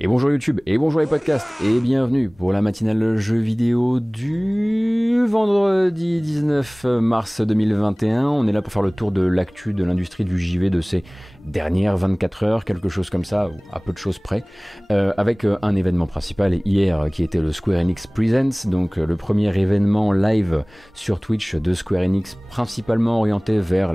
Et bonjour YouTube, et bonjour les podcasts, et bienvenue pour la matinale jeu vidéo du vendredi 19 mars 2021. On est là pour faire le tour de l'actu de l'industrie du JV de ces dernières 24 heures, quelque chose comme ça, ou à peu de choses près, euh, avec euh, un événement principal hier qui était le Square Enix Presents, donc euh, le premier événement live sur Twitch de Square Enix, principalement orienté vers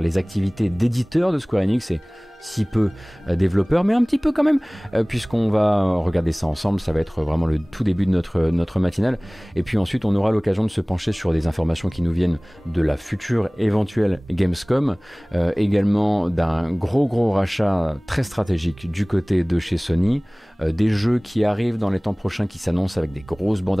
les activités d'éditeurs de Square Enix et si peu euh, développeurs, mais un petit peu quand même, euh, puisqu'on va regarder ça ensemble. Ça va être vraiment le tout début de notre, notre matinale. Et puis ensuite, on aura l'occasion de se pencher sur des informations qui nous viennent de la future éventuelle Gamescom, euh, également d'un gros gros rachat très stratégique du côté de chez Sony, des jeux qui arrivent dans les temps prochains qui s'annoncent avec des grosses bandes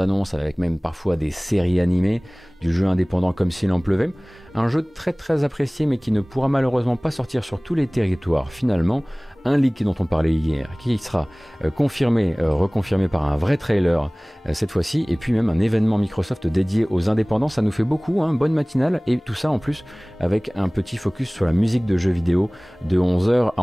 annonces, avec même parfois des séries animées, du jeu indépendant comme s'il en pleuvait. Un jeu très très apprécié mais qui ne pourra malheureusement pas sortir sur tous les territoires finalement, un leak dont on parlait hier, qui sera euh, confirmé, euh, reconfirmé par un vrai trailer euh, cette fois-ci, et puis même un événement Microsoft dédié aux indépendants, ça nous fait beaucoup, hein, bonne matinale, et tout ça en plus avec un petit focus sur la musique de jeux vidéo de 11h à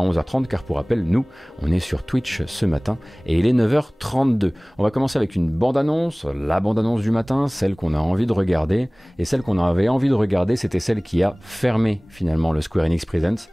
11h30, car pour rappel, nous, on est sur Twitch ce matin, et il est 9h32. On va commencer avec une bande-annonce, la bande-annonce du matin, celle qu'on a envie de regarder, et celle qu'on avait envie de regarder, c'était celle qui a fermé finalement le Square Enix Presents,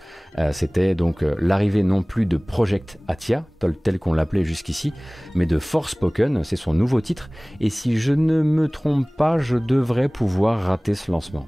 c'était donc l'arrivée non plus de Project Atia, tel qu'on l'appelait jusqu'ici, mais de Forspoken, c'est son nouveau titre, et si je ne me trompe pas, je devrais pouvoir rater ce lancement.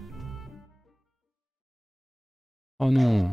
Oh non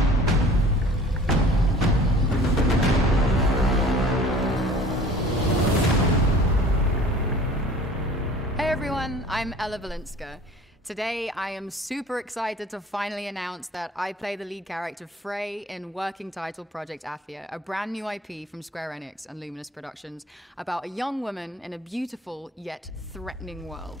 Hey everyone, I'm Ella Valinska. Today, I am super excited to finally announce that I play the lead character Frey in working title Project Athia, a brand new IP from Square Enix and Luminous Productions about a young woman in a beautiful yet threatening world.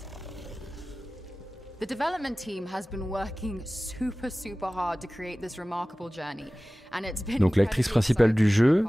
The development team has been working super super hard to create this remarkable journey, and it's been Donc l'actrice principale du jeu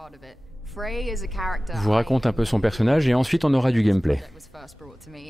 vous raconte un peu son personnage et ensuite on aura du gameplay.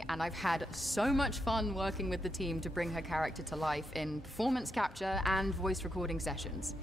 and I've had so much fun working with the team to bring her character to life in performance capture and voice recording sessions.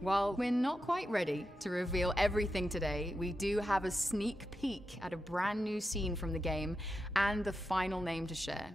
While we're not quite ready to reveal everything today, we do have a sneak peek at a brand new scene from the game and the final name to share.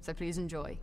So please enjoy.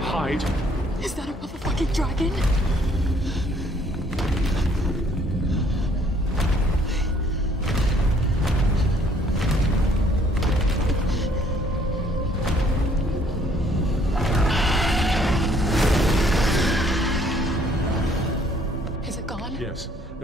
Hide. Is that a motherfucking dragon?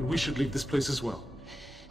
We should leave this place as well.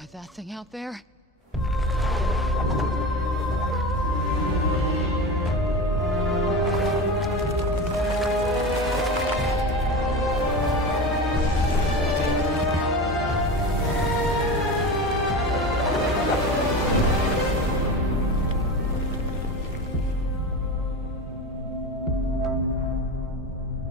With that thing out there?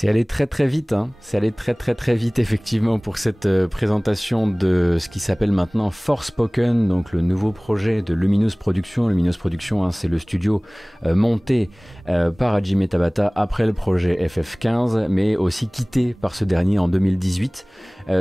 C'est allé très très vite, hein. c'est allé très très très vite effectivement pour cette euh, présentation de ce qui s'appelle maintenant Forspoken, donc le nouveau projet de Luminous Productions. Luminous Productions, hein, c'est le studio euh, monté euh, par Hajime Tabata après le projet FF15, mais aussi quitté par ce dernier en 2018.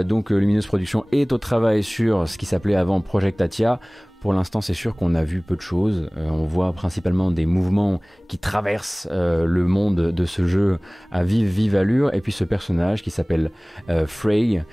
donc Luminous Productions est au travail sur ce qui s'appelait avant Project Atia. Pour l'instant, c'est sûr qu'on a vu peu de choses. Euh, on voit principalement des mouvements qui traversent euh, le monde de ce jeu à vive, vive allure. Et puis ce personnage qui s'appelle euh, Frey,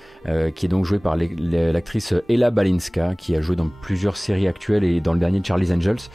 qui est donc joué par l'actrice Ella Balinska, qui a joué dans plusieurs séries actuelles et dans le dernier Charlie's Angels.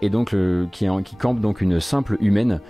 et donc qui, qui campe donc une simple humaine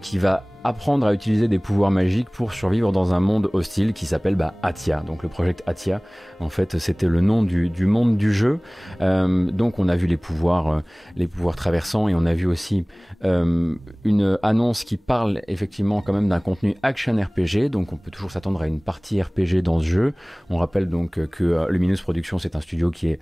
qui va apprendre à utiliser des pouvoirs magiques pour survivre dans un monde hostile qui s'appelle bah, Atia. Donc le projet Atia, en fait, c'était le nom du, monde du jeu. Euh, donc on a vu les pouvoirs, euh, les pouvoirs traversants et on a vu aussi euh, une annonce qui parle effectivement quand même d'un contenu action RPG. Donc on peut toujours s'attendre à une partie RPG dans ce jeu. On rappelle donc que Luminous Productions c'est un studio qui est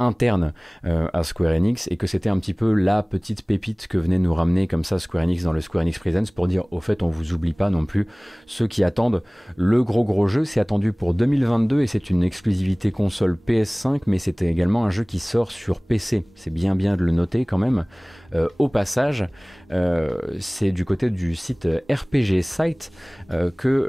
interne euh, à Square Enix et que c'était un petit peu la petite pépite que venait nous ramener comme ça Square Enix dans le Square Enix Presents pour dire au fait on vous oublie pas non plus ceux qui attendent le gros gros jeu c'est attendu pour 2022 et c'est une exclusivité console PS5 mais c'était également un jeu qui sort sur PC c'est bien bien de le noter quand même euh, au passage, euh, c'est du côté du site RPG Site euh, que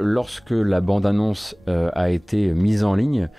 lorsque la bande-annonce a été mise en ligne,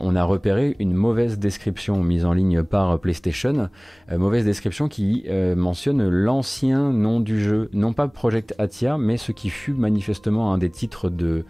on a repéré une mauvaise description mise en ligne par PlayStation, mauvaise description qui mentionne l'ancien nom du jeu, non pas Project Atia, mais ce qui fut manifestement un des titres de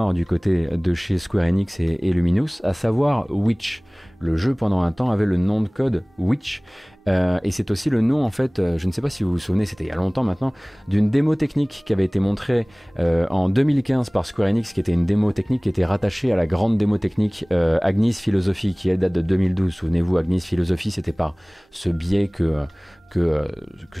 du côté de chez Square Enix et, et à savoir Witch. Le jeu pendant un temps avait le nom de code Witch euh, et c'est aussi le nom, en fait, euh, je ne sais pas si vous vous souvenez, c'était il y a longtemps maintenant, d'une démo technique qui avait été montrée euh, en 2015 par Square Enix, qui était une démo technique qui était rattachée à la grande démo technique Agnis Philosophy, qui elle date de 2012. Souvenez-vous, Agnis Philosophy, c'était par ce biais que, que, que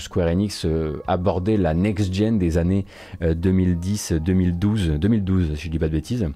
Square Enix abordait la next-gen des années 2010, 2012, 2012, si je dis pas de bêtises.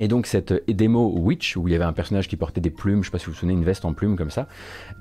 Et donc cette démo Witch, où il y avait un personnage qui portait des plumes, je sais pas si vous vous souvenez, une veste en plumes comme ça,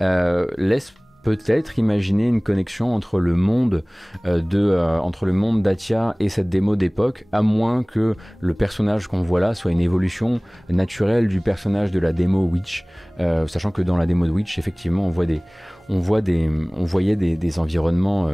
euh, laisse peut-être imaginer une connexion entre le monde euh, de euh, entre le monde d'Atia et cette démo d'époque, à moins que le personnage qu'on voit là soit une évolution naturelle du personnage de la démo Witch, sachant que dans la démo de Witch, effectivement, on voit des on voit des on voyait des, environnements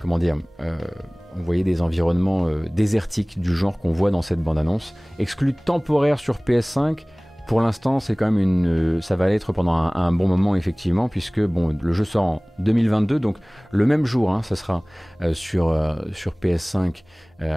comment dire on voyait des environnements euh, désertiques du genre qu'on voit dans cette bande-annonce. Exclu temporaire sur PS5, pour l'instant, c'est quand même une, euh, ça va l'être pendant un, bon moment effectivement, puisque bon, le jeu sort en 2022, donc le même jour, hein, ça sera euh, sur sur PS5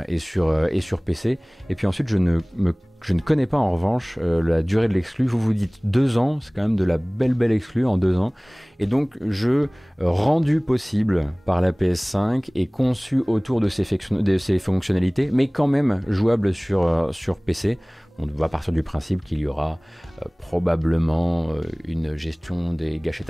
et sur et sur PC. Et puis ensuite, je ne me je ne connais pas en revanche la durée de l'exclu. Vous vous dites deux ans, c'est quand même de la belle belle exclu en deux ans. Et donc, jeu rendu possible par la PS5 et conçu autour de ses, fonctionnalités, mais quand même jouable sur, euh, sur PC. On va partir du principe qu'il y aura euh, probablement euh, une gestion des gâchettes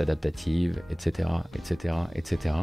adaptatives, etc., etc., etc.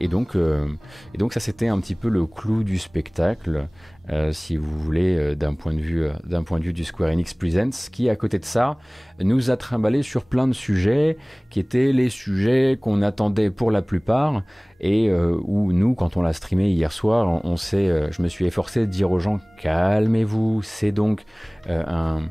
et donc, et donc ça c'était un petit peu le clou du spectacle. Euh, si vous voulez, euh, d'un point, de vue, euh, point de vue du Square Enix Presents, qui, à côté de ça, nous a trimballé sur plein de sujets, qui étaient les sujets qu'on attendait pour la plupart, et où nous, quand on l'a streamé hier soir, on, sait, je me suis efforcé de dire aux gens, calmez-vous, c'est donc un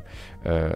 euh,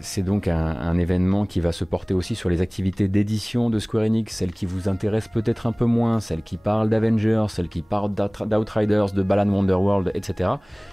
c'est donc un, événement qui va se porter aussi sur les activités d'édition de Square Enix, celles qui vous intéressent peut-être un peu moins, celles qui parlent d'Avengers, celles qui parlent d'Outriders, de Balan Wonderworld, etc.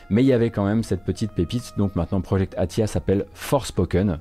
Mais il y avait quand même cette petite pépite, donc maintenant Project Atia s'appelle Forspoken.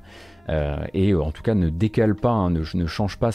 Euh, et en tout cas ne décale pas, hein, ne, change pas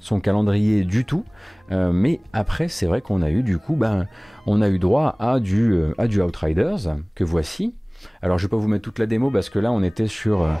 son calendrier du tout. Euh, mais après, c'est vrai qu'on a eu du coup, ben, on a eu droit à du, à du Outriders que voici. Alors je vais pas vous mettre toute la démo parce que là on était sur... Euh,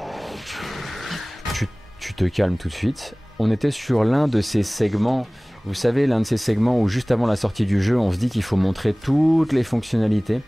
tu, te calmes tout de suite. On était sur l'un de ces segments, vous savez, l'un de ces segments où juste avant la sortie du jeu, on se dit qu'il faut montrer toutes les fonctionnalités,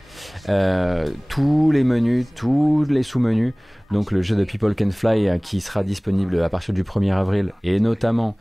euh, tous les menus, tous les sous-menus. Donc le jeu de People Can Fly euh, qui sera disponible à partir du 1er avril et notamment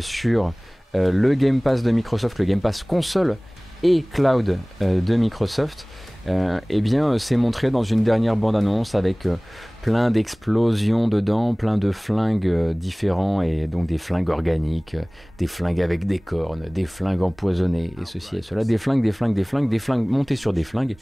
sur le Game Pass de Microsoft, le Game Pass console et cloud de Microsoft. Euh, eh bien, euh, c'est montré dans une dernière bande-annonce avec euh, plein d'explosions dedans, plein de flingues différents et donc des flingues organiques, des flingues avec des cornes, des flingues empoisonnées et ceci et cela, des flingues, des flingues, des flingues, des flingues montées sur des flingues.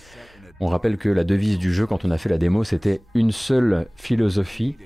On rappelle que la devise du jeu quand on a fait la démo, c'était une seule philosophie,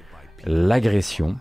l'agression.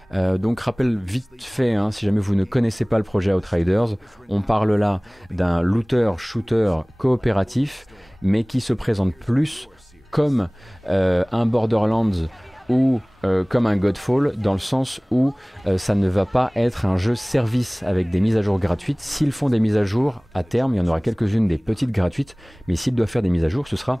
donc rappel vite fait, hein, si jamais vous ne connaissez pas le projet Outriders, on parle là d'un looter-shooter coopératif mais qui se présente plus comme euh, un Borderlands ou euh, comme un Godfall, dans le sens où euh, ça ne va pas être un jeu service avec des mises à jour gratuites. S'ils font des mises à jour, à terme, il y en aura quelques-unes des petites gratuites, mais s'ils doivent faire des mises à jour, ce sera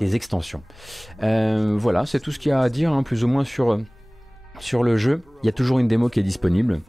des extensions. voilà, c'est tout ce qu'il y a à dire, hein, plus ou moins sur, sur le jeu. Il y a toujours une démo qui est disponible.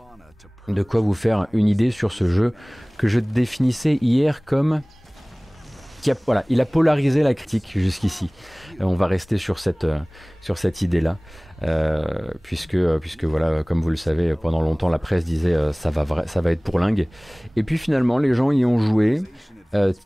de quoi vous faire une idée sur ce jeu que je définissais hier comme il a polarisé la critique jusqu'ici. Euh, on va rester sur cette, euh, sur cette idée-là, euh, puisque, puisque voilà, comme vous le savez, pendant longtemps la presse disait ça va, ça va être pour lingue. Et puis finalement, les gens y ont joué.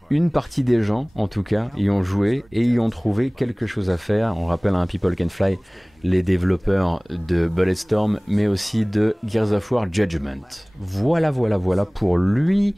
une partie des gens, en tout cas, y ont joué et y ont trouvé quelque chose à faire. On rappelle un People Can Fly, les développeurs de Bulletstorm, mais aussi de Gears of War Judgment. Voilà, voilà, voilà pour lui.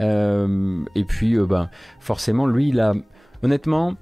Euh, et puis, euh, ben, forcément, lui, il a. Honnêtement,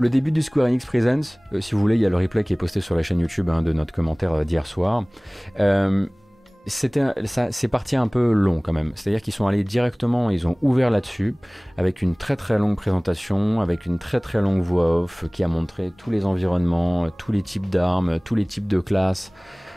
le début du Square Enix Presents, euh, si vous voulez, il y a le replay qui est posté sur la chaîne YouTube hein, de notre commentaire d'hier soir. c'est parti un peu long quand même. C'est-à-dire qu'ils sont allés directement, ils ont ouvert là-dessus, avec une très très longue présentation, avec une très très longue voix off qui a montré tous les environnements, tous les types d'armes, tous les types de classes.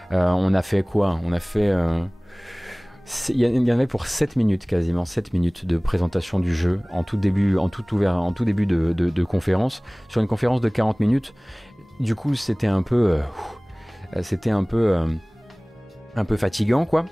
on a fait quoi? On a fait il y en avait pour 7 minutes quasiment, 7 minutes de présentation du jeu en tout début, en tout, ouvert, en tout début de, conférence. Sur une conférence de 40 minutes, du coup c'était un peu... Euh, c'était un peu... Euh, un peu fatigant quoi.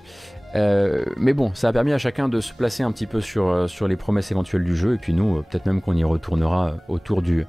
Euh, mais bon, ça a permis à chacun de se placer un petit peu sur, sur les promesses éventuelles du jeu. Et puis nous, peut-être même qu'on y retournera autour du,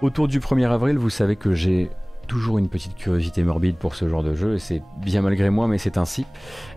autour du 1er avril. Vous savez que j'ai toujours une petite curiosité morbide pour ce genre de jeu, et c'est bien malgré moi, mais c'est ainsi.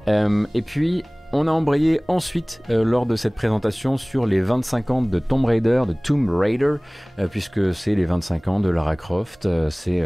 Euh, et puis, on a embrayé ensuite, euh, lors de cette présentation, sur les 25 ans de Tomb Raider, de Tomb Raider, euh, puisque c'est les 25 ans de Lara Croft, c'est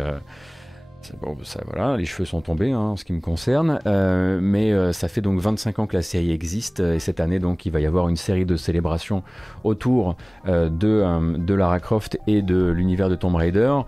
Bon, ça, voilà, les cheveux sont tombés hein, en ce qui me concerne, euh, mais euh, ça fait donc 25 ans que la série existe et cette année donc il va y avoir une série de célébrations autour euh, de, de Lara Croft et de l'univers de Tomb Raider,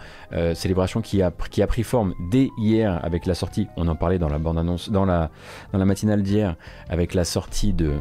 célébration qui a, qui a pris forme dès hier avec la sortie, on en parlait dans la bande annonce, dans la, dans la matinale d'hier, avec la sortie de,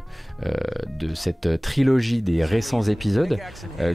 de cette trilogie des récents épisodes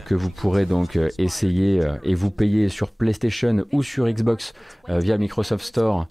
que vous pourrez donc essayer et vous payer sur PlayStation ou sur Xbox via Microsoft Store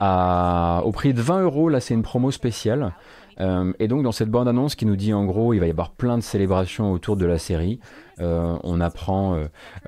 au prix de 20 euros. Là, c'est une promo spéciale. Euh, et donc dans cette bande annonce qui nous dit en gros il va y avoir plein de célébrations autour de la série, euh, on apprend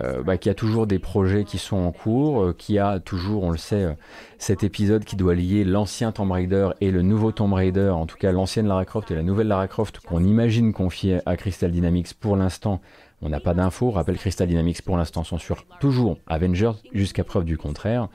euh, bah, qu'il y a toujours des projets qui sont en cours, qu'il y a toujours, on le sait, cet épisode qui doit lier l'ancien Tomb Raider et le nouveau Tomb Raider, en tout cas l'ancienne Lara Croft et la nouvelle Lara Croft qu'on imagine confier à Crystal Dynamics pour l'instant on n'a pas d'infos. Rappelle Crystal Dynamics pour l'instant sur toujours Avengers jusqu'à preuve du contraire.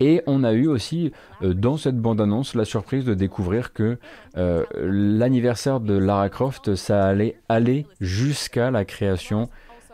Et on a eu aussi euh, dans cette bande-annonce la surprise de découvrir que euh, l'anniversaire de Lara Croft, ça allait aller jusqu'à la création,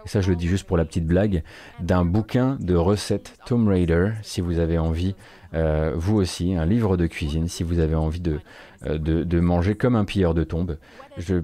ça je le dis juste pour la petite blague, d'un bouquin de recettes Tomb Raider, si vous avez envie, euh, vous aussi, un livre de cuisine, si vous avez envie de, de, manger comme un pilleur de tombes. Je,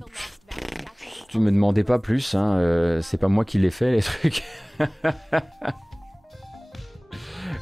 tu me demandais pas plus, hein, euh, c'est pas moi qui l'ai fait les trucs.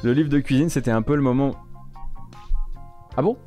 le livre de cuisine, c'était un peu le moment. Ah bon?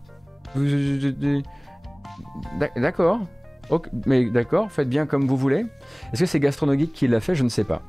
D'accord. Mais d'accord, faites bien comme vous voulez. Est-ce que c'est Gastronogeek qui l'a fait? Je ne sais pas.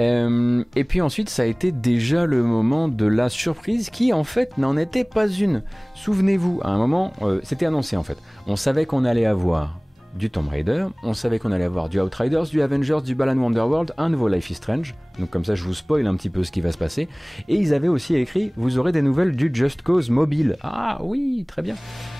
Euh, et puis ensuite, ça a été déjà le moment de la surprise qui, en fait, n'en était pas une. Souvenez-vous, à un moment, euh, c'était annoncé en fait. On savait qu'on allait avoir du Tomb Raider, on savait qu'on allait avoir du Outriders, du Avengers, du Balan Wonderworld, un nouveau Life is Strange. Donc comme ça, je vous spoil un petit peu ce qui va se passer. Et ils avaient aussi écrit, vous aurez des nouvelles du Just Cause Mobile. Ah oui, très bien.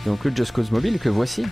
Donc le Just Cause Mobile que voici.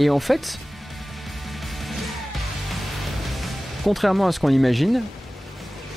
Et en fait, contrairement à ce qu'on imagine,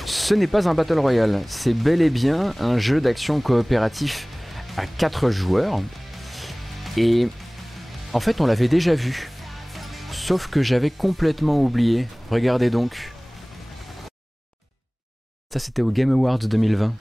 ce n'est pas un Battle Royale, c'est bel et bien un jeu d'action coopératif à 4 joueurs. Et en fait, on l'avait déjà vu. Sauf que j'avais complètement oublié. Regardez donc. Ça, c'était au Game Awards 2020.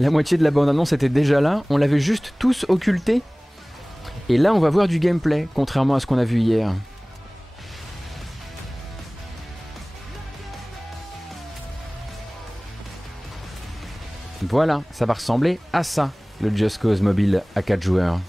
La moitié de la bande-annonce était déjà là, on l'avait juste tous occulté. Et là, on va voir du gameplay, contrairement à ce qu'on a vu hier. Voilà, ça va ressembler à ça, le Just Cause mobile à 4 joueurs.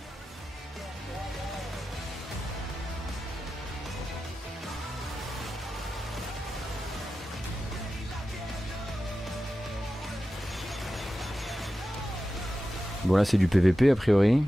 Bon là c'est du PVP a priori.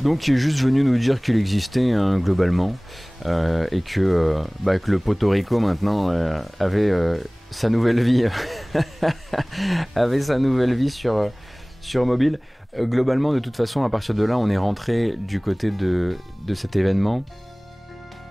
Donc il est juste venu nous dire qu'il existait hein, globalement euh, et que, euh, bah, le Porto Rico maintenant euh, avait sa nouvelle vie avait sa nouvelle vie sur, sur mobile. globalement de toute façon à partir de là on est rentré du côté de, de cet événement.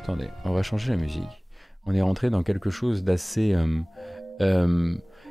Attendez, on va changer la musique. On est rentré dans quelque chose d'assez...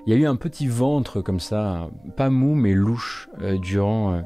Il y a eu un petit ventre comme ça, pas mou mais louche durant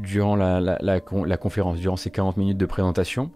durant la, la, conférence, durant ces 40 minutes de présentation,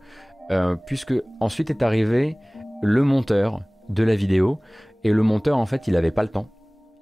euh, puisque ensuite est arrivé le monteur de la vidéo, et le monteur en fait il n'avait pas le temps,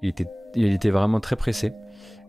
il était, il était vraiment très pressé.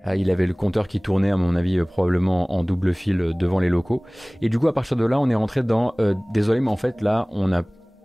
Euh, il avait le compteur qui tournait, à mon avis, euh, probablement en double fil devant les locaux. Et du coup, à partir de là, on est rentré dans désolé, mais en fait, là, on a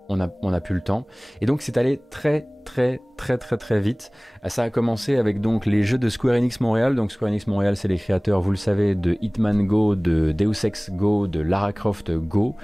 on n'a a plus le temps. Et donc c'est allé très très très très très vite. Euh, ça a commencé avec donc les jeux de Square Enix Montréal. Donc Square Enix Montréal, c'est les créateurs, vous le savez, de Hitman Go, de Deus Ex Go, de Lara Croft Go.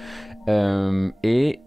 Euh, et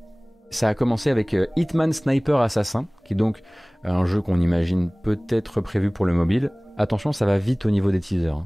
ça a commencé avec euh, Hitman Sniper Assassin, qui est donc un jeu qu'on imagine peut-être prévu pour le mobile. Attention, ça va vite au niveau des teasers.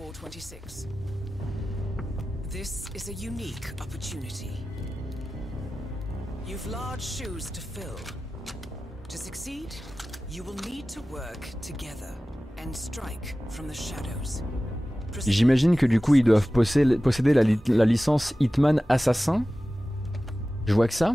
426. This is a unique opportunity. You've large shoes to fill. To succeed, you will need to work together and strike from the shadows. J'imagine que du coup ils doivent posséder la licence Hitman Assassin. Je vois que ça.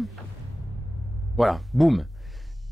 Voilà, boum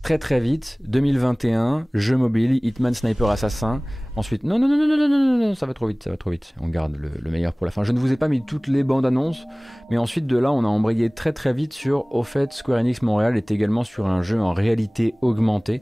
très très vite, 2021, jeu mobile, Hitman Sniper Assassin. Ensuite, non, non, non, non, non, non, non, ça va trop vite, ça va trop vite. On garde le, meilleur pour la fin. Je ne vous ai pas mis toutes les bandes annonces, mais ensuite de là, on a embrayé très très vite sur, au fait, Square Enix Montréal est également sur un jeu en réalité augmentée.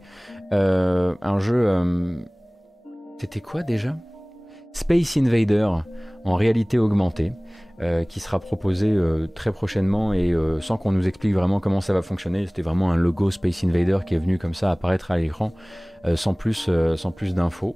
Euh, un jeu. Euh, c'était quoi déjà? Space Invader en réalité augmentée. Euh, qui sera proposé euh, très prochainement et euh, sans qu'on nous explique vraiment comment ça va fonctionner. C'était vraiment un logo Space Invader qui est venu comme ça apparaître à l'écran sans plus, sans plus d'infos.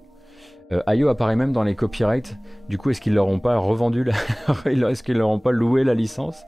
IO apparaît même dans les copyrights. Du coup, est-ce qu'ils leur ont pas revendu la... Est-ce qu'ils leur ont pas loué la licence?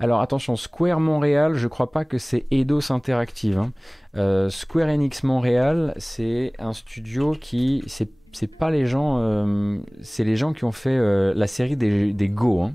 Alors attention, Square Montréal, je crois pas que c'est Eidos Interactive. Hein. Square Enix Montréal, c'est un studio qui c'est c'est pas les gens, euh, c'est les gens qui ont fait euh, la série des, Go. Hein.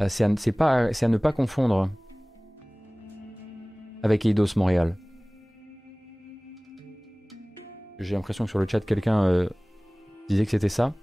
Euh, c'est à, ne pas confondre avec Eidos Montréal. J'ai l'impression que sur le chat quelqu'un disait que c'était ça.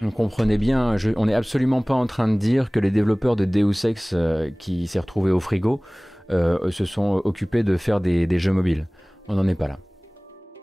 On comprenait bien, on n'est absolument pas en train de dire que les développeurs de Deus Ex qui s'est retrouvé au frigo se sont occupés de faire des, jeux mobiles. On n'en est pas là.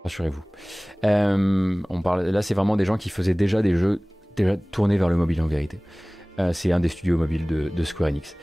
Rassurez-vous. Euh, on parle, là, c'est vraiment des gens qui faisaient déjà des jeux déjà tournés vers le mobile en vérité. Euh, c'est un des studios mobiles de, Square Enix.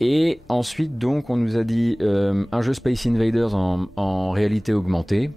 et ensuite, donc, on nous a dit un jeu Space Invaders en réalité augmentée.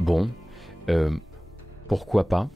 Bon pourquoi pas.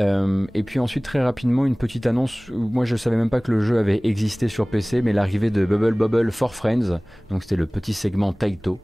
Euh, et puis ensuite très rapidement une petite annonce, moi je savais même pas que le jeu avait existé sur PC, mais l'arrivée de Bubble Bubble for Friends, donc c'était le petit segment Taito,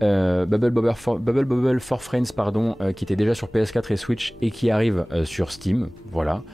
euh, Bubble, Bubble, for, Bubble Bubble for Friends pardon, euh, qui était déjà sur PS4 et Switch et qui arrive sur Steam, voilà.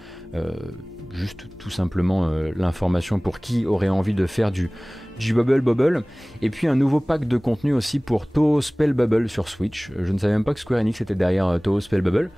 juste tout simplement l'information pour qui aurait envie de faire du, du Bubble Bubble. Et puis un nouveau pack de contenu aussi pour Toho Spell Bubble sur Switch. Je ne savais même pas que Square Enix était derrière Toho Spell Bubble.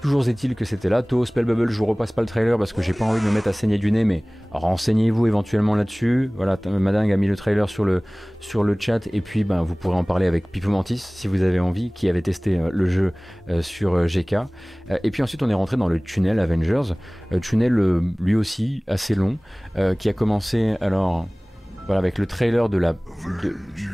Toujours est-il que c'était là. Toho Spell Bubble, je vous repasse pas le trailer parce que j'ai pas envie de me mettre à saigner du nez, mais renseignez-vous éventuellement là-dessus. Voilà, Madingue a mis le trailer sur le, sur chat et puis ben, vous pourrez en parler avec Pipo Mantis si vous avez envie, qui avait testé euh, le jeu euh, sur euh, GK. et puis ensuite on est rentré dans le tunnel Avengers, tunnel lui aussi assez long, qui a commencé alors avec le trailer de la,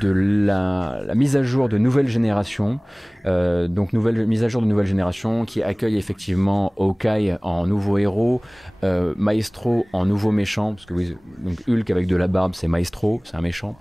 de, la, la, mise à jour de nouvelle génération. Euh, donc mise à jour de nouvelle génération qui accueille effectivement Hawkeye en nouveau héros, euh, Maestro en nouveau méchant, parce que oui, donc Hulk avec de la barbe c'est Maestro, c'est un méchant,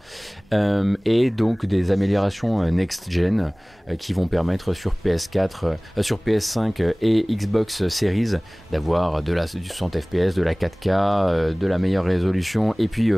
euh, et donc des améliorations next gen qui vont permettre sur PS4, sur PS5 et Xbox Series d'avoir de la du 60 FPS, de la 4K, de la meilleure résolution, et puis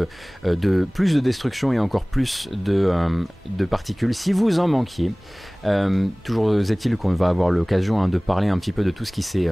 de plus de destruction et encore plus de particules. Si vous en manquiez, toujours est-il qu'on va avoir l'occasion hein, de parler un petit peu de tout ce qui s'est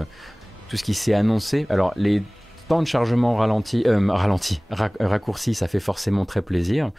s'est annoncé. Alors les temps de chargement ralenti, ralenti raccourci, ça fait forcément très plaisir.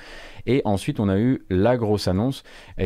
Et ensuite, on a eu la grosse annonce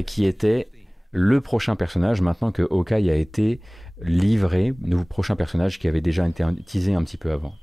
qui était le prochain personnage, maintenant que Hawkeye a été livré, nouveau prochain personnage qui avait déjà été teasé un petit peu avant.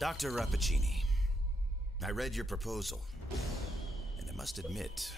Dr. Rappaccini, admit,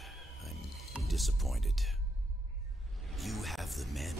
I'm disappointed. You have the men,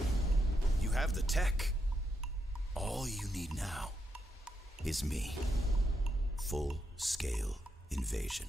you have the tech. All you need now is me. Full scale invasion.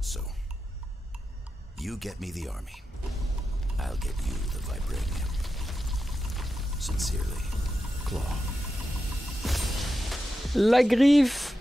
So, you get me the army. I'll get you the vibranium. Sincerely, Claw. La griffe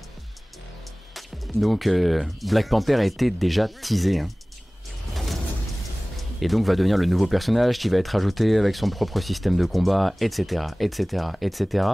Donc euh, Black Panther a été déjà teasé. Hein et donc va devenir le nouveau personnage qui va être ajouté avec son propre système de combat, etc., etc., etc.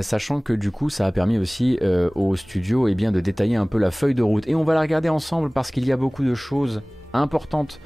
sachant que du coup, ça a permis aussi euh, au studio eh bien, de détailler un peu la feuille de route. Et on va la regarder ensemble parce qu'il y a beaucoup de choses importantes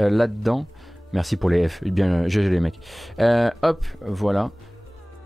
euh, là-dedans. Merci pour les F, bien GG les mecs. Euh, hop, voilà.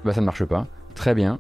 Bah ça ne marche pas. Très bien.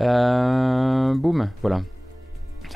boum, voilà.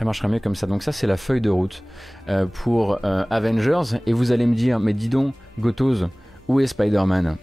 Ça marcherait mieux comme ça. Donc ça, c'est la feuille de route euh, pour euh, Avengers. Et vous allez me dire, mais dis donc, Gotos, où est Spider-Man?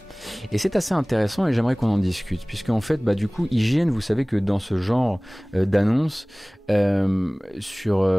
Et c'est assez intéressant et j'aimerais qu'on en discute, puisque en fait, bah, du coup, IGN, vous savez que dans ce genre euh, d'annonce, sur,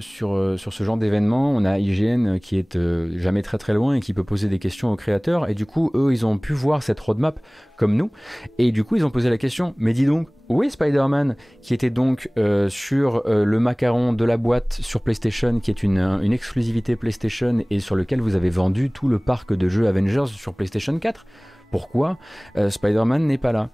sur, sur ce genre d'événement, on a IGN qui est jamais très très loin et qui peut poser des questions aux créateurs, et du coup, eux, ils ont pu voir cette roadmap comme nous, et du coup, ils ont posé la question, mais dis donc, où est Spider-Man? Qui était donc euh, sur euh, le macaron de la boîte sur PlayStation, qui est une, exclusivité PlayStation et sur lequel vous avez vendu tout le parc de jeux Avengers sur PlayStation 4 pourquoi euh, Spider-Man n'est pas là.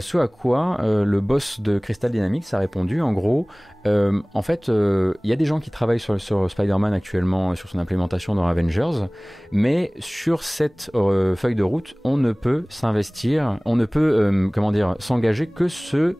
ce à quoi le boss de Crystal Dynamics a répondu en gros, en fait, il y a des gens qui travaillent sur, Spider-Man actuellement, sur son implémentation dans Avengers, mais sur cette feuille de route, on ne peut s'investir, on ne peut, comment dire, s'engager que sur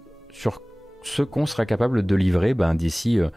ce qu'on sera capable de livrer ben, d'ici, euh,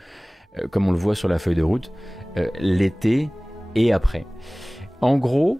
euh, comme on le voit sur la feuille de route, euh, l'été et après. En gros,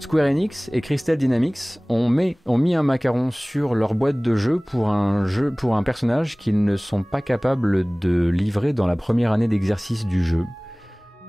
Square Enix et Crystal Dynamics ont, mis un macaron sur leur boîte de jeu pour un, personnage qu'ils ne sont pas capables de livrer dans la première année d'exercice du jeu.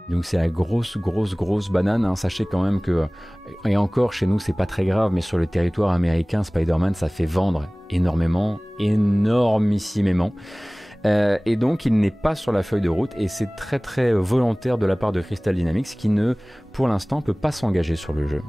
Donc c'est la grosse, grosse, grosse banane. Hein. Sachez quand même que, et encore chez nous c'est pas très grave, mais sur le territoire américain, Spider-Man ça fait vendre énormément, énormissimement. Euh, et donc il n'est pas sur la feuille de route et c'est très très volontaire de la part de Crystal Dynamics qui ne, pour l'instant, peut pas s'engager sur le jeu.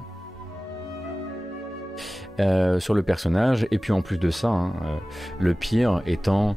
Euh, sur le personnage et puis en plus de ça hein, euh, le pire étant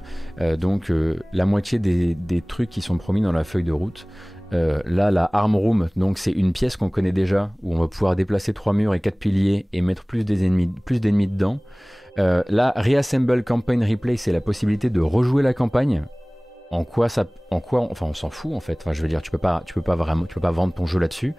donc la moitié des, des, trucs qui sont promis dans la feuille de route euh, là, la Arm Room, donc c'est une pièce qu'on connaît déjà, où on va pouvoir déplacer trois murs et quatre piliers et mettre plus d'ennemis plus dedans. Euh, là, Reassemble Campaign Replay, c'est la possibilité de rejouer la campagne. En quoi ça, en quoi, enfin, on s'en fout en fait. Enfin, je veux dire, tu peux pas, tu peux pas vraiment, tu peux pas vendre ton jeu là-dessus.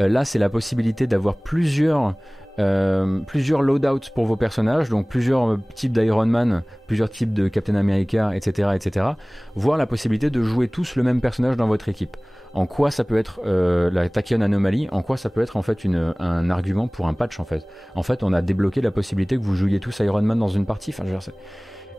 Euh, là, c'est la possibilité d'avoir plusieurs euh, plusieurs loadouts pour vos personnages, donc plusieurs types d'Iron Man, plusieurs types de Captain America, etc., etc. Voire la possibilité de jouer tous le même personnage dans votre équipe en quoi ça peut être euh, la Tachyon anomalie, en quoi ça peut être en fait un argument pour un patch en fait. En fait, on a débloqué la possibilité que vous jouiez tous Iron Man dans une partie. Enfin, je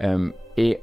euh, et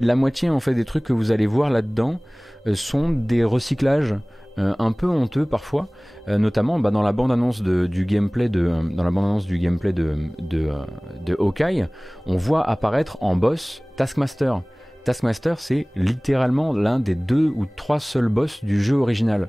la moitié en fait des trucs que vous allez voir là-dedans euh, sont des recyclages un peu honteux parfois, notamment bah, dans la bande-annonce du gameplay de dans la bande-annonce du gameplay de, de, Hawkeye, on voit apparaître en boss Taskmaster. Taskmaster, c'est littéralement l'un des deux ou trois seuls boss du jeu original.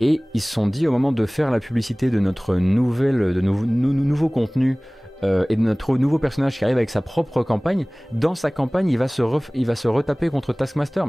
Et ils se sont dit au moment de faire la publicité de notre nouvelle, de nouveau contenu euh, et de notre nouveau personnage qui arrive avec sa propre campagne, dans sa campagne, il va se, il va se retaper contre Taskmaster.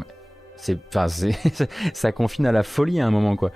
C'est, ça confine à la folie à un moment quoi.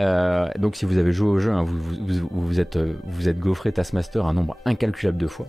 Euh, donc si vous avez joué au jeu, hein, vous, vous, êtes, vous êtes gaufré Taskmaster un nombre incalculable de fois.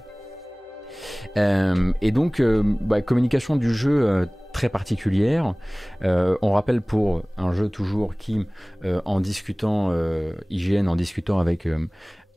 Euh, et donc, euh, bah, communication du jeu euh, très particulière. on rappelle pour un jeu toujours qui, en discutant, IGN, en discutant avec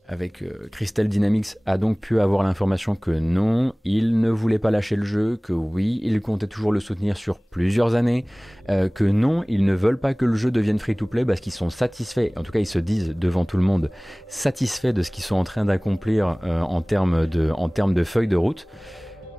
avec euh, Crystal Dynamics a donc pu avoir l'information que non, il ne voulait pas lâcher le jeu, que oui, il comptait toujours le soutenir sur plusieurs années, euh, que non, ils ne veulent pas que le jeu devienne free-to-play parce qu'ils sont satisfaits, en tout cas ils se disent devant tout le monde, satisfaits de ce qu'ils sont en train d'accomplir euh, en, termes de, en termes de route.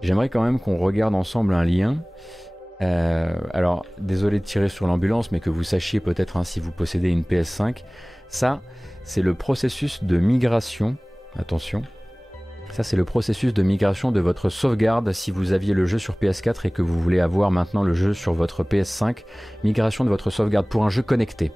J'aimerais quand même qu'on regarde ensemble un lien. alors, désolé de tirer sur l'ambulance, mais que vous sachiez peut-être hein, si vous possédez une PS5, ça, c'est le processus de migration. Attention. Ça, c'est le processus de migration de votre sauvegarde si vous aviez le jeu sur PS4 et que vous voulez avoir maintenant le jeu sur votre PS5. Migration de votre sauvegarde pour un jeu connecté.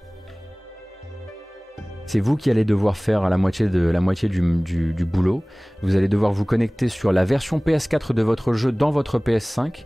C'est vous qui allez devoir faire la moitié, du, boulot. Vous allez devoir vous connecter sur la version PS4 de votre jeu dans votre PS5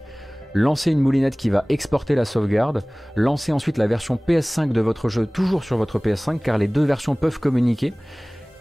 lancer une moulinette qui va exporter la sauvegarde, lancer ensuite la version PS5 de votre jeu toujours sur votre PS5 car les deux versions peuvent communiquer,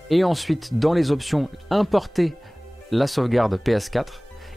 et ensuite dans les options importer la sauvegarde PS4.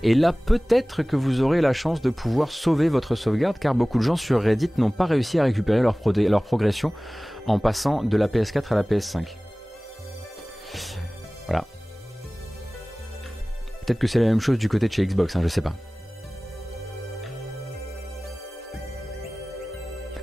Et là, peut-être que vous aurez la chance de pouvoir sauver votre sauvegarde, car beaucoup de gens sur Reddit n'ont pas réussi à récupérer leur, progression en passant de la PS4 à la PS5. Voilà. Peut-être que c'est la même chose du côté de chez Xbox, hein, je sais pas.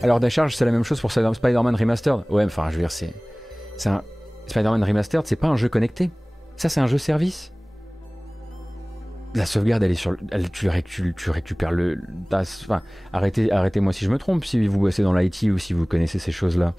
Alors charge, c'est la même chose pour Spider-Man Remastered. Ouais, enfin, je veux dire, c'est. Spider-Man Remastered, c'est pas un jeu connecté. Ça, c'est un jeu service. La sauvegarde, elle est sur. Tu, récupères le. Enfin, arrêtez, arrêtez-moi si je me trompe, si vous bossez dans l'IT ou si vous connaissez ces choses-là.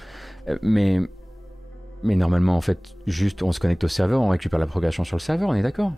Euh, mais. Mais normalement, en fait, juste on se connecte au serveur, on récupère la progression sur le serveur, on est d'accord?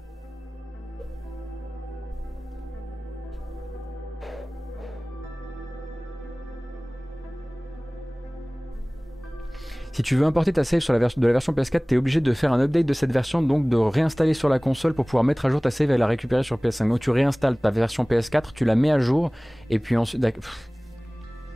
Si tu veux importer ta save sur la de la version PS4, tu es obligé de faire un update de cette version, donc de réinstaller sur la console pour pouvoir mettre à jour ta save et la récupérer sur PS5. Donc tu réinstalles ta version PS4, tu la mets à jour, et puis ensuite...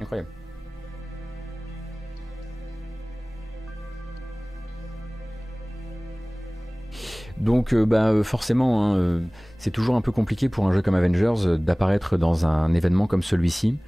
incroyable. Donc euh, bah, euh, forcément, hein, euh, c'est toujours un peu compliqué pour un jeu comme Avengers d'apparaître dans un événement comme celui-ci.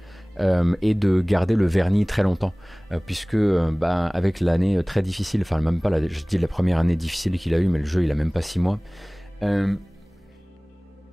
Euh, et de garder le vernis très longtemps, euh, puisque euh, bah, avec l'année très difficile, enfin même pas la, première année difficile qu'il a eu, mais le jeu il a même pas six mois.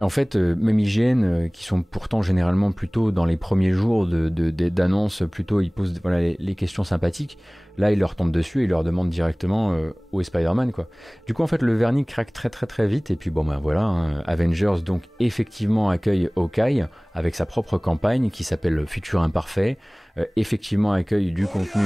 En fait, même IGN, qui sont pourtant généralement plutôt dans les premiers jours d'annonce, plutôt ils posent voilà, les, questions sympathiques, Là, il leur tombe dessus et il leur demande directement euh, où est Spider-Man quoi. Du coup, en fait, le vernis craque très très très vite. Et puis bon ben voilà, hein, Avengers donc effectivement accueille Hawkeye avec sa propre campagne qui s'appelle Futur imparfait, euh, effectivement accueille du contenu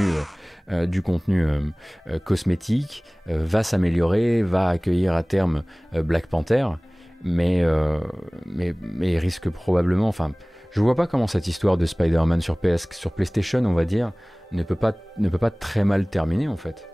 euh, du contenu cosmétique, va s'améliorer, va accueillir à terme Black Panther, mais mais mais risque probablement, enfin, je vois pas comment cette histoire de Spider-Man sur PS sur PlayStation, on va dire ne peut pas, ne peut pas très mal terminer en fait.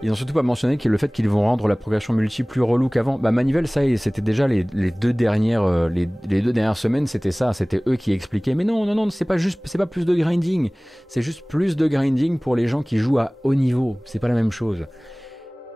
Ils n'ont surtout pas mentionné le fait qu'ils vont rendre la progression multi plus relou qu'avant. Bah Manivelle, ça c'était déjà les, deux dernières, euh, les, deux dernières semaines, c'était ça, c'était eux qui expliquaient. Mais non, non, non, c'est pas juste, c'est pas plus de grinding, c'est juste plus de grinding pour les gens qui jouent à haut niveau. C'est pas la même chose.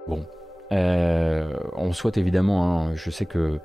Bon, euh, on souhaite évidemment. Hein, je sais que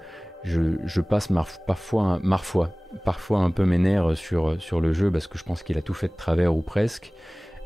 je, passe parfois, parfois, parfois un peu mes nerfs sur, le jeu parce que je pense qu'il a tout fait de travers ou presque.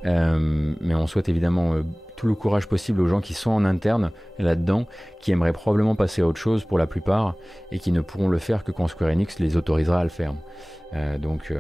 Euh, mais on souhaite évidemment euh, tout le courage possible aux gens qui sont en interne là-dedans, qui aimeraient probablement passer à autre chose pour la plupart et qui ne pourront le faire que quand Square Enix les autorisera à le faire. Donc,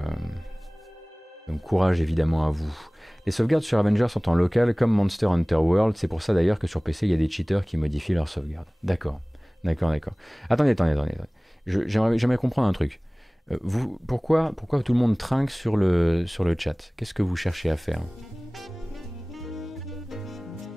donc courage évidemment à vous. Les sauvegardes sur Avengers sont en local comme Monster Hunter World, c'est pour ça d'ailleurs que sur PC il y a des cheaters qui modifient leurs sauvegardes. D'accord. D'accord, d'accord. Attendez, attendez, attendez. J'aimerais comprendre un truc. Euh, vous, pourquoi, pourquoi tout le monde trinque sur le, sur le chat? Qu'est-ce que vous cherchez à faire?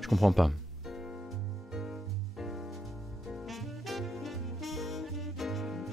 Je comprends pas.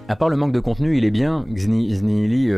À part le manque de contenu, il est bien. Xnili,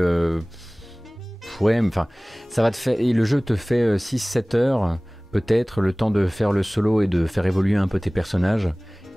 ça va te faire. Et le jeu te fait 6-7 euh, heures, peut-être, le temps de faire le solo et de faire évoluer un peu tes personnages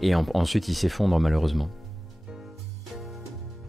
et ensuite il s'effondre malheureusement.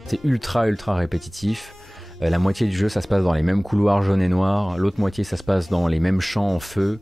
C'est ultra ultra répétitif. Euh, la moitié du jeu ça se passe dans les mêmes couloirs jaunes et noirs, l'autre moitié ça se passe dans les mêmes champs en feu.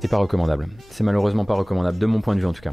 C'est pas recommandable. C'est malheureusement pas recommandable, de mon point de vue en tout cas.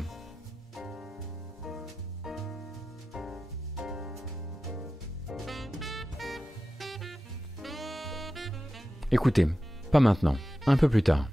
Écoutez, pas maintenant, un peu plus tard.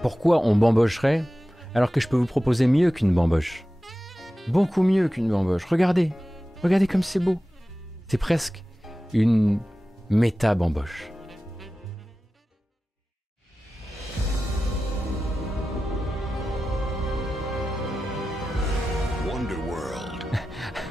Pourquoi on bambocherait alors que je peux vous proposer mieux qu'une bamboche? Beaucoup mieux qu'une bamboche. Regardez, regardez comme c'est beau. C'est presque une méta-bamboche.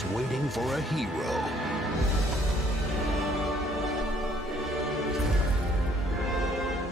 Wonderworld is waiting for a hero.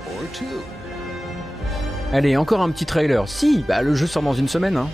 Or two. Allez, encore un petit trailer. Si, bah le jeu sort dans une semaine. Hein.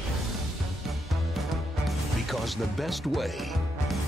Because the best way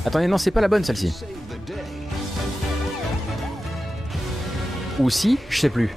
Attendez, non, c'est pas la bonne celle-ci. Ou si, je sais plus.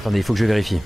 Attendez, il faut que je vérifie.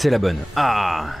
C'est la bonne. Ah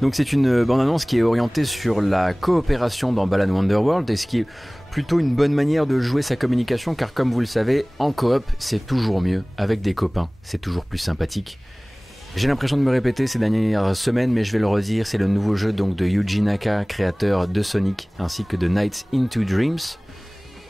Donc c'est une bande-annonce qui est orientée sur la coopération dans Balan Wonderworld et ce qui est plutôt une bonne manière de jouer sa communication car comme vous le savez, en coop c'est toujours mieux avec des copains, c'est toujours plus sympathique. J'ai l'impression de me répéter ces dernières semaines, mais je vais le redire, c'est le nouveau jeu donc de Yuji Naka, créateur de Sonic, ainsi que de Nights into Dreams.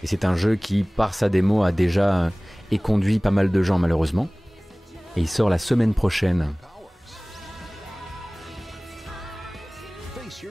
Et c'est un jeu qui, par sa démo, a déjà éconduit pas mal de gens malheureusement. Et il sort la semaine prochaine. Face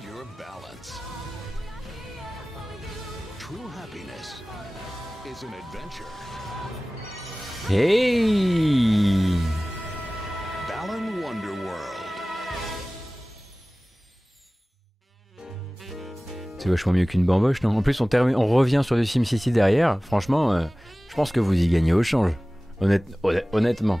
Vachement mieux qu'une bamboche, non? En plus, on, termine- on revient sur du SimCity derrière. Franchement, euh, je pense que vous y gagnez au change. Honnête- honn- honnêtement.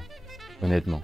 Honnêtement.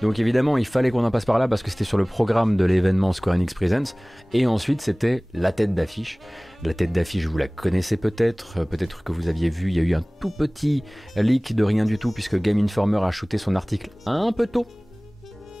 Donc évidemment, il fallait qu'on en passe par là parce que c'était sur le programme de l'événement Square Enix Presents. Et ensuite, c'était la tête d'affiche. La tête d'affiche, vous la connaissez peut-être. euh, Peut-être que vous aviez vu, il y a eu un tout petit leak de rien du tout puisque Game Informer a shooté son article un peu tôt.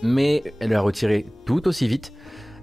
Mais elle a retiré tout aussi vite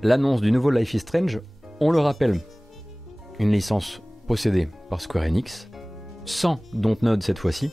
l'annonce du nouveau Life is Strange. On le rappelle, une licence possédée par Square Enix, sans Dontnod cette fois-ci,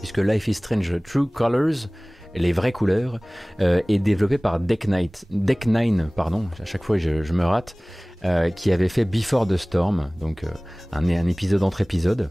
puisque Life is Strange True Colors, les vraies couleurs, euh, est développé par Deck, Knight, Deck Nine, pardon, à chaque fois je, me rate, euh, qui avait fait Before the Storm, donc euh, un, épisode entre épisodes.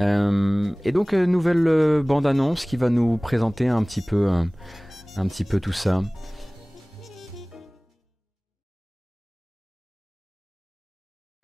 Et donc nouvelle euh, bande-annonce qui va nous présenter un petit peu tout ça.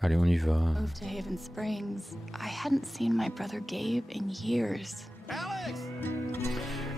Allez, on y va. moved to Haven Springs, I hadn't seen my brother Gabe in years.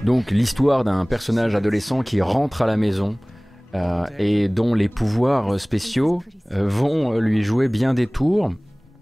Donc l'histoire d'un personnage adolescent qui rentre à la maison euh, et dont les pouvoirs spéciaux euh, vont lui jouer bien des tours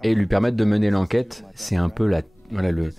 et lui permettre de mener l'enquête. C'est un peu la, voilà, le,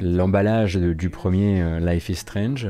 l'emballage de- du premier euh, Life is Strange.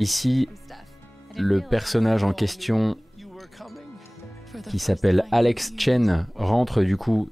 Ici, le personnage en question qui s'appelle Alex Chen rentre du coup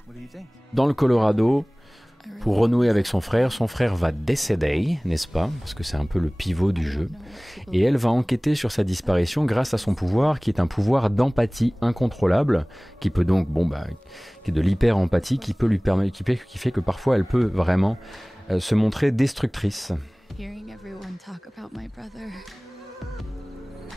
dans le Colorado pour renouer avec son frère. Son frère va décéder, n'est-ce pas? Parce que c'est un peu le pivot du jeu. Et elle va enquêter sur sa disparition grâce à son pouvoir, qui est un pouvoir d'empathie incontrôlable, qui peut donc, bon bah, qui est de l'hyper-empathie, qui peut lui permettre, qui fait, que parfois elle peut vraiment euh, se montrer destructrice.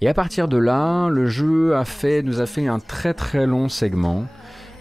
Et à partir de là, le jeu a fait, nous a fait un très très long segment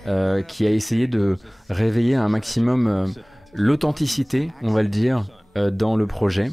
euh, qui a essayé de réveiller un maximum euh, l'authenticité, on va le dire, euh, dans le projet.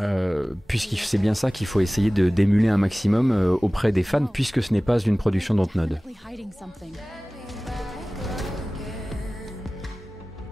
Euh, puisque c'est bien ça qu'il faut essayer de d'émuler un maximum euh, auprès des fans, puisque ce n'est pas une production Dontnod. Probably hiding something.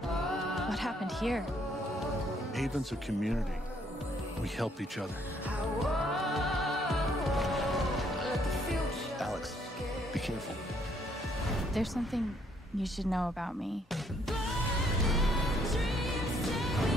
What happened here? Haven's a community. We help each other. Alex, be careful. There's something you should know about me.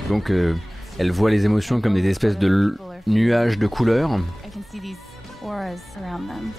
Donc euh, elle voit les émotions comme des espèces de nuages de couleurs. I can see these auras around them.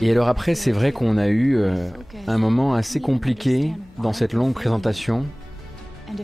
Et alors après, c'est vrai qu'on a eu euh, un moment assez compliqué dans cette longue présentation.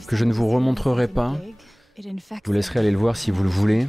que je ne vous remontrerai pas. Vous laisserai aller le voir si vous le voulez.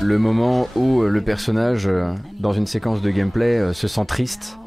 le moment où euh, le personnage, euh, dans une séquence de gameplay, se sent triste,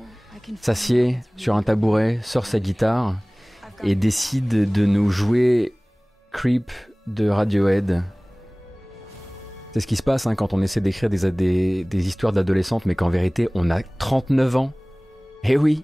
s'assied sur un tabouret, sort sa guitare et décide de nous jouer Creep de Radiohead. C'est ce qui se passe hein, quand on essaie d'écrire des, histoires d'adolescentes, mais qu'en vérité on a 39 ans. Eh oui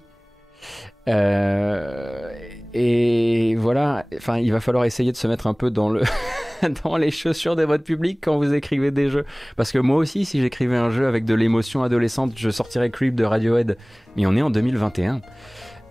Euh, Et voilà, enfin il va falloir essayer de se mettre un peu dans les chaussures de votre public quand vous écrivez des jeux. Parce que moi aussi, si j'écrivais un jeu avec de l'émotion adolescente, je sortirais Creep de Radiohead. Mais on est en 2021.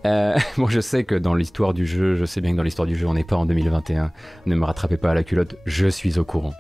Euh, bon, je sais que dans l'histoire du jeu, je sais bien que dans l'histoire du jeu, on n'est pas en 2021. Ne me rattrapez pas à la culotte, je suis au courant.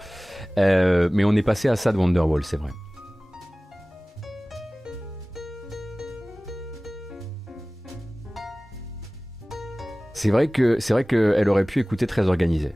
Euh, mais on est passé à ça de Wonderwall, c'est vrai. C'est vrai que c'est vrai qu'elle aurait pu écouter très organisée.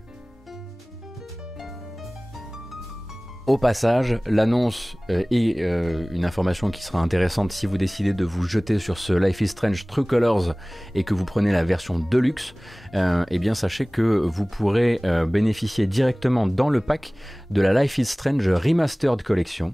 Au passage, l'annonce euh, est euh, une information qui sera intéressante si vous décidez de vous jeter sur ce Life is Strange True Colors et que vous prenez la version Deluxe. Euh, eh bien, sachez que vous pourrez euh, bénéficier directement dans le pack de la Life is Strange Remastered Collection.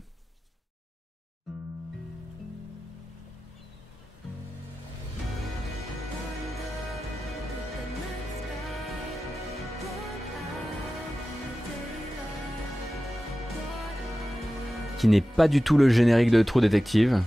Qui n'est pas du tout le générique de True Detective.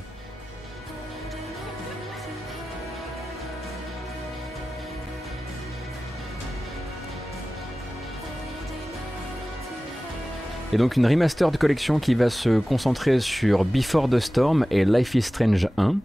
Et donc une remastered collection qui va se concentrer sur Before the Storm et Life is Strange 1.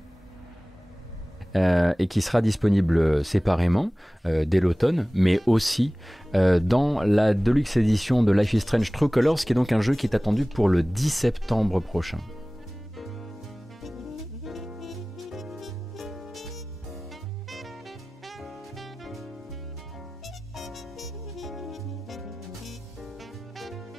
Euh, et qui sera disponible séparément euh, dès l'automne, mais aussi euh, dans la Deluxe édition de Life is Strange True Colors, qui est donc un jeu qui est attendu pour le 10 septembre prochain.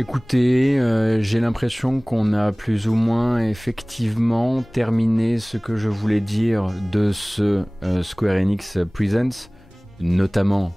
Écoutez, euh, j'ai l'impression qu'on a plus ou moins effectivement terminé ce que je voulais dire de ce euh, Square Enix Presents, notamment,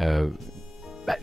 euh, bah,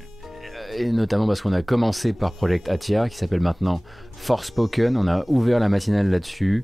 et notamment parce qu'on a commencé par Project Atia, qui s'appelle maintenant Forspoken. On a ouvert la matinale là-dessus,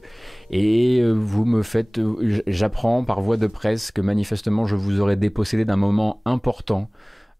et vous me faites, j'apprends par voie de presse que manifestement je vous aurais dépossédé d'un moment important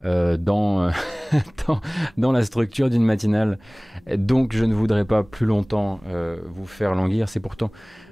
euh, dans, euh, dans, la structure d'une matinale. Donc je ne voudrais pas plus longtemps euh, vous faire languir. C'est pourtant,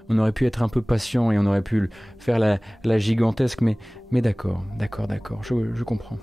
on aurait pu être un peu patient et on aurait pu faire la, gigantesque, mais, d'accord, d'accord, d'accord, je comprends.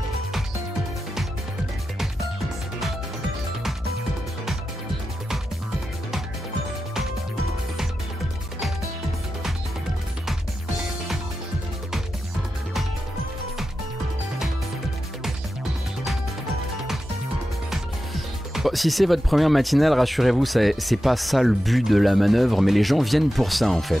Si c'est votre première matinale, rassurez-vous, c'est pas ça le but de la manœuvre, mais les gens viennent pour ça en fait.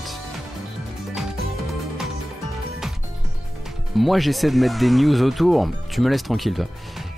Moi j'essaie de mettre des news autour, tu me laisses tranquille toi.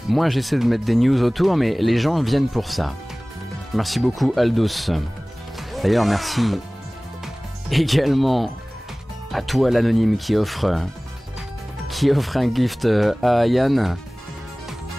Moi j'essaie de mettre des news autour, mais les gens viennent pour ça. Merci beaucoup Aldos. D'ailleurs merci également à toi l'anonyme qui offre qui offre un gift euh, à Yann.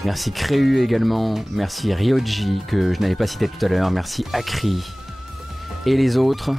Merci Créu également, merci Ryoji que je n'avais pas cité tout à l'heure, merci Akri et les autres.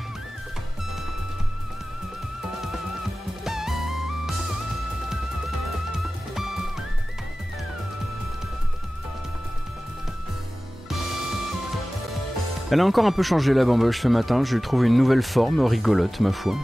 Elle a encore un peu changé la bamboche ce matin, je lui trouve une nouvelle forme rigolote ma foi.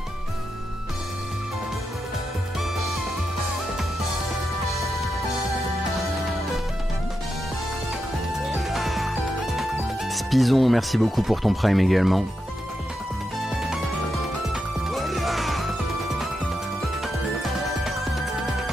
Pison, merci beaucoup pour ton prime également.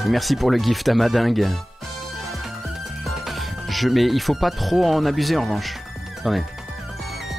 Merci pour le gift à Madingue. Je, mais il faut pas trop en abuser en revanche. Attendez.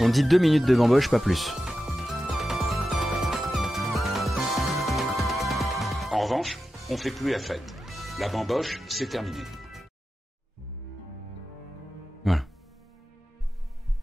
On dit deux minutes de bamboche, pas plus. En revanche, on fait plus la fête. La bamboche, c'est terminé.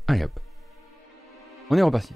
Allez hop. On est reparti.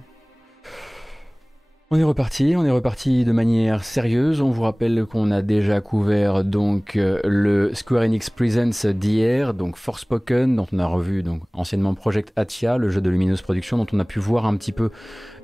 On est reparti, on est reparti de manière sérieuse. On vous rappelle qu'on a déjà couvert donc euh, le Square Enix Presents d'hier, donc Forspoken, dont on a revu donc anciennement Project Atia, le jeu de Luminous Production, dont on a pu voir un petit peu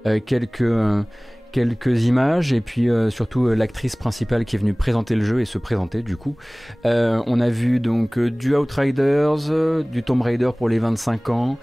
euh, quelques euh, quelques images et puis surtout l'actrice principale qui est venue présenter le jeu et se présenter du coup. on a vu donc du Outriders, du Tomb Raider pour les 25 ans,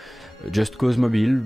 Just Cause Mobile.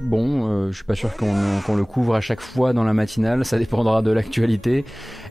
Bon, euh, je suis pas sûr qu'on le couvre à chaque fois dans la matinale, ça dépendra de l'actualité.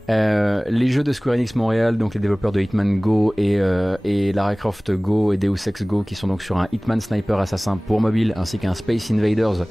Euh, les jeux de Square Enix Montréal, donc les développeurs de Hitman Go et, euh, Lara Croft Go et Deus Ex Go, qui sont donc sur un Hitman Sniper Assassin pour mobile, ainsi qu'un Space Invaders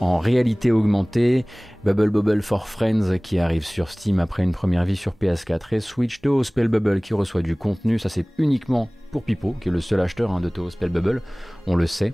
en réalité augmentée, Bubble Bubble for Friends qui arrive sur Steam après une première vie sur PS4 et Switch to Spell Bubble qui reçoit du contenu, ça c'est uniquement pour Pipo, qui est le seul acheteur hein, de Toho Spell Bubble, on le sait.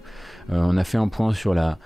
on a fait un point sur la,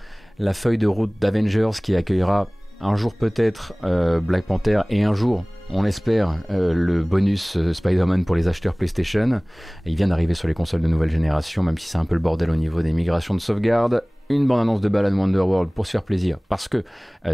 feuille de route d'Avengers qui accueillera un jour peut-être euh, Black Panther et un jour, on espère, euh, le bonus euh, Spider-Man pour les acheteurs PlayStation. il vient d'arriver sur les consoles de nouvelle génération, même si c'est un peu le bordel au niveau des migrations de sauvegarde. Une bande-annonce de Balan Wonderworld pour se faire plaisir, parce que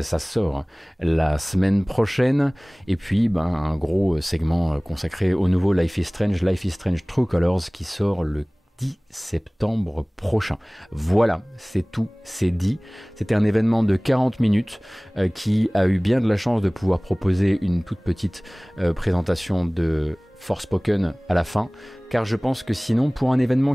ça sort la semaine prochaine. Et puis, ben, un gros segment consacré au nouveau Life is Strange, Life is Strange True Colors, qui sort le 10 septembre prochain. Voilà, c'est tout, c'est dit. C'était un événement de 40 minutes euh, qui a eu bien de la chance de pouvoir proposer une toute petite euh, présentation de Forspoken à la fin, car je pense que sinon, pour un événement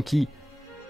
qui,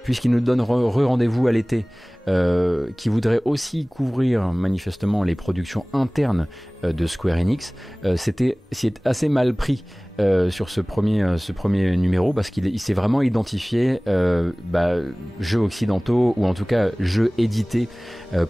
puisqu'il nous donne re-rendez-vous à l'été, euh, qui voudrait aussi couvrir manifestement les productions internes de Square Enix, c'était assez mal pris euh, sur ce premier, euh, numéro parce qu'il s'est vraiment identifié euh, bah, jeux occidentaux ou en tout cas jeux édités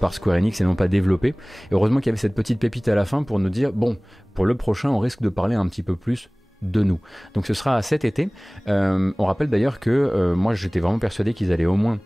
par Square Enix et non pas développés. Heureusement qu'il y avait cette petite pépite à la fin pour nous dire bon, pour le prochain, on risque de parler un petit peu plus de nous. Donc ce sera cet été. on rappelle d'ailleurs que moi j'étais vraiment persuadé qu'ils allaient au moins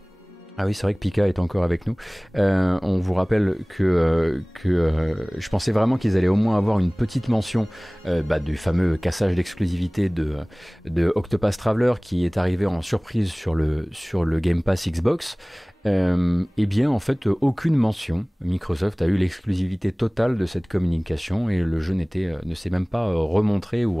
ah oui, c'est vrai que Pika est encore avec nous. Euh, on vous rappelle que, euh, euh, je pensais vraiment qu'ils allaient au moins avoir une petite mention bah, du fameux cassage d'exclusivité de, de Traveler qui est arrivé en surprise sur le Game Pass Xbox. Eh bien, en fait, aucune mention. Microsoft a eu l'exclusivité totale de cette communication et le jeu n'était, ne s'est même pas remontré ou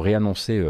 réannoncé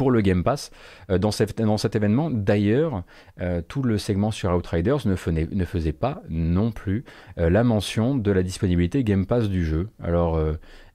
pour le Game Pass euh, dans, cet, événement. D'ailleurs, euh, tout le segment sur Outriders ne, faisait pas non plus euh, la mention de la disponibilité Game Pass du jeu. Alors,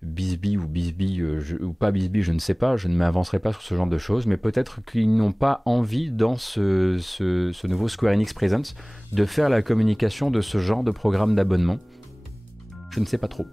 Bisbee ou Bisbee ou pas Bisbee, je ne sais pas, je ne m'avancerai pas sur ce genre de choses, mais peut-être qu'ils n'ont pas envie dans ce, ce, nouveau Square Enix Presents de faire la communication de ce genre de programme d'abonnement. Je ne sais pas trop.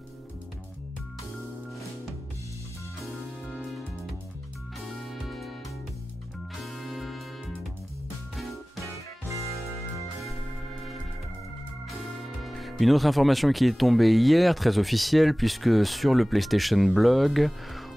Une autre information qui est tombée hier, très officielle, puisque sur le PlayStation Blog,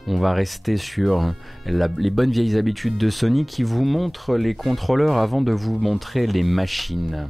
on va rester sur les bonnes vieilles habitudes de Sony qui vous montre les contrôleurs avant de vous montrer les machines.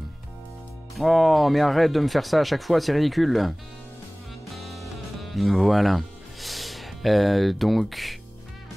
Oh, mais arrête de me faire ça à chaque fois, c'est ridicule. Voilà. Euh, donc,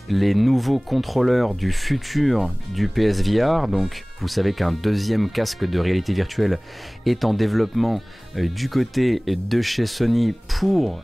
les nouveaux contrôleurs du futur du PSVR. Donc, vous savez qu'un deuxième casque de réalité virtuelle est en développement euh, du côté de chez Sony pour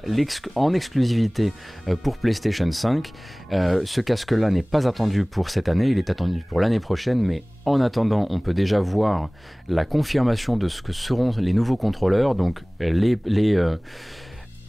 en exclusivité euh, pour PlayStation 5. Euh, ce casque-là n'est pas attendu pour cette année, il est attendu pour l'année prochaine, mais en attendant, on peut déjà voir la confirmation de ce que seront les nouveaux contrôleurs. Donc, les, les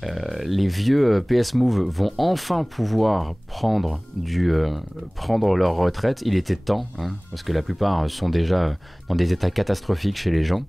euh, les vieux euh, PS Move vont enfin pouvoir prendre, du, euh, prendre leur retraite. Il était temps, hein, parce que la plupart sont déjà dans des états catastrophiques chez les gens.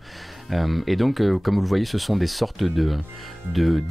et donc, comme vous le voyez, ce sont des sortes de,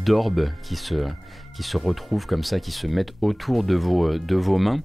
d'orbes qui se, qui se retrouvent comme ça, qui se mettent autour de vos, de vos mains,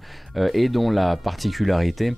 et dont la particularité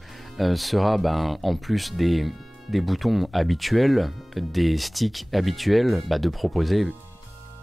sera, ben, en plus des, des boutons habituels, des sticks habituels, bah, de proposer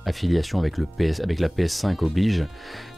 affiliation avec, le PS, avec la PS5 oblige,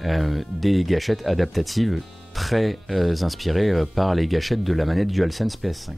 euh, des gâchettes adaptatives très euh, inspirées euh, par les gâchettes de la manette DualSense PS5.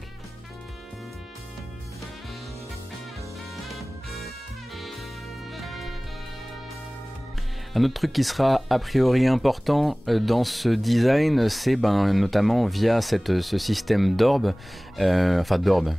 Un autre truc qui sera a priori important dans ce design, c'est ben, notamment via cette, ce système d'orbe, enfin d'orbe,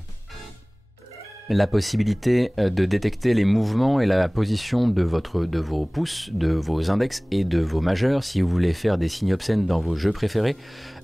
la possibilité euh, de détecter les mouvements et la position de, votre, de vos pouces, de vos index et de vos majeurs si vous voulez faire des signes obscènes dans vos jeux préférés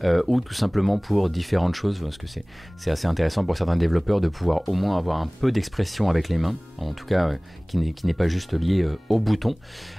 euh, ou tout simplement pour différentes choses parce que c'est, assez intéressant pour certains développeurs de pouvoir au moins avoir un peu d'expression avec les mains, en tout cas euh, qui, n'est, pas juste lié au bouton.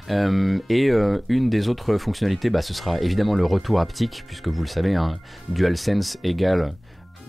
et une des autres fonctionnalités, bah, ce sera évidemment le retour haptique puisque vous le savez, un DualSense égale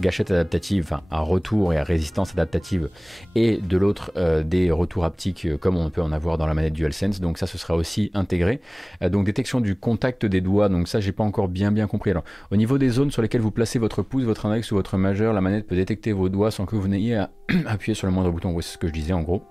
gâchette adaptative, enfin à retour et à résistance adaptative, et de l'autre euh, des retours haptiques euh, comme on peut en avoir dans la manette DualSense. Donc ça, ce sera aussi intégré. Euh, donc détection du contact des doigts. Donc ça, j'ai pas encore bien bien compris. Alors au niveau des zones sur lesquelles vous placez votre pouce, votre index ou votre majeur, la manette peut détecter vos doigts sans que vous n'ayez à appuyer sur le moindre bouton. c'est ce que je disais en gros.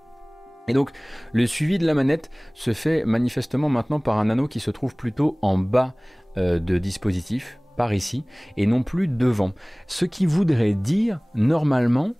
Et donc le suivi de la manette se fait manifestement maintenant par un anneau qui se trouve plutôt en bas de dispositif par ici, et non plus devant. Ce qui voudrait dire, normalement,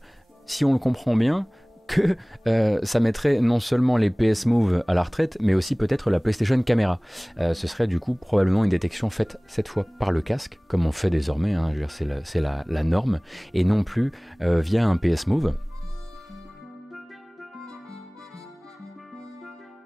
si on le comprend bien, que euh, ça mettrait non seulement les PS Move à la retraite, mais aussi peut-être la PlayStation Camera. Euh, ce serait du coup probablement une détection faite cette fois par le casque, comme on fait désormais, hein, c'est la, norme, et non plus euh, via un PS Move.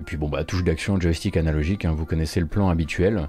Et puis bon, bah, touche d'action, joystick analogique, hein, vous connaissez le plan habituel.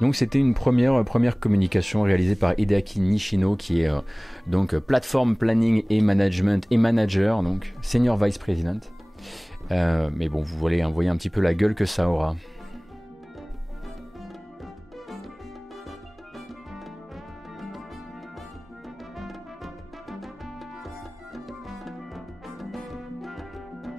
Donc c'était une première, première communication réalisée par Hideaki Nishino qui est euh, donc euh, plateforme planning et management et manager, donc senior vice president. Euh, mais bon, vous voulez envoyer un petit peu la gueule que ça aura.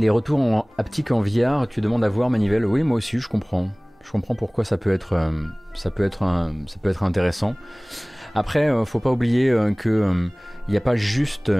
Les retours en haptique en VR, tu demandes à voir Manivelle. Oui, moi aussi, je comprends. Je comprends pourquoi ça peut être, euh, ça peut être, ça peut être intéressant. Après, euh, faut pas oublier euh, que il n'y a pas juste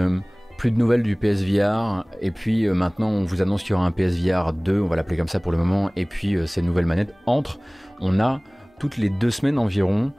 plus de nouvelles du PSVR et puis maintenant on vous annonce qu'il y aura un PSVR 2, on va l'appeler comme ça pour le moment, et puis ces nouvelles manettes entrent. On a toutes les deux semaines environ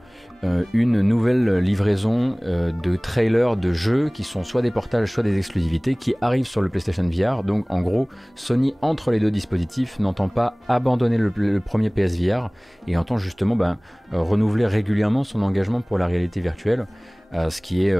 euh, une nouvelle livraison euh, de trailers de jeux qui sont soit des portages, soit des exclusivités qui arrivent sur le PlayStation VR. Donc en gros, Sony entre les deux dispositifs n'entend pas abandonner le, premier PSVR et entend justement ben, euh, renouveler régulièrement son engagement pour la réalité virtuelle, ce qui est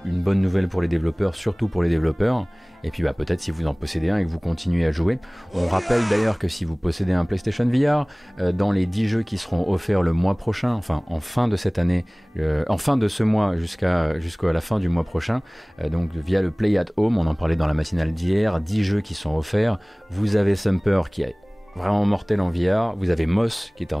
une bonne nouvelle pour les développeurs, surtout pour les développeurs. Et puis bah, peut-être si vous en possédez un et que vous continuez à jouer. On rappelle d'ailleurs que si vous possédez un PlayStation VR, euh, dans les 10 jeux qui seront offerts le mois prochain, enfin en fin de cette année, euh, en fin de ce mois jusqu'à la fin du mois prochain, euh, donc via le Play at Home, on en parlait dans la matinale d'hier, 10 jeux qui sont offerts. Vous avez Sumper qui est vraiment mortel en VR, vous avez Moss qui est un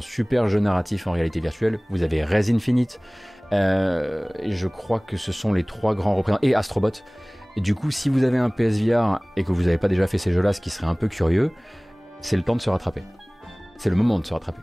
super jeu narratif en réalité virtuelle, vous avez Res Infinite, euh, je crois que ce sont les trois grands représentants. Et Astrobot. Et du coup, si vous avez un PSVR et que vous n'avez pas déjà fait ces jeux-là, ce qui serait un peu curieux, c'est le temps de se rattraper. C'est le moment de se rattraper.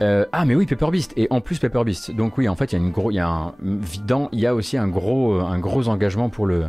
Euh, ah mais oui Paper Beast et en plus Paper Beast donc oui en fait il y a une aussi un gros un gros engagement pour le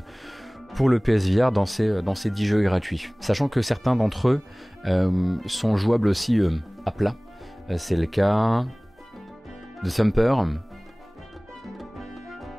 pour le PSVR dans ces dans ces 10 jeux gratuits sachant que certains d'entre eux euh, sont jouables aussi à plat euh, c'est le cas de Sumper.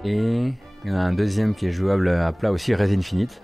Et il y en a un deuxième qui est jouable à plat aussi, Res Infinite.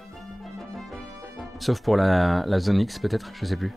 Sauf pour la, zone X peut-être, je sais plus.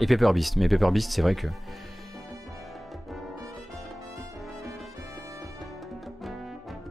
Et Paper Beast, mais Paper Beast c'est vrai que...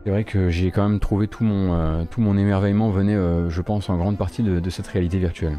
C'est vrai que j'ai quand même trouvé tout mon, euh, tout mon émerveillement venait, euh, je pense, en grande partie de cette réalité virtuelle.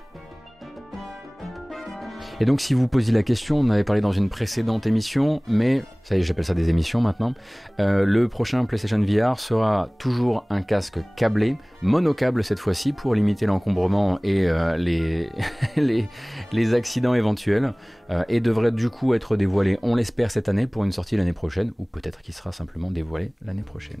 Et donc si vous posiez la question, on avait parlé dans une précédente émission, mais ça y est, j'appelle ça des émissions maintenant. Euh, le prochain PlayStation VR sera toujours un casque câblé, monocable cette fois-ci, pour limiter l'encombrement et euh, les, les, accidents éventuels, euh, et devrait du coup être dévoilé, on l'espère, cette année pour une sortie l'année prochaine, ou peut-être qu'il sera simplement dévoilé l'année prochaine.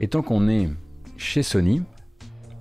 Et tant qu'on est chez Sony,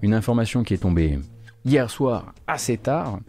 une information qui est tombée hier soir assez tard.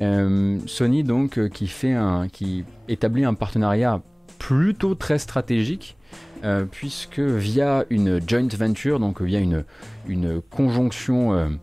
Euh, Sony donc euh, qui fait un, qui établit un partenariat plutôt très stratégique euh, puisque via une joint venture, donc via une, une conjonction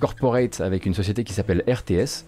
corporate avec une société qui s'appelle RTS,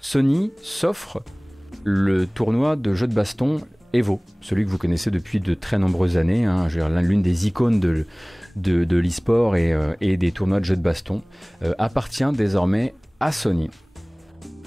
Sony s'offre le tournoi de jeux de baston Evo, celui que vous connaissez depuis de très nombreuses années, hein, l'une des icônes de, de, l'e-sport euh, et, des tournois de jeux de baston, euh, appartient désormais à Sony.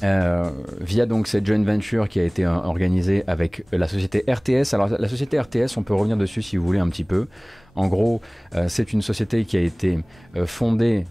Euh, via donc cette joint venture qui a été organisée avec la société RTS. Alors la société RTS, on peut revenir dessus si vous voulez un petit peu. En gros, c'est une société qui a été fondée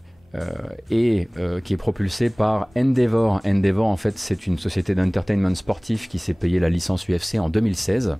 et qui est propulsée par Endeavor. Endeavor, en fait, c'est une société d'entertainment sportif qui s'est payé la licence UFC en 2016.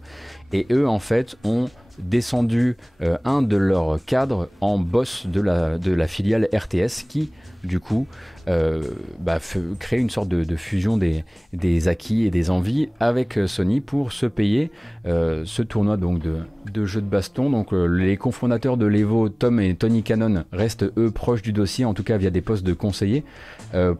Et eux, en fait, ont descendu euh, un de leurs cadres en boss de la, de la filiale RTS qui, du coup, euh, bah, crée une sorte de, fusion des, acquis et des envies avec euh, Sony pour se payer ce tournoi donc de, de jeux de baston. Donc les cofondateurs de l'Evo, Tom et Tony Cannon, restent eux proches du dossier, en tout cas via des postes de conseillers,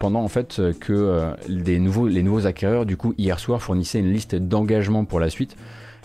pendant en fait que les nouveaux acquéreurs, du coup, hier soir, fournissaient une liste d'engagements pour la suite.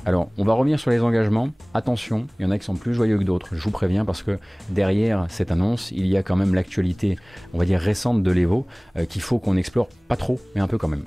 Alors, on va revenir sur les engagements. Attention, il y en a qui sont plus joyeux que d'autres, je vous préviens, parce que derrière cette annonce, il y a quand même l'actualité, on va dire récente de l'Evo, euh, qu'il faut qu'on explore pas trop, mais un peu quand même.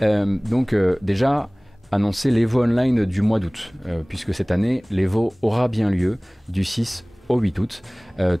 Euh, donc, euh, déjà, annoncer l'Evo Online du mois d'août, puisque cette année, l'Evo aura bien lieu du 6 au 8 août,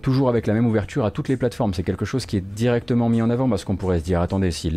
toujours avec la même ouverture à toutes les plateformes. C'est quelque chose qui est directement mis en avant parce qu'on pourrait se dire attendez si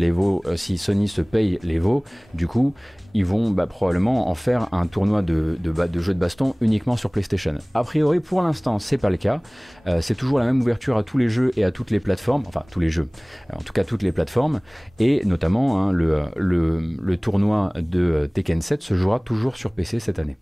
si Sony se paye l'Evo, du coup ils vont bah, probablement en faire un tournoi de, de, de jeux de baston uniquement sur PlayStation. A priori, pour l'instant, c'est pas le cas. Euh, c'est toujours la même ouverture à tous les jeux et à toutes les plateformes, enfin tous les jeux, euh, en tout cas toutes les plateformes, et notamment hein, le, le, le, tournoi de Tekken 7 se jouera toujours sur PC cette année.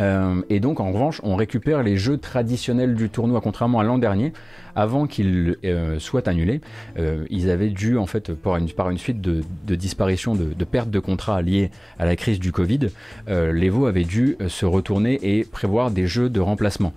Euh, et donc en revanche, on récupère les jeux traditionnels du tournoi, contrairement à l'an dernier, avant qu'il euh, soit annulé. Euh, ils avaient dû, en fait, par une, suite de, disparitions, de, de pertes de contrats liées à la crise du Covid, l'Evo avait dû se retourner et prévoir des jeux de remplacement,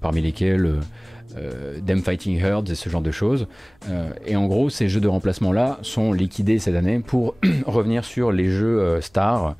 parmi lesquels euh, Fighting Herds et ce genre de choses. Euh, et en gros, ces jeux de remplacement-là sont liquidés cette année pour revenir sur les jeux euh, stars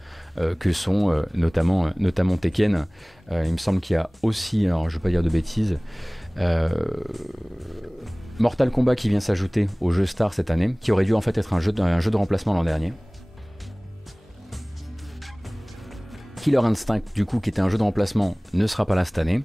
que sont notamment, notamment Tekken. il me semble qu'il y a aussi, alors je ne vais pas dire de bêtises, Mortal Kombat qui vient s'ajouter au jeu star cette année, qui aurait dû en fait être un jeu un jeu de remplacement l'an dernier. Killer Instinct, du coup, qui était un jeu de remplacement, ne sera pas là cette année.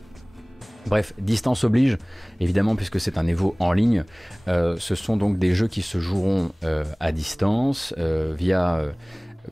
Bref, distance oblige, évidemment, puisque c'est un Evo en ligne. Euh, ce sont donc des jeux qui se joueront euh, à distance euh, via,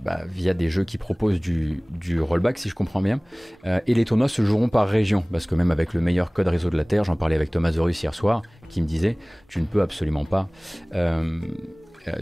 bah, via des jeux qui proposent du, rollback, si je comprends bien. et les tournois se joueront par région, parce que même avec le meilleur code réseau de la Terre, j'en parlais avec Thomas Zorus hier soir, qui me disait tu ne peux absolument pas.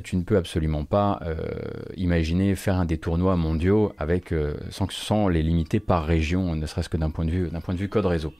tu ne peux absolument pas imaginer faire un des tournois mondiaux avec, sans, les limiter par région, ne serait-ce que d'un point, point de vue code réseau.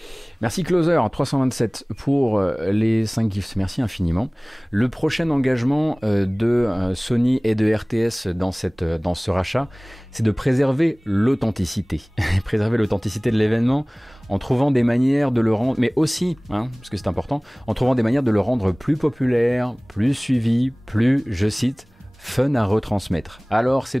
Merci Closer 327 pour euh, les 5 gifts, merci infiniment. Le prochain engagement euh, de euh, Sony et de RTS dans, cette, dans ce rachat, c'est de préserver l'authenticité. préserver l'authenticité de l'événement en trouvant des manières de le rendre, mais aussi, hein, parce que c'est important, en trouvant des manières de le rendre plus populaire, plus suivi, plus, je cite, fun à retransmettre. Alors c'est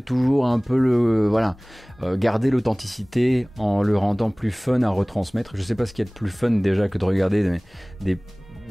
toujours un peu le voilà euh, garder l'authenticité en le rendant plus fun à retransmettre. Je sais pas ce qu'il y a de plus fun déjà que de regarder des,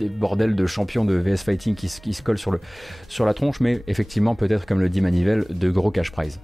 bordels de champions de VS Fighting qui, se collent sur, sur la tronche, mais effectivement peut-être comme le dit Manivelle, de gros cash prize.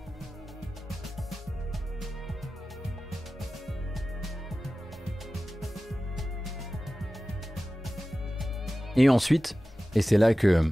Et ensuite, et c'est là que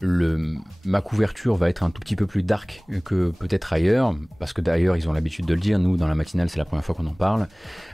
le, ma couverture va être un tout petit peu plus dark que peut-être ailleurs, parce que d'ailleurs ils ont l'habitude de le dire, nous dans la matinale c'est la première fois qu'on en parle,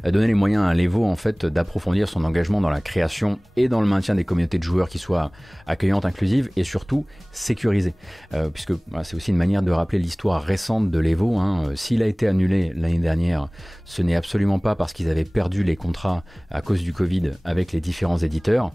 euh, donner les moyens à l'Evo en fait d'approfondir son engagement dans la création et dans le maintien des communautés de joueurs qui soient accueillantes, inclusives et surtout sécurisées. Euh, puisque c'est aussi une manière de rappeler l'histoire récente de l'Evo. Hein. Euh, s'il a été annulé l'année dernière, ce n'est absolument pas parce qu'ils avaient perdu les contrats à cause du Covid avec les différents éditeurs,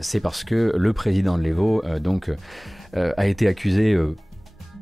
c'est parce que le président de l'Evo donc a été accusé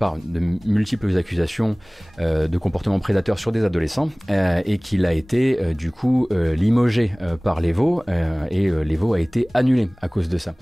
par de multiples accusations de comportement prédateur sur des adolescents et qu'il a été du coup limogé par l'Evo et l'Evo a été annulé à cause de ça.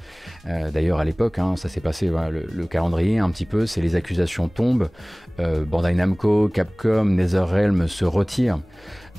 D'ailleurs à l'époque, hein, ça s'est passé le, le, calendrier un petit peu, c'est les accusations tombent, Bandai Namco, Capcom, NetherRealm se retirent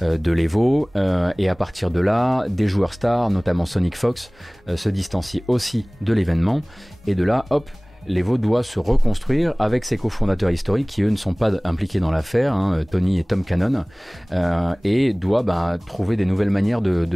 de l'Evo et à partir de là, des joueurs stars, notamment Sonic Fox, se distancient aussi de l'événement et de là, hop, l'Evo doit se reconstruire avec ses cofondateurs historiques qui eux ne sont pas impliqués dans l'affaire, hein, Tony et Tom Cannon, euh, et doit bah, trouver des nouvelles manières de,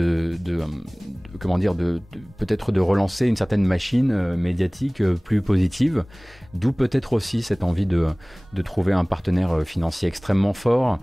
peut-être de relancer une certaine machine euh, médiatique euh, plus positive. D'où peut-être aussi cette envie de, trouver un partenaire financier extrêmement fort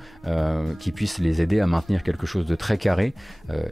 qui puisse les aider à maintenir quelque chose de très carré.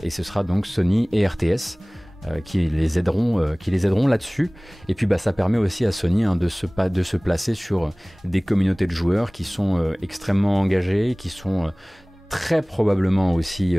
et ce sera donc Sony et RTS. Euh, qui les aideront, euh, qui les aideront là-dessus. Et puis bah, ça permet aussi à Sony hein, de, se, de se placer sur des communautés de joueurs qui sont euh, extrêmement engagés, qui sont très probablement aussi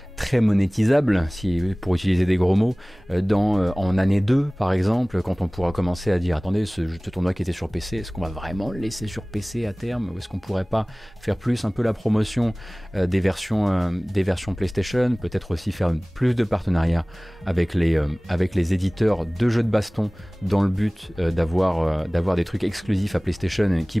très monétisable, si, pour utiliser des gros mots, euh, dans, euh, en année 2 par exemple, quand on pourra commencer à dire attendez, ce, tournoi qui était sur PC, est-ce qu'on va vraiment le laisser sur PC à terme? Ou est-ce qu'on pourrait pas faire plus un peu la promotion euh, des, versions, des versions PlayStation Peut-être aussi faire plus de partenariats avec les, avec les éditeurs de jeux de baston dans le but d'avoir d'avoir des trucs exclusifs à PlayStation qui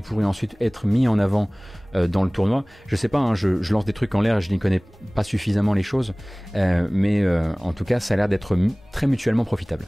pourraient ensuite être mis en avant euh, dans le tournoi. Je sais pas, hein, je, lance des trucs en l'air, je n'y connais pas suffisamment les choses, euh, mais euh, en tout cas, ça a l'air d'être très mutuellement profitable.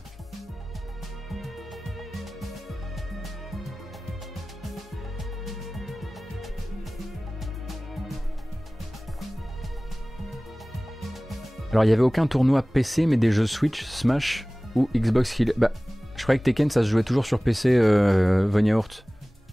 Alors il n'y avait aucun tournoi PC, mais des jeux Switch, Smash ou Xbox Hill. Bah, je croyais que Tekken ça se jouait toujours sur PC, euh,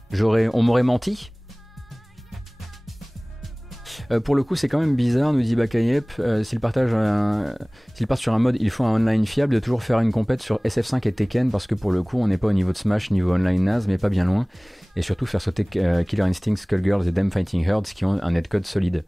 J'aurais, on m'aurait menti euh, pour le coup, c'est quand même bizarre, nous dit Bakayep, euh, s'il partage s'il part sur un mode, il faut un online fiable, de toujours faire une compète sur SF5 et Tekken, parce que pour le coup, on n'est pas au niveau de Smash, niveau online NAS, mais pas bien loin. Et surtout faire sauter euh, Killer Instinct, Skullgirls et Damn Fighting Herds qui ont un netcode solide.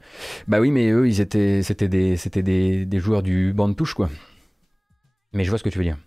Bah oui, mais eux, ils étaient, c'était des, c'était des, joueurs du banc de touche, quoi. Mais je vois ce que tu veux dire.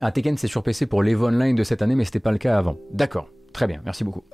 Ah, Tekken, c'est sur PC pour l'Evo Online de cette année, mais c'était pas le cas avant. D'accord, très bien, merci beaucoup.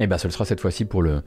Et eh bien, ce sera cette fois-ci pour le.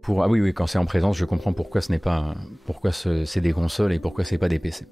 Pour, ah oui, oui, quand c'est en présence, je comprends pourquoi ce n'est pas, pourquoi c'est des consoles et pourquoi c'est pas des PC.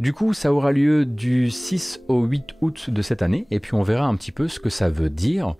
Du coup, ça aura lieu du 6 au 8 août de cette année, et puis on verra un petit peu ce que ça veut dire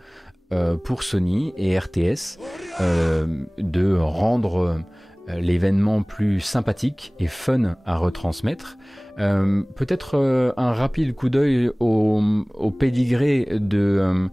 euh, pour Sony et RTS euh, de rendre l'événement plus sympathique et fun à retransmettre. Euh, peut-être euh, un rapide coup d'œil au, au, de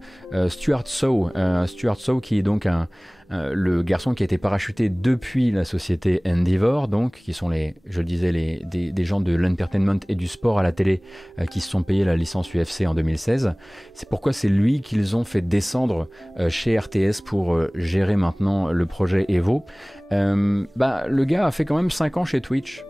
Stuart Sow. Stuart Sow qui est donc un, le garçon qui a été parachuté depuis la société Endeavor, donc qui sont les, je le disais, des, gens de l'entertainment et du sport à la télé qui se sont payés la licence UFC en 2016. C'est pourquoi c'est lui qu'ils ont fait descendre chez RTS pour gérer maintenant le projet Evo. Euh, bah, le gars a fait quand même 5 ans chez Twitch.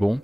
Bon.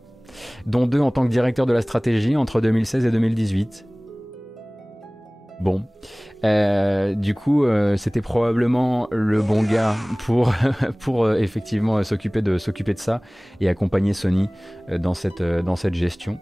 Dont deux en tant que directeur de la stratégie entre 2016 et 2018. Bon. Euh, du coup, euh, c'était probablement le bon gars pour, euh, effectivement s'occuper de, ça et accompagner Sony dans, cette, gestion.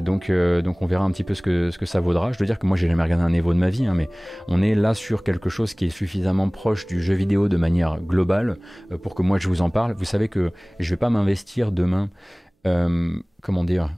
donc, on verra un petit peu ce que, ça vaudra. Je dois dire que moi j'ai jamais regardé un Evo de ma vie, hein, mais on est là sur quelque chose qui est suffisamment proche du jeu vidéo de manière globale pour que moi je vous en parle. Vous savez que je vais pas m'investir demain, comment dire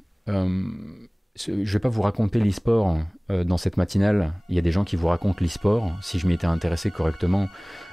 je ne vais pas vous raconter l'e-sport euh, dans cette matinale. Il y a des gens qui vous racontent l'e-sport. Si je m'y étais intéressé correctement,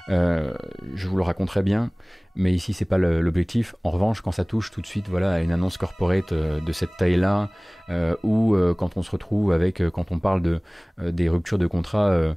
euh, je vous le raconterais bien. Mais ici, c'est pas l'objectif. En revanche, quand ça touche tout de suite voilà, à une annonce corporate euh, de cette taille-là, ou quand on se retrouve avec, quand on parle de, des ruptures de contrat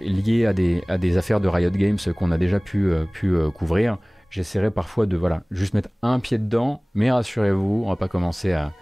liées à des, à des affaires de Riot Games qu'on a déjà pu, pu couvrir, j'essaierai parfois de voilà, juste mettre un pied dedans. Mais rassurez-vous, on va pas commencer à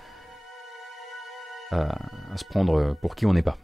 à, se prendre pour qui on n'est pas.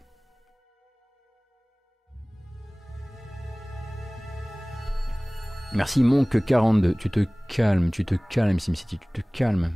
Merci Monk42, tu te calmes, tu te calmes SimCity, tu te calmes.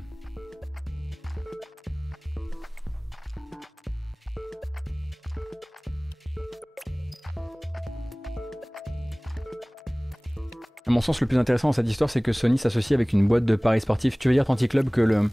À mon sens, le plus intéressant dans cette histoire, c'est que Sony s'associe avec une boîte de paris sportifs. Tu veux dire, Tanti Club, que le,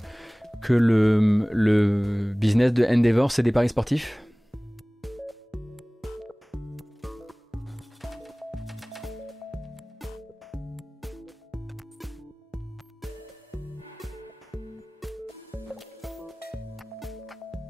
que le, le business de Endeavor, c'est des paris sportifs?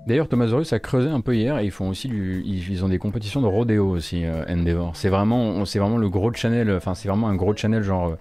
D'ailleurs, Thomasaurus a creusé un peu hier et ils font aussi du, ils, ont des compétitions de rodéo aussi, euh, Endeavor. C'est vraiment, c'est vraiment le gros channel, enfin c'est vraiment un gros channel genre euh,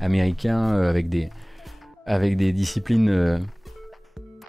américain euh, avec des, avec des disciplines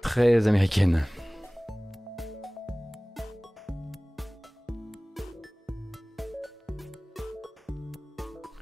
très américaines.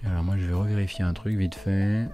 Alors moi je vais revérifier un truc vite fait.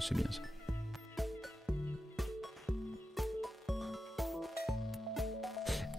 C'est bien ça.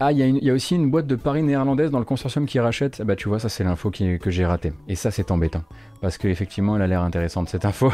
Ah, il y, a aussi une boîte de paris néerlandaise dans le consortium qui rachète. Bah, tu vois, ça, c'est l'info que j'ai ratée. Et ça, c'est embêtant. Parce qu'effectivement, elle a l'air intéressante, cette info.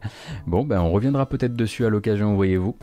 bon, ben, on reviendra peut-être dessus à l'occasion, voyez-vous.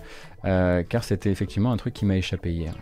Euh, car c'était effectivement un truc qui m'a échappé hier.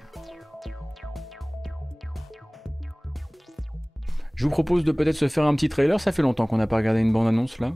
Je vous propose de peut-être se faire un petit trailer. Ça fait longtemps qu'on n'a pas regardé une bande-annonce, là.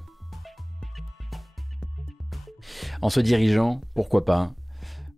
En se dirigeant, pourquoi pas.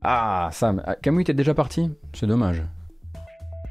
Ah, Sam, ah, Camus, t'es déjà parti C'est dommage.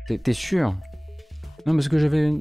T'es sûr Non, parce que j'avais.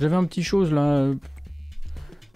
J'avais un petit chose là.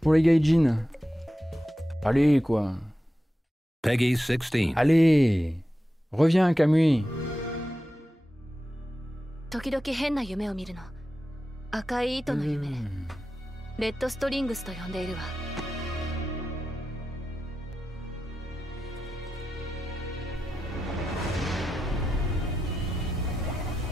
Pour les gaijin. Allez, quoi. Peggy 16. Allez Reviens, Camus 時々変な夢を見るの赤い糸の夢レッドストリングスと呼んでいるわ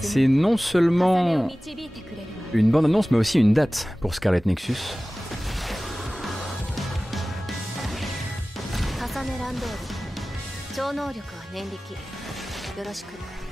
C'est non seulement une bande annonce, mais aussi une date pour Scarlet Nexus.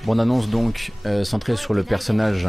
Bande annonce donc euh, centrée sur le personnage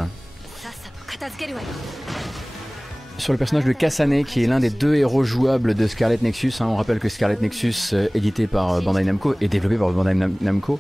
sur le personnage de Kasane, qui est l'un des deux héros jouables de Scarlet Nexus. Hein. On rappelle que Scarlet Nexus, euh, édité par euh, Bandai Namco et développé par Bandai Namco,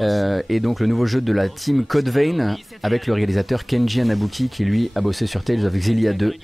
euh, est donc le nouveau jeu de la team Code Vein avec le réalisateur Kenji Anabuki, qui lui a bossé sur Tales of Xillia 2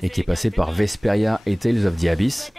et qui est passé par Vesperia et Tales of the Abyss.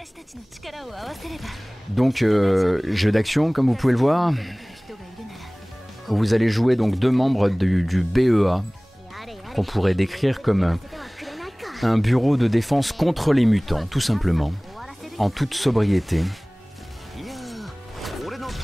Donc, jeu d'action, comme vous pouvez le voir. vous allez jouer donc deux membres du, du BEA, qu'on pourrait décrire comme un bureau de défense contre les mutants, tout simplement, en toute sobriété.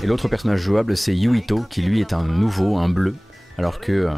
Et l'autre personnage jouable, c'est Yuito, qui lui est un nouveau, un bleu, alors que euh,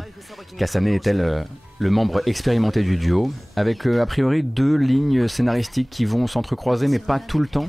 Kasane est euh, le membre expérimenté du duo, avec euh, a priori deux lignes scénaristiques qui vont s'entrecroiser, mais pas tout le temps.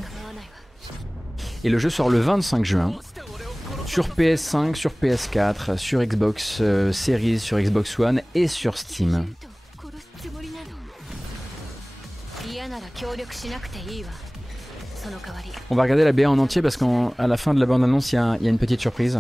Et le jeu sort le 25 juin, sur PS5, sur PS4, sur Xbox Series, sur Xbox One et sur Steam. On va regarder la BA en entier parce qu'à la fin de la bande-annonce, il y, a une petite surprise.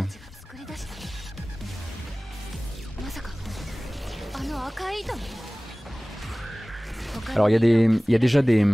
Alors il y, a des, y a déjà des...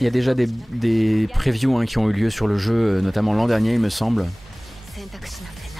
Il y a déjà des, des previews hein, qui ont eu lieu sur le jeu, notamment l'an dernier il me semble.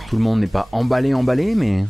Tout le monde n'est pas emballé emballé mais...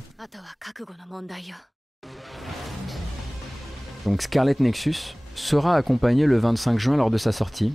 Donc Scarlet Nexus, sera accompagné le 25 juin lors de sa sortie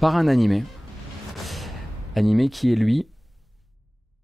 par un animé. Animé qui est lui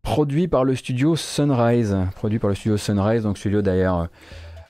produit par le studio Sunrise. Produit par le studio Sunrise, donc studio d'ailleurs euh,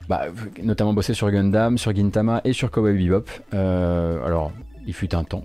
bah, notamment bossé sur Gundam, sur Gintama et sur Cowboy Bebop. Euh, alors il fut un temps.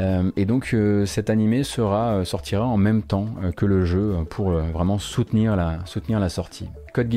Euh, et donc euh, cet animé sera, euh, sortira en même temps que le jeu pour vraiment soutenir la, sortie. Code,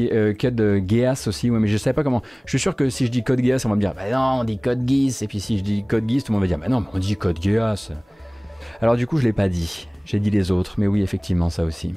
Geass aussi, ouais, mais je savais pas comment. Je suis sûr que si je dis Code Geass, on va me dire, bah non, on dit Code Geass. Et puis si je dis Code Geass, tout le monde va dire, bah non, on dit Code Geass. Alors du coup, je l'ai pas dit. J'ai dit les autres, mais oui, effectivement, ça aussi.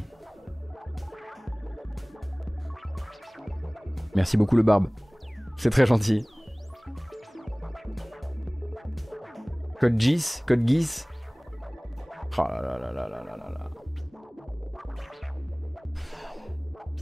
Merci beaucoup le barbe. C'est très gentil. Code GIS Code GIS Oh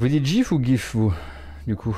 Vous dites GIF ou GIF, vous Du coup?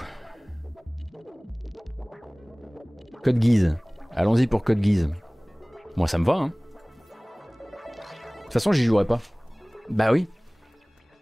Code Guise. Allons-y pour Code Guise. Moi, ça me va, hein. De toute façon, j'y jouerai pas. Bah oui.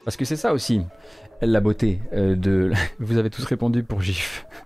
Parce que c'est ça aussi, la beauté euh, de... Vous avez tous répondu pour GIF.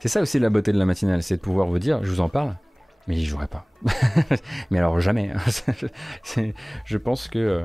C'est ça aussi la beauté de la matinale, c'est de pouvoir vous dire, je vous en parle, mais j'y jouerai pas. mais alors jamais. je pense que euh,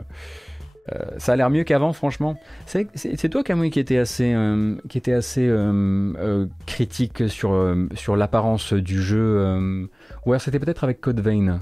euh, ça a l'air mieux qu'avant, franchement. C'est toi, Camouille, qui était assez, euh, critique sur, sur l'apparence du jeu. ou alors c'était peut-être avec Code Vein.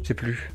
Je sais plus.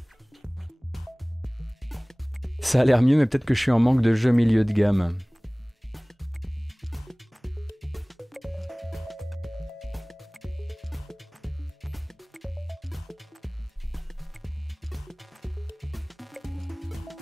Ça a l'air mieux, mais peut-être que je suis en manque de jeux milieu de gamme.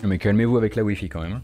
Mais calmez-vous avec la Wi-Fi quand même. Hein.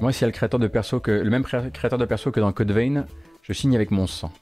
Moi, s'il y a le créateur de perso que le même créateur de perso que dans Code Vein, je signe avec mon sang.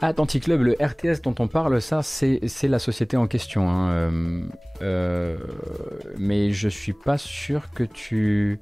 Ah, Club, le RTS dont on parle, ça, c'est la société en question. Hein. Euh, euh, mais je suis pas sûr que tu.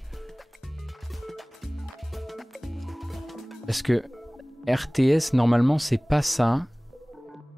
Parce que RTS, normalement, c'est pas ça.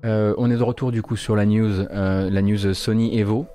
Euh, on est de retour du coup sur la news, la news Sony Evo.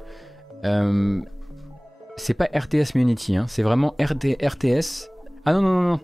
c'est pas RTS Unity, hein. c'est vraiment RTS. Ah non, non, non, non.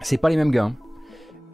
C'est pas les mêmes gars.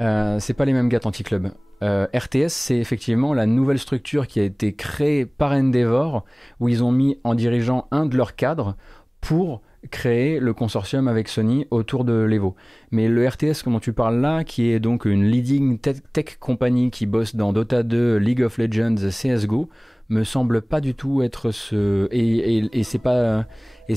Hein. c'est pas les mêmes gars, Club. Euh, RTS, c'est effectivement la nouvelle structure qui a été créée par Endeavor, où ils ont mis en dirigeant un de leurs cadres pour créer le consortium avec Sony autour de l'Evo. Mais le RTS, dont tu parles là, qui est donc une leading tech, company qui bosse dans Dota 2, League of Legends, CSGO, me semble pas du tout être ce. Et, c'est pas. Et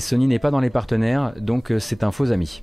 Sony n'est pas dans les partenaires, donc euh, c'est un faux ami.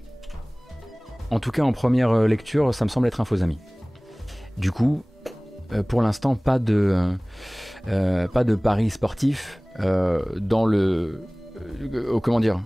En tout cas, en première euh, lecture, ça me semble être un faux ami. Du coup, euh, pour l'instant pas de euh, pas de paris sportif dans le comment dire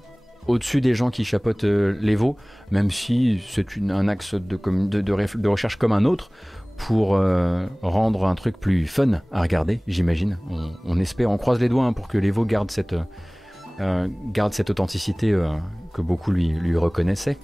au-dessus des gens qui chapotent les veaux, même si c'est un axe de, recherche comme un autre pour rendre un truc plus fun à regarder, j'imagine. On, espère, on croise les doigts hein, pour que les veaux gardent cette, garde cette authenticité que beaucoup lui, reconnaissaient.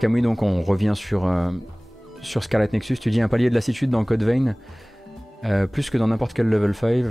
Camouille, donc on revient sur, Scarlet Nexus, tu dis un palier de lassitude dans Code Vein, euh, plus que dans n'importe quel level 5.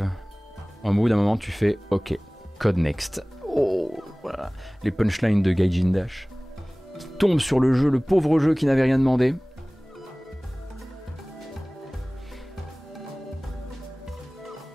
En bout d'un moment, tu fais OK, Code Next. Oh, voilà. Les punchlines de Gaijin Dash. Tombe sur le jeu, le pauvre jeu qui n'avait rien demandé.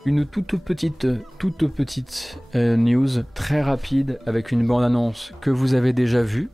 Une toute petite, toute petite euh, news très rapide avec une bande-annonce que vous avez déjà vue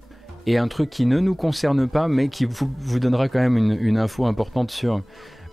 et un truc qui ne nous concerne pas, mais qui vous, vous donnera quand même une, info importante sur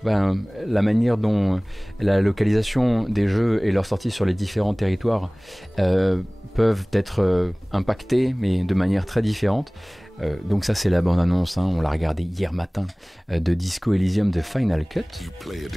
ben, la manière dont la localisation des jeux et leur sortie sur les différents territoires euh, peuvent être euh, impactés, mais de manière très différente. Euh, donc ça c'est la bande-annonce, hein, on l'a regardé hier matin, de Disco Elysium de Final Cut.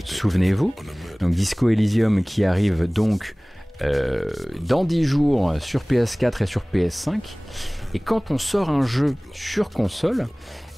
Souvenez-vous. Donc Disco Elysium qui arrive donc dans 10 jours sur PS4 et sur PS5. Et quand on sort un jeu sur console,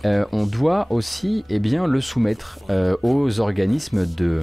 euh, on doit aussi eh bien, le soumettre euh, aux organismes de,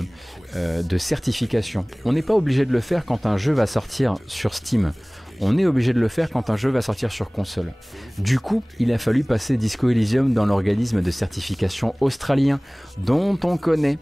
euh, de certification. On n'est pas obligé de le faire quand un jeu va sortir sur Steam. On est obligé de le faire quand un jeu va sortir sur console. Du coup, il a fallu passer Disco Elysium dans l'organisme de certification australien, dont on connaît,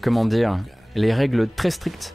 comment dire, les règles très strictes.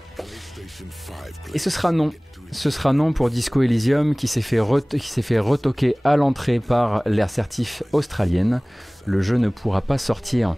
Et ce sera non ce sera non pour Disco Elysium qui s'est fait, retoquer à l'entrée par l'assertif australienne. Le jeu ne pourra pas sortir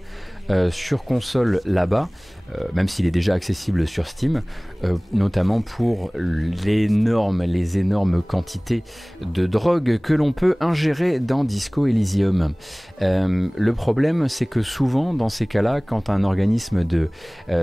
euh, sur console là-bas, euh, même s'il est déjà accessible sur Steam, euh, notamment pour les énormes quantités de drogue que l'on peut ingérer dans Disco Elysium. le problème, c'est que souvent, dans ces cas-là, quand un organisme de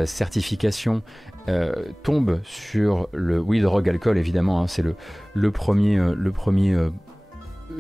certification euh, tombe sur le oui drogue alcool évidemment hein, c'est le, le premier le premier euh,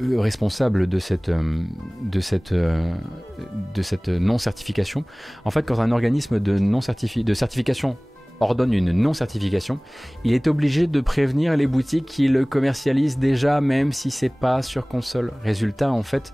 euh, responsable de cette de cette de cette non certification en fait quand un organisme de non de certification ordonne une non certification il est obligé de prévenir les boutiques qui le commercialisent déjà même si c'est pas sur console. Résultat en fait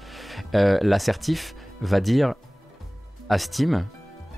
l'assertif va dire à Steam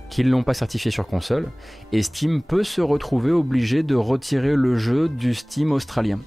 qu'ils l'ont pas certifié sur console, et Steam peut se retrouver obligé de retirer le jeu du Steam australien.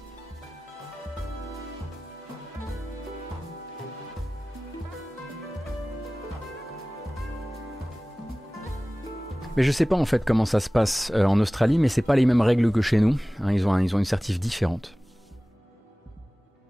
Mais je sais pas en fait comment ça se passe euh, en Australie, mais c'est pas les mêmes règles que chez nous. hein, ils, ont ils ont une certif différente.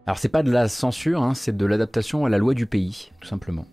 Alors c'est pas de la censure, hein, c'est de l'adaptation à la loi du pays, tout simplement.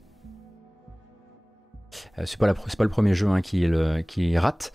Euh, c'est pas, pas le premier jeu hein, qui, rate,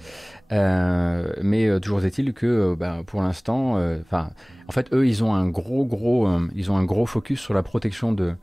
Euh, mais euh, toujours est-il que ben, pour l'instant, en fait, eux, ils ont un gros, gros, ils ont un gros focus sur la protection de,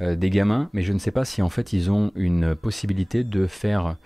des gamins, mais je ne sais pas si en fait ils ont une possibilité de faire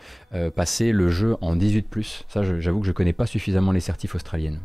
passer le jeu en 18+. Ça, je- j'avoue que je connais pas suffisamment les certifs australiennes.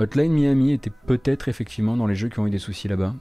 Hotline Miami était peut-être effectivement dans les jeux qui ont eu des soucis là-bas.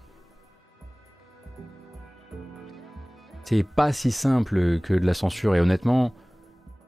C'est pas si simple que de la censure et honnêtement,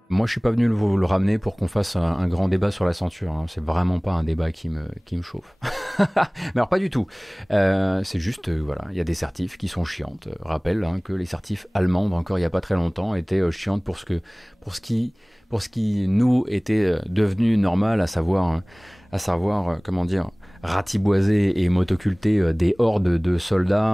moi je suis pas venu vous le ramener pour qu'on fasse un, grand débat sur la censure. hein. C'est vraiment pas un débat qui me, qui me chauffe. Mais alors pas du tout. Euh, c'est juste, euh, voilà, il y a des certifs qui sont chiantes. Euh, rappelle hein, que les certifs allemandes, encore il y a pas très longtemps, étaient euh, chiantes pour ce, que, pour, ce qui, pour ce qui nous était devenu normal, à savoir, hein, à savoir comment dire, ratiboiser et motoculter euh, des hordes de soldats.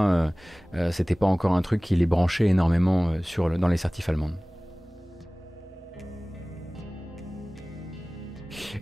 euh, euh, C'était pas encore un truc qui les branchait énormément sur dans les certifs allemandes.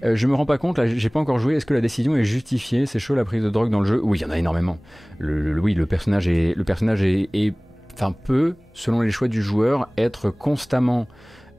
Euh, je me rends pas compte, là, j'ai pas encore joué. Est-ce que la décision est justifiée? C'est chaud la prise de drogue dans le jeu? Oui, il y en a énormément. Oui, le personnage est, le personnage est, peut, selon les choix du joueur, être constamment,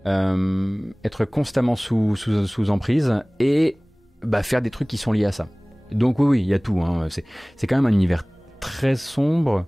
être constamment sous, sous, sous emprise et bah, faire des trucs qui sont liés à ça. Donc oui, oui, il y a tout. hein. C'est, quand même un univers très sombre.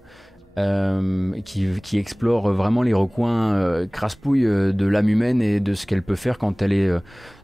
euh, qui, qui explore vraiment les recoins euh, crasse-pouilles euh, de l'âme humaine et de ce qu'elle peut faire quand elle est euh,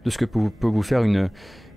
de ce que peut, peut vous faire une,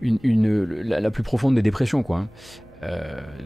une, la, plus profonde des dépressions quoi. hein.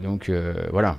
Donc voilà.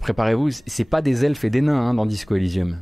Préparez-vous, c'est pas des elfes et des nains hein, dans Disco Elysium.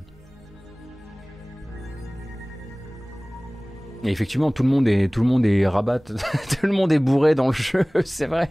Et effectivement, tout le monde est, tout le monde est rabat, tout le monde est bourré dans le jeu, c'est vrai.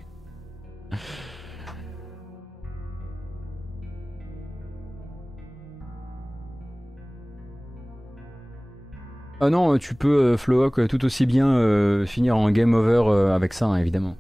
Ah non, tu peux, euh, euh, tout aussi bien euh, finir en game over euh, avec ça, hein, évidemment.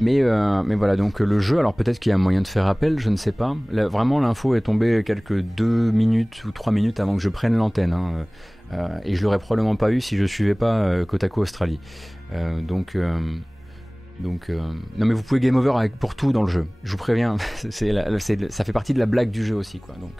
Mais, euh, mais voilà, donc euh, le jeu, alors peut-être qu'il y a un moyen de faire appel, je ne sais pas. Vraiment, l'info est tombée quelques deux minutes ou trois minutes avant que je prenne l'antenne. hein, euh, et je l'aurais probablement pas eu si je suivais pas euh, Kotaku Australie. Donc, donc non mais vous pouvez game over pour tout dans le jeu. Je vous préviens, c'est- ça fait partie de la blague du jeu aussi, quoi. Donc.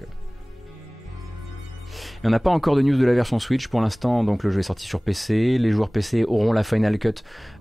Il n'y en a pas encore de news de la version Switch pour l'instant, donc le jeu est sorti sur PC. Les joueurs PC auront la Final Cut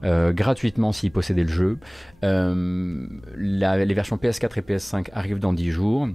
euh, gratuitement s'ils possédaient le jeu. Euh, les versions PS4 et PS5 arrivent dans 10 jours.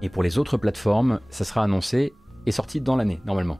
Et pour les autres plateformes, ça sera annoncé et sorti dans l'année, normalement.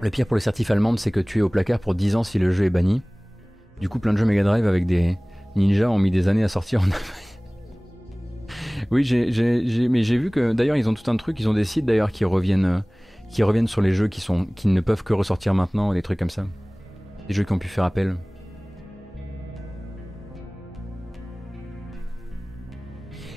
Le pire pour les certifs allemandes, c'est que tu es au placard pour 10 ans si le jeu est banni. Du coup, plein de jeux Mega Drive avec des ninjas ont mis des années à sortir en Oui, j'ai, mais j'ai vu que d'ailleurs ils ont tout un truc, ils ont des sites d'ailleurs qui reviennent, euh, qui reviennent sur les jeux qui ne peuvent que ressortir maintenant, des trucs comme ça, des jeux qui ont pu faire appel.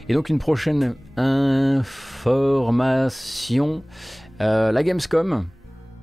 Et donc une prochaine information, Euh, la Gamescom.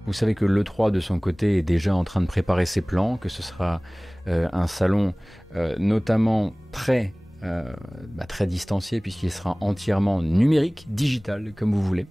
Vous savez que l'E3 de son côté est déjà en train de préparer ses plans, que ce sera un salon euh, notamment très, euh, bah, très distancié puisqu'il sera entièrement numérique, digital, comme vous voulez.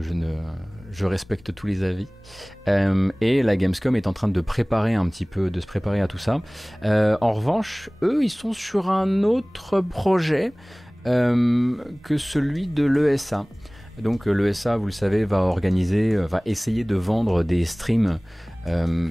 Je, ne, je respecte tous les avis. Euh, et la Gamescom est en train de préparer un petit peu, de se préparer à tout ça. Euh, en revanche, eux, ils sont sur un autre projet euh, que celui de l'ESA. Donc euh, l'ESA, vous le savez, va organiser, euh, va essayer de vendre des streams euh,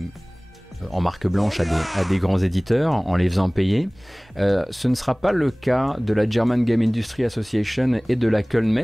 en marque blanche à des, grands éditeurs en les faisant payer. Euh, ce ne sera pas le cas de la German Game Industry Association et de la Köln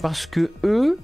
parce que eux,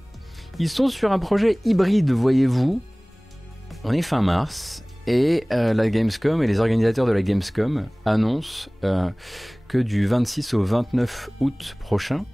ils sont sur un projet hybride, voyez-vous. On est fin mars et euh, la Gamescom et les organisateurs de la Gamescom annoncent euh, que du 26 au 29 août prochain,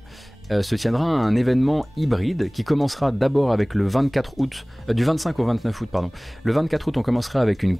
euh, se tiendra un événement hybride qui commencera d'abord avec le 24 août, euh, du 25 au 29 août, pardon. Le 24 août, on commencera avec un,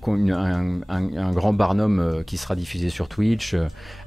grand Barnum euh, qui sera diffusé sur Twitch,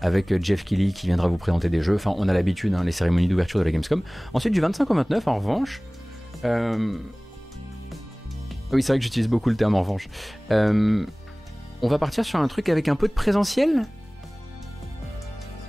avec Jeff Kelly qui viendra vous présenter des jeux. Enfin, on a l'habitude, hein, les cérémonies d'ouverture de la Gamescom. Ensuite, du 25 au 29, en revanche. Oui, c'est vrai que j'utilise beaucoup le terme en revanche. on va partir sur un truc avec un peu de présentiel?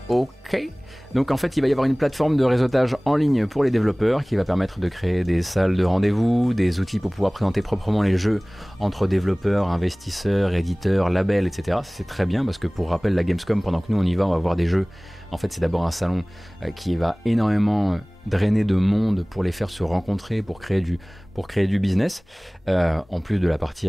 Ok. Donc en fait, il va y avoir une plateforme de réseautage en ligne pour les développeurs qui va permettre de créer des salles de rendez-vous, des outils pour pouvoir présenter proprement les jeux entre développeurs, investisseurs, éditeurs, labels, etc. C'est très bien parce que pour rappel, la Gamescom, pendant que nous on y va, on va voir des jeux. En fait, c'est d'abord un salon euh, qui va énormément euh, drainer de monde pour les faire se rencontrer, pour créer du, business, euh, en plus de la partie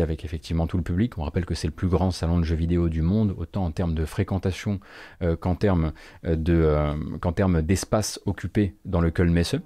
avec effectivement tout le public. On rappelle que c'est le plus grand salon de jeux vidéo du monde, autant en termes de fréquentation euh, qu'en termes euh, de termes d'espace occupé dans le Kölnmesse.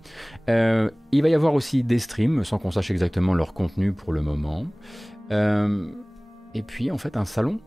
il va y avoir aussi des streams, sans qu'on sache exactement leur contenu pour le moment. et puis en fait un salon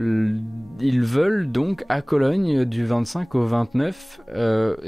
ils veulent donc à Cologne du 25 au 29,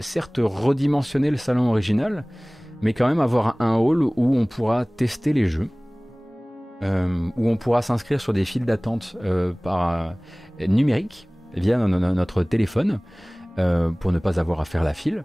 certes redimensionner le salon original, mais quand même avoir un hall où on pourra tester les jeux, euh, où on pourra s'inscrire sur des files d'attente euh, par euh, numérique via notre téléphone pour ne pas avoir à faire la file,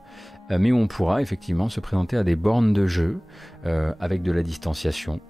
mais où on pourra effectivement se présenter à des bornes de jeu avec de la distanciation.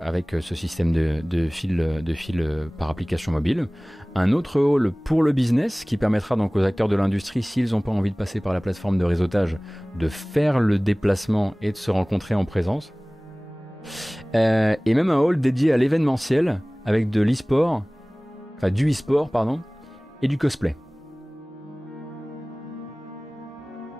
Avec ce système de, de fil, de fil par application mobile, un autre hall pour le business qui permettra donc aux acteurs de l'industrie, s'ils n'ont pas envie de passer par la plateforme de réseautage, de faire le déplacement et de se rencontrer en présence. Euh, et même un hall dédié à l'événementiel avec de l'e-sport, enfin du e-sport, pardon, et du cosplay.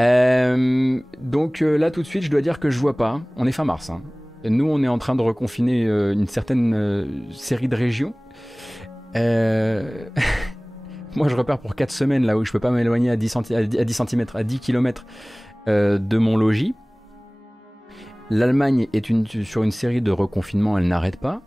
Euh, donc euh, là tout de suite, je dois dire que je vois pas. On est fin mars. Hein. Nous, on est en train de reconfiner une certaine série de régions. Euh, moi, je repars pour 4 semaines là où je peux pas m'éloigner à 10 cm, à 10 km de mon logis. L'Allemagne est sur une série de reconfinements, elle n'arrête pas.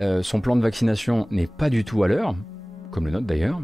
Euh, son plan de vaccination n'est pas du tout à l'heure, comme le nôtre d'ailleurs.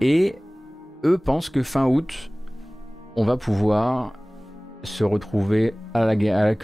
Et eux pensent que fin août, on va pouvoir se retrouver à la, à la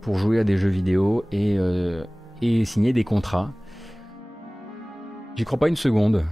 pour jouer à des jeux vidéo et, euh, et signer des contrats J'y crois pas une seconde.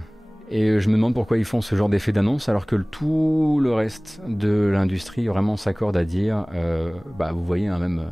Et je me demande pourquoi ils font ce genre d'effet d'annonce alors que tout le reste de l'industrie vraiment s'accorde à dire, euh, bah vous voyez, hein, même euh,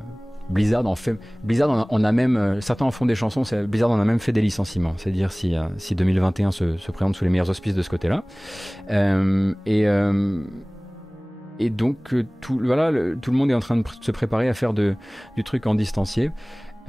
Blizzard en fait, Blizzard on a, même, certains en font des chansons, Blizzard en a même fait des licenciements, c'est-à-dire si, si 2021 se, présente sous les meilleurs auspices de ce côté-là. et et donc tout, voilà, tout le monde est en train de se préparer à faire du truc en distancié.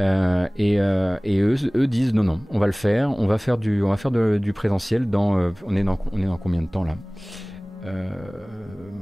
Euh, euh, et, eux, eux, disent non, non, on va le faire, on va faire du, on va faire du présentiel dans, euh, on, est dans, on est dans combien de temps là?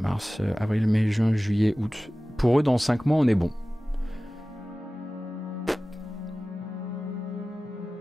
Mars, avril, mai, juin, juillet, août. Pour eux, dans 5 mois, on est bon.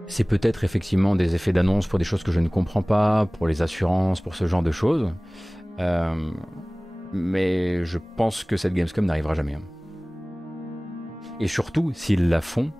C'est peut-être effectivement des effets d'annonce pour des choses que je ne comprends pas, pour les assurances, pour ce genre de choses. Mais je pense que cette Gamescom n'arrivera jamais. Hein. Et surtout, s'ils la font,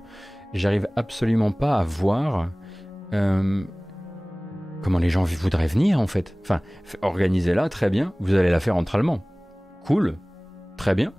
j'arrive absolument pas à voir euh, comment les gens voudraient venir en fait. Enfin, organisez-la, très bien, vous allez la faire entre Allemands. Cool, très bien,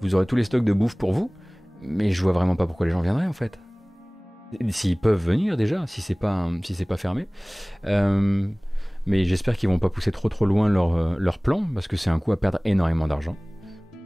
vous aurez tous les stocks de bouffe pour vous, mais je vois vraiment pas pourquoi les gens viendraient en fait. S'ils peuvent venir déjà, si c'est pas, pas fermé. Euh, mais j'espère qu'ils vont pas pousser trop trop loin leur, euh, leur plan, parce que c'est un coup à perdre énormément d'argent.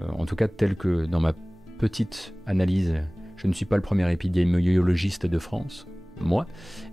en tout cas, tel que dans ma petite analyse je ne suis pas le premier épidémiologiste de France, moi,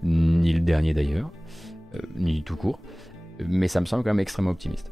ni le dernier d'ailleurs, euh, ni tout court, mais ça me semble quand même extrêmement optimiste.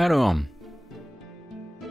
Alors,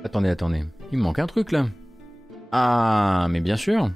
attendez, attendez. Il me manque un truc là. Ah, mais bien sûr.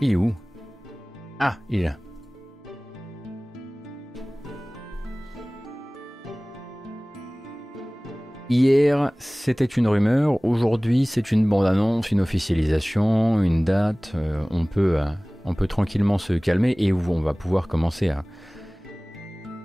Il est où? Ah, il est là. Hier, c'était une rumeur. Aujourd'hui, c'est une bande-annonce, une officialisation, une date. Euh, euh, on peut tranquillement se calmer et on va pouvoir commencer à,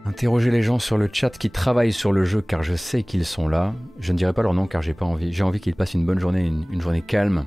Interroger les gens sur le chat qui travaillent sur le jeu car je sais qu'ils sont là. Je ne dirai pas leur nom car j'ai pas envie. J'ai envie qu'ils passent une bonne journée, une, journée calme.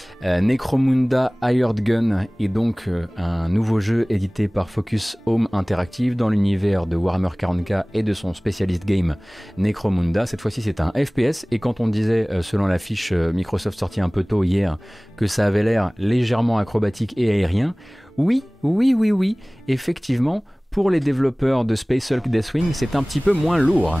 Euh, Necromunda Hired Gun est donc euh, un nouveau jeu édité par Focus Home Interactive dans l'univers de Warhammer 40k et de son spécialiste game Necromunda. Cette fois-ci c'est un FPS et quand on disait euh, selon la fiche Microsoft sortie un peu tôt hier que ça avait l'air légèrement acrobatique et aérien, oui, oui, oui, oui, effectivement pour les développeurs de Space Hulk Deathwing, c'est un petit peu moins lourd.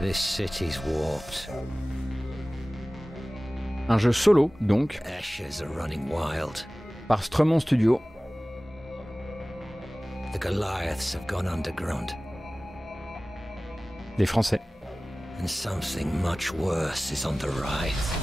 This city's warped. Un jeu solo, donc, Ashes are running wild. par Strumon Studio. The Goliaths have gone underground. Les Français. And something much worse is on the rise.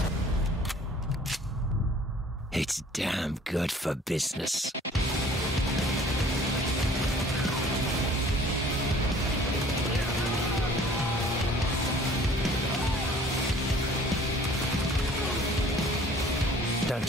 It's damn good for business.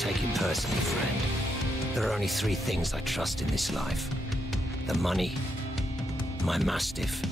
Take it personally, friend. There are only three things I trust in this life. The money, my Mastiff,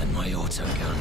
and my autogun.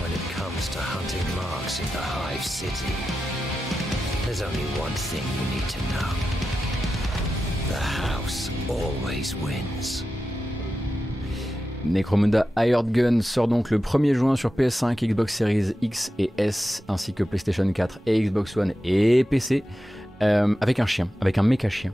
When it comes to hunting marks in the Hive City, there's only one thing you need to know. The house always wins. Necromunda Hired Gun sort donc le 1er juin sur PS5, Xbox Series X et S, ainsi que PlayStation 4 et Xbox One et PC, euh, avec un chien, avec un méca chien.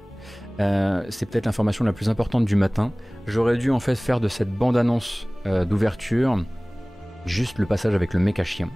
Euh, c'est peut-être l'information la plus importante du matin. J'aurais dû en fait faire de cette bande-annonce euh, d'ouverture juste le passage avec le méca chien.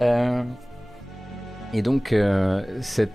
et donc, ce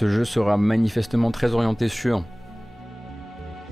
jeu sera manifestement très orienté sur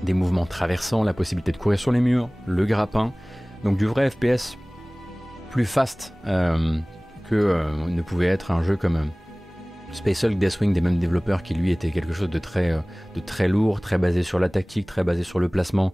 des mouvements traversants, la possibilité de courir sur les murs, le grappin, donc du vrai FPS plus fast euh, que euh, ne pouvait être un jeu comme euh, Space Hulk Deathwing des mêmes développeurs qui lui était quelque chose de très, lourd, très basé sur la tactique, très basé sur le placement,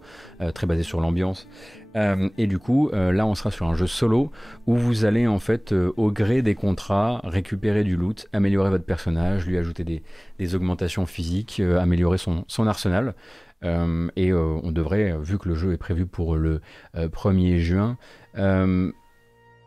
très basé sur l'ambiance. et du coup, là, on sera sur un jeu solo où vous allez en fait, au gré des contrats, récupérer du loot, améliorer votre personnage, lui ajouter des, augmentations physiques, améliorer son arsenal. Euh, et euh, on devrait, vu que le jeu est prévu pour le 1er euh, juin,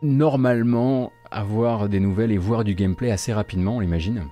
normalement avoir des nouvelles et voir du gameplay assez rapidement, on l'imagine.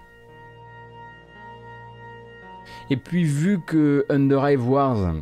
Et puis vu que Underhive Wars,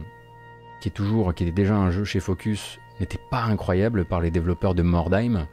qui est toujours, qui était déjà un jeu chez Focus, n'était pas incroyable par les développeurs de Mordheim,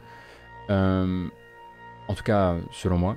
en tout cas selon moi,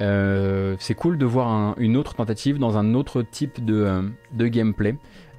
euh, c'est cool de voir une autre tentative dans un autre type de, euh, gameplay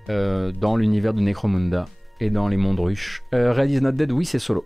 euh, dans l'univers de Necromunda et dans les mondes ruches. Red is Not Dead, oui, c'est solo.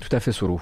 Tout à fait solo.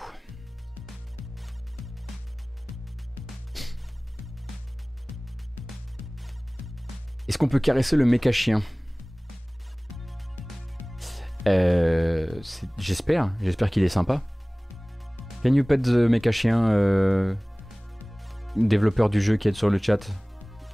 Est-ce qu'on peut caresser le méca chien? J'espère, j'espère qu'il est sympa. Can you pet the mecha chien euh, développeur du jeu qui est sur le chat?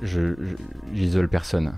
Je j'isole personne.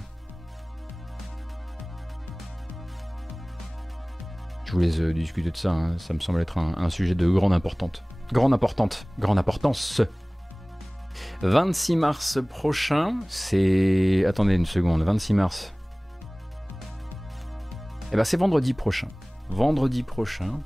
Je voulais euh, discuter de ça, hein. ça me semble être un, sujet de grande importance. Grande importante, grande importance. 26 mars prochain, c'est... Attendez une seconde, 26 mars. Eh ben c'est vendredi prochain. Vendredi prochain,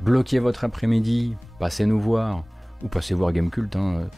bloquez votre après-midi, passez nous voir, ou passez voir Gamecult, hein,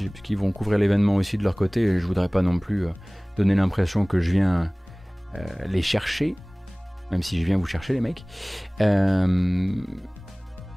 euh, qui vont couvrir l'événement aussi de leur côté, et je voudrais pas non plus euh, donner l'impression que je viens euh, les chercher, même si je viens vous chercher les mecs.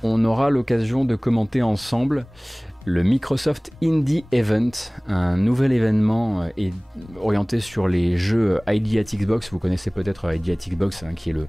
on aura l'occasion de commenter ensemble le Microsoft Indie Event, un nouvel événement orienté sur les jeux ID at Xbox. Vous connaissez peut-être ID at Xbox, hein, qui est le,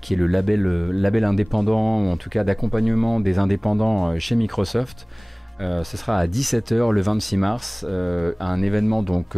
qui est le label, euh, label indépendant, en tout cas d'accompagnement des indépendants euh, chez Microsoft. ce sera à 17h le 26 mars, un événement donc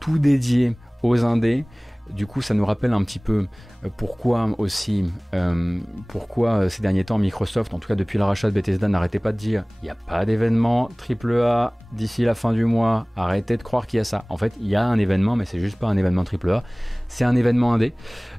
tout dédié aux indés. du coup, ça nous rappelle un petit peu euh, pourquoi aussi, euh, pourquoi euh, ces derniers temps Microsoft, en tout cas depuis le rachat de Bethesda, n'arrêtait pas de dire il n'y a pas d'événement AAA d'ici la fin du mois, arrêtez de croire qu'il y a ça. En fait, il y a un événement, mais c'est juste pas un événement AAA, c'est un événement indé.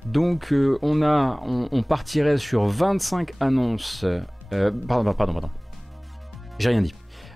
Donc, on, a, on, partirait sur 25 annonces. pardon, pardon, pardon. J'ai rien dit.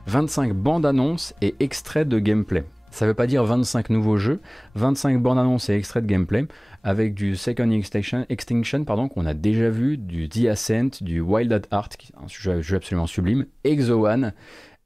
25 bandes annonces et extraits de gameplay. Ça ne veut pas dire 25 nouveaux jeux, 25 bandes annonces et extraits de gameplay avec du Second Extinction, Extinction pardon, qu'on a déjà vu, du The Ascent, du Wild at Heart, qui est un jeu, absolument sublime, Exo One,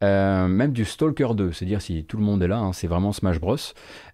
euh, même du Stalker 2, c'est dire si tout le monde est là, hein, c'est vraiment Smash Bros.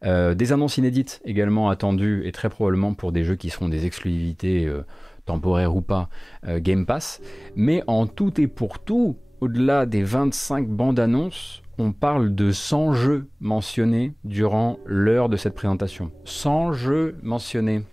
Euh, des annonces inédites également attendues et très probablement pour des jeux qui seront des exclusivités euh, temporaires ou pas, Game Pass. Mais en tout et pour tout, au-delà des 25 bandes annonces, on parle de 100 jeux mentionnés durant l'heure de cette présentation. 100 jeux mentionnés.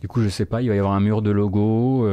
Du coup, je sais pas, il va y avoir un mur de logo.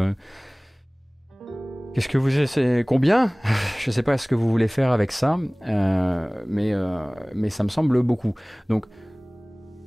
Euh. Qu'est-ce que vous Combien? Je sais pas ce que vous voulez faire avec ça, euh, mais, euh, mais ça me semble beaucoup. Donc,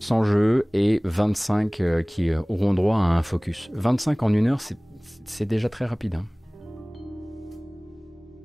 100 jeux et 25 qui auront droit à un focus. 25 en une heure, c'est déjà très rapide. Hein.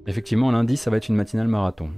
Effectivement, lundi, ça va être une matinale marathon.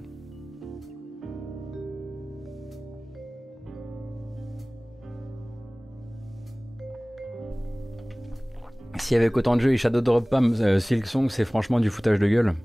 Si avec autant de jeux et Shadow Drop pas euh, Silk Song, c'est franchement du foutage de gueule.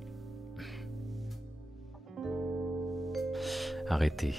Arrêtez.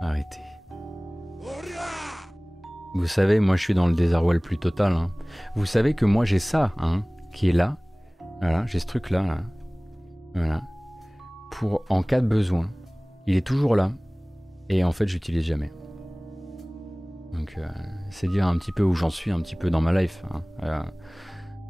Arrêtez. Vous savez, moi je suis dans le désarroi le plus total. Hein. Vous savez que moi j'ai ça, hein, qui est là. Voilà, j'ai ce truc là, là. Voilà. Pour en cas de besoin. Il est toujours là. Et en fait, j'utilise jamais. Donc, euh, c'est dire un petit peu où j'en suis, un petit peu dans ma life, hein, euh,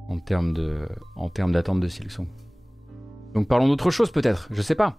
en termes de, en termes d'attente de Silson. Donc, parlons d'autre chose peut-être. Je sais pas.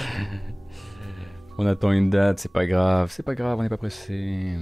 on attend une date, c'est pas grave, c'est pas grave, on n'est pas pressé.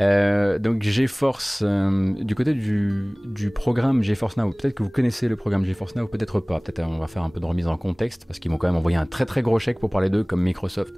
Euh, donc GeForce, euh, du côté du, programme GeForce Now, peut-être que vous connaissez le programme GeForce Now, peut-être pas. Peut-être on va faire un peu de remise en contexte, parce qu'ils m'ont quand même envoyé un très très gros chèque pour parler d'eux, comme Microsoft.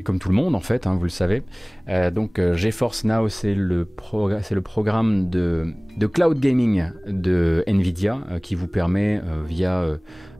Et comme tout le monde en fait, hein, vous le savez. Euh, donc GeForce Now, c'est le, programme de, cloud gaming de Nvidia qui vous permet via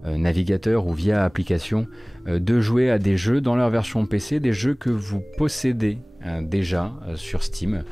navigateur ou via application de jouer à des jeux dans leur version PC, des jeux que vous possédez euh, déjà euh, sur Steam.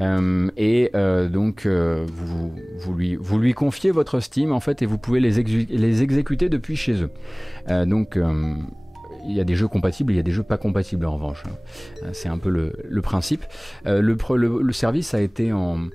Euh, et donc vous, vous, lui, vous lui confiez votre Steam en fait et vous pouvez les, les exécuter depuis chez eux. donc il y a des jeux compatibles, il y a des jeux pas compatibles en revanche. Hein. C'est un peu le, le principe. Le, le, service a été en,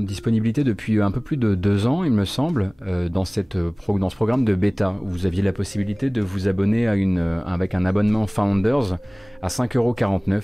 disponibilité depuis un peu plus de deux ans, il me semble, dans, cette, dans ce programme de bêta où vous aviez la possibilité de vous abonner une, avec un abonnement Founders à 5,49€.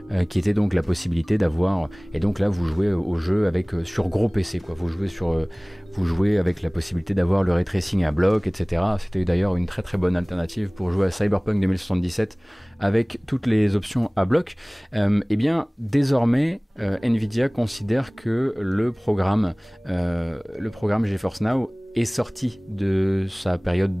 Euh, qui était donc la possibilité d'avoir et donc là vous jouez au jeu avec euh, sur gros PC quoi. Vous jouez sur euh, vous jouez avec la possibilité d'avoir le ray à bloc etc c'était d'ailleurs une très très bonne alternative pour jouer à Cyberpunk 2077 avec toutes les options à bloc. Eh bien désormais Nvidia considère que le programme le programme GeForce Now est sorti de sa période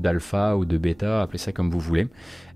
d'alpha ou de bêta, appelez ça comme vous voulez.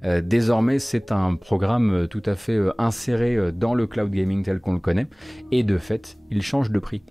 Euh, désormais, c'est un programme euh, tout à fait euh, inséré dans le cloud gaming tel qu'on le connaît, et de fait, il change de prix.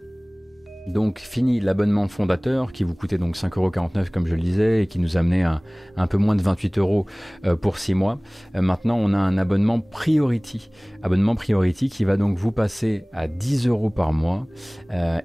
Donc fini l'abonnement fondateur qui vous coûtait donc 5,49€ comme je le disais et qui nous amenait à un peu moins de 28 euros pour 6 mois. maintenant on a un abonnement Priority. Abonnement Priority qui va donc vous passer à 10 euros par mois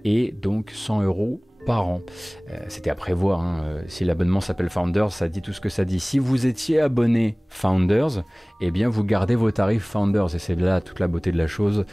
et donc 100 euros par an. Euh, c'était à prévoir. Hein. Euh, si l'abonnement s'appelle Founders, ça dit tout ce que ça dit. Si vous étiez abonné Founders, eh bien vous gardez vos tarifs Founders et c'est là toute la beauté de la chose,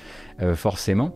euh, forcément,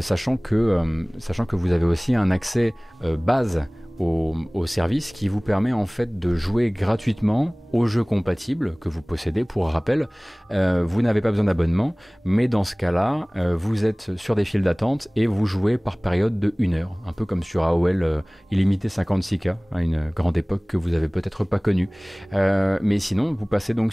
sachant que sachant que vous avez aussi un accès base au, service qui vous permet en fait de jouer gratuitement aux jeux compatibles que vous possédez. Pour rappel, euh, vous n'avez pas besoin d'abonnement, mais dans ce cas-là, euh, vous êtes sur des files d'attente et vous jouez par période de 1 heure, un peu comme sur AOL euh, illimité 56K, à une grande époque que vous avez peut-être pas connue. mais sinon, vous passez donc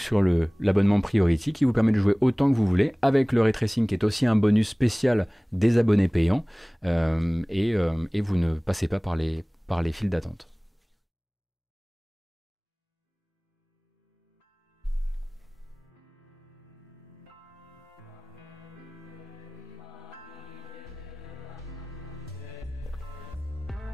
sur l'abonnement Priority qui vous permet de jouer autant que vous voulez, avec le ray tracing qui est aussi un bonus spécial des abonnés payants, et, et vous ne passez pas par les par les files d'attente.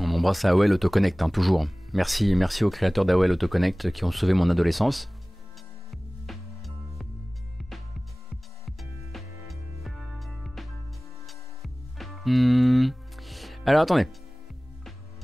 On embrasse à AOL Autoconnect, hein, toujours. Merci, merci aux créateurs d'AOL Autoconnect qui ont sauvé mon adolescence. Hmm. Alors attendez.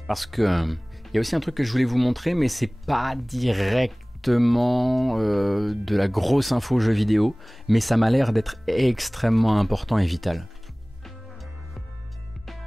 Parce que il y a aussi un truc que je voulais vous montrer, mais c'est pas directement euh, de la grosse info jeu vidéo, mais ça m'a l'air d'être extrêmement important et vital.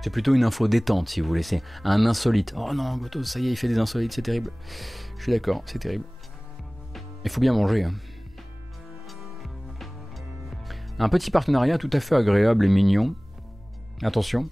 C'est plutôt une info détente, si vous voulez. C'est un insolite. Oh non, Goto, ça y est, il fait des insolites, c'est terrible. Je suis d'accord, c'est terrible. Il faut bien manger. hein. Un petit partenariat tout à fait agréable et mignon. Attention.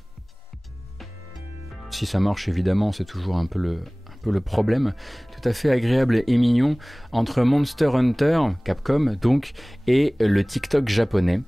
Si ça marche, évidemment, c'est toujours un peu le, problème. Tout à fait agréable et mignon entre Monster Hunter, Capcom, donc, et le TikTok japonais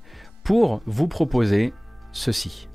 pour vous proposer ceci.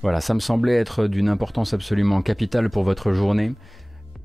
Voilà, ça me semblait être d'une importance absolument capitale pour votre journée.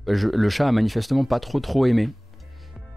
Le chat a manifestement pas trop trop aimé.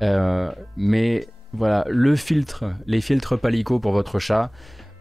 Euh, mais voilà, le filtre, les filtres Palico pour votre chat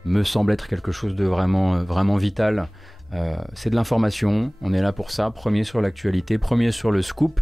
me semble être quelque chose de vraiment, euh, vraiment vital. Euh, c'est de l'information, on est là pour ça. Premier sur l'actualité, premier sur le scoop.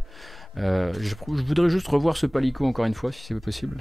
Euh, je, je voudrais juste revoir ce Palico encore une fois, si c'est possible.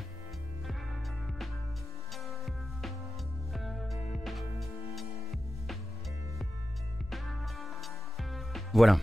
Voilà.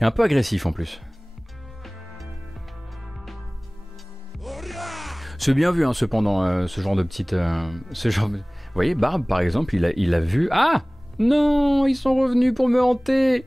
Et un peu agressif en plus. C'est bien vu, hein, cependant, euh, ce genre de petite. euh, ce genre de- Vous voyez, Barbe, par exemple, il a, il a vu. Ah Non Ils sont revenus pour me hanter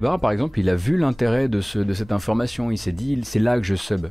Barbe, par exemple, il a vu l'intérêt de, de cette information. Il s'est dit, c'est là que je sub.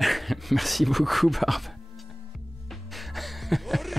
Merci beaucoup, Barbe.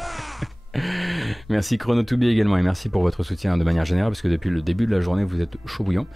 Merci Chrono2B également et merci pour votre soutien de manière générale parce que depuis le début de la journée vous êtes chaud bouillant.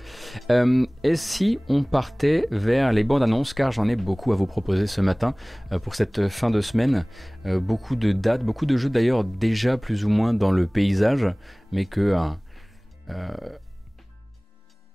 Euh, et si on partait vers les bandes annonces car j'en ai beaucoup à vous proposer ce matin euh, pour cette fin de semaine. Euh, beaucoup de dates, beaucoup de jeux d'ailleurs déjà plus ou moins dans le paysage mais que,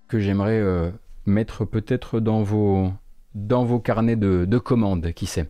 que j'aimerais mettre peut-être dans vos, dans vos carnets de commandes, qui sait.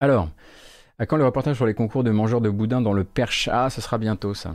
Alors, à quand le reportage sur les concours de mangeurs de boudin dans le Perche? Ah, ce sera bientôt ça.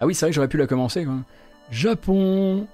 Ah oui, c'est vrai que j'aurais pu la commencer. Japon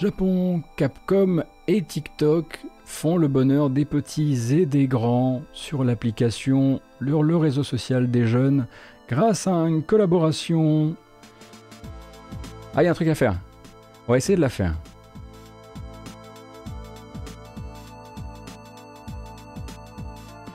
Japon, Capcom et TikTok font le bonheur des petits et des grands sur l'application, le réseau social des jeunes, grâce à une collaboration. Ah, il y a un truc à faire. On va essayer de la faire.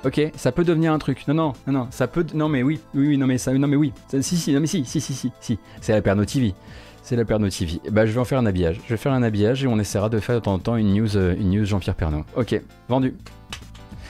Ok, ça peut devenir un truc. Non, non, non, non, ça peut. Non, mais oui, oui, oui, non, mais ça, non, mais oui. Si, si, non, mais si, si, si, si, si. C'est la Perno TV. C'est la Perno TV. Bah, je vais en faire un habillage. Je vais faire un habillage et on essaiera de faire de temps en temps une news, euh, une news Jean-Pierre Pernaut. Ok, vendu.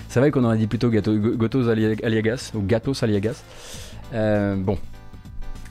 C'est vrai qu'on aurait dit plutôt gâteau, Gotos Ali- Aliagas ou Gatos Aliagas. Euh, bon.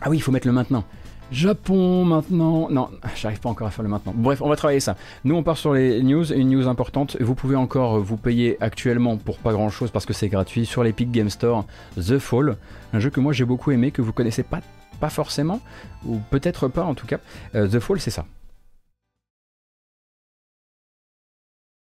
Ah oui, il faut mettre le maintenant. Japon maintenant. Non, j'arrive pas encore à faire le maintenant. Bref, on va travailler ça. Nous, on part sur les news. Une news importante. Vous pouvez encore vous payer actuellement pour pas grand chose parce que c'est gratuit sur l'Epic Game Store The Fall. Un jeu que moi j'ai beaucoup aimé, que vous connaissez pas, pas forcément, ou peut-être pas en tout cas. Euh, The Fall, c'est ça.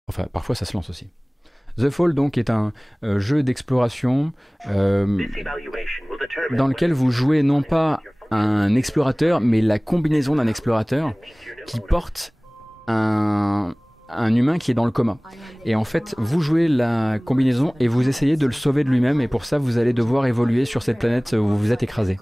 Enfin, parfois ça se lance aussi. The Fall donc est un euh, jeu d'exploration euh, dans lequel vous jouez non pas un explorateur, mais la combinaison d'un explorateur qui porte un, humain qui est dans le coma. Et en fait, vous jouez la combinaison et vous essayez de le sauver de lui-même, et pour ça, vous allez devoir évoluer sur cette planète où vous vous êtes écrasé.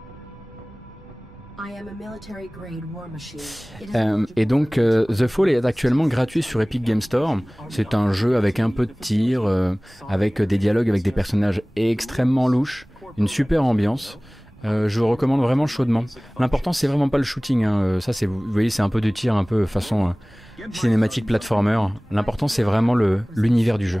Euh, et donc, euh, The Fall est actuellement gratuit sur Epic Game Store. C'est un jeu avec un peu de tir, euh, avec des dialogues avec des personnages extrêmement louches, une super ambiance. Euh, je vous recommande vraiment chaudement. L'important, c'est vraiment pas le shooting. hein. Ça, c'est, vous voyez, c'est un peu de tir, un peu façon euh, cinématique platformer. L'important, c'est vraiment le, l'univers du jeu.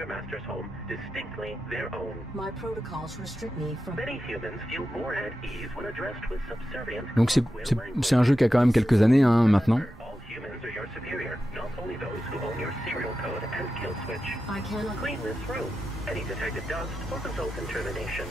Your master's home distinctly their own. My protocols restrict me from Many humans feel more at ease when addressed with subservient. Donc, c'est, un jeu qui a quand même quelques années hein, maintenant. All humans are your superior, not only those who own your serial code and kill switch. I cannot Clean this room. Any detected dust will result in termination.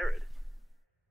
Arid,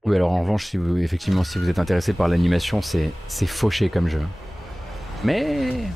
Oui, alors en revanche, si vous, effectivement, si vous êtes intéressé par l'animation, c'est, c'est fauché comme jeu. Mais.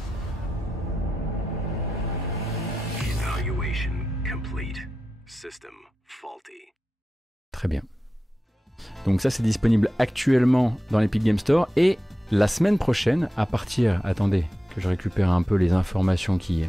Très bien. Donc ça, c'est disponible actuellement dans l'Epic Game Store. Et la semaine prochaine, à partir... Attendez, que je récupère un peu les informations qui,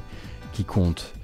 qui comptent.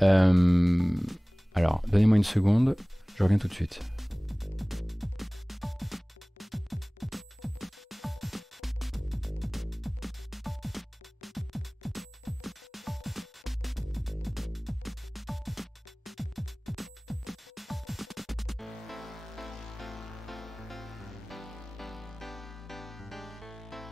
Euh, alors, donnez-moi une seconde. Je reviens tout de suite.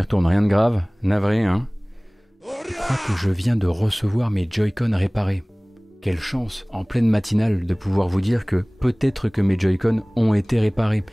Retourne, rien de grave, navré, hein. Je crois que je viens de recevoir mes Joy-Con réparés. Quelle chance, en pleine matinale, de pouvoir vous dire que peut-être que mes Joy-Con ont été réparés.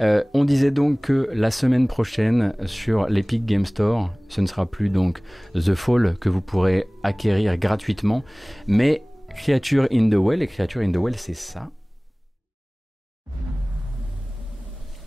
Euh, on disait donc que la semaine prochaine, sur l'Epic Game Store, ce ne sera plus donc The Fall que vous pourrez acquérir gratuitement, mais Creature in the Well, et Creature in the Well, c'est ça.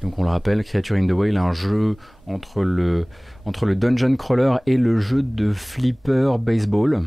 Donc on le rappelle, Creature in the Well, un jeu entre le, entre le dungeon crawler et le jeu de flipper baseball.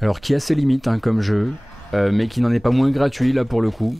Alors qui a ses limites hein, comme jeu, euh, mais qui n'en est pas moins gratuit là pour le coup.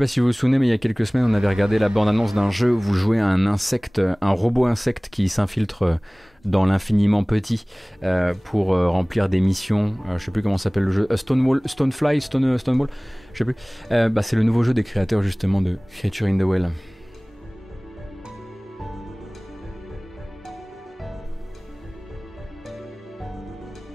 Sais pas si vous vous souvenez, mais il y a quelques semaines, on avait regardé la bande-annonce d'un jeu où vous jouez à un insecte, un robot insecte qui s'infiltre dans l'infiniment petit euh, pour euh, remplir des missions. Euh, je sais plus comment s'appelle le jeu. Stonewall, Stonefly, Stone, Stonewall, je sais plus. bah, c'est le nouveau jeu des créateurs justement de Creature in the Well.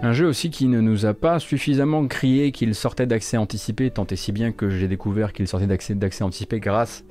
Un jeu aussi qui ne nous a pas suffisamment crié qu'il sortait d'accès anticipé, tant et si bien que j'ai découvert qu'il sortait d'accès anticipé grâce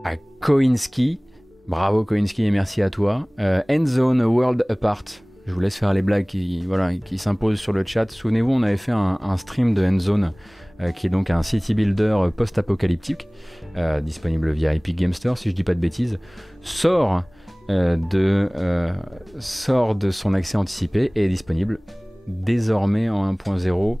à Koinski. Bravo Koinski et merci à toi. Euh, Endzone World Apart. Je vous laisse faire les blagues qui, s'imposent sur le chat. Souvenez-vous, on avait fait un, stream de Endzone, euh, qui est donc un city builder post-apocalyptique, euh, disponible via Epic Game Store, si je dis pas de bêtises. Sort de, euh, sort de son accès anticipé et est disponible désormais en 1.0.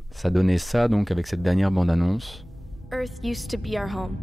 Ça donnait ça donc avec cette dernière bande-annonce. Earth used to be our home.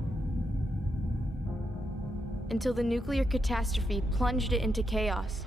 Until the nuclear catastrophe plunged it into chaos.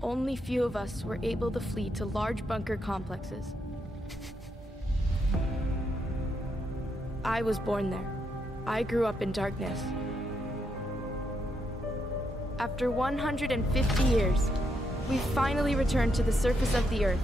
Only few of us were able to flee to large bunker complexes. I was born there. I grew up in darkness. After 150 years, we finally returned to the surface of the Earth.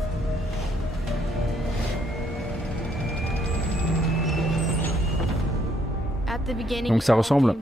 Donc ça ressemble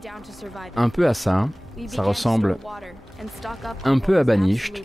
un peu à ça. Hein. Ça ressemble un peu à Banished.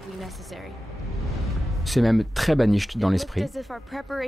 C'est même très Banished dans l'esprit.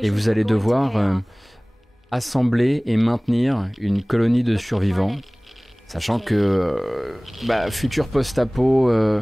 Et vous allez devoir euh, assembler et maintenir une colonie de survivants Sachant que euh, bah, futur post-apo, euh,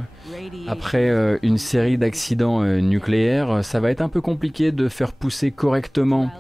après euh, une série d'accidents nucléaires, ça va être un peu compliqué de faire pousser correctement,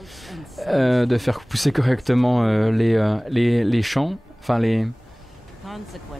de faire pousser correctement les, les, les, champs, enfin les,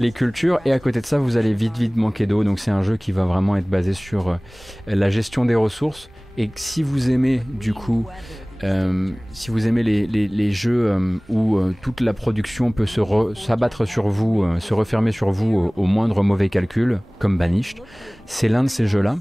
les cultures. Et à côté de ça, vous allez vite vite manquer d'eau. Donc c'est un jeu qui va vraiment être basé sur la gestion des ressources. Et si vous aimez du coup euh, si vous aimez les, jeux euh, où euh, toute la production peut s'abattre sur vous, se refermer sur vous au, moindre mauvais calcul, comme Banished, c'est l'un de ces jeux-là.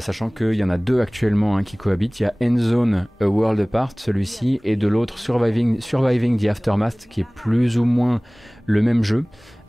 sachant qu'il y en a deux actuellement hein, qui cohabitent. Il y a Endzone A World Apart, celui-ci, et de l'autre Surviving, Surviving the Aftermath, qui est plus ou moins le même jeu.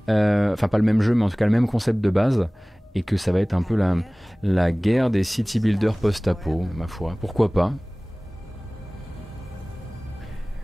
Enfin, pas le même jeu, mais en tout cas le même concept de base. Et que ça va être un peu la, la guerre des city builders post-apo, ma foi. Pourquoi pas?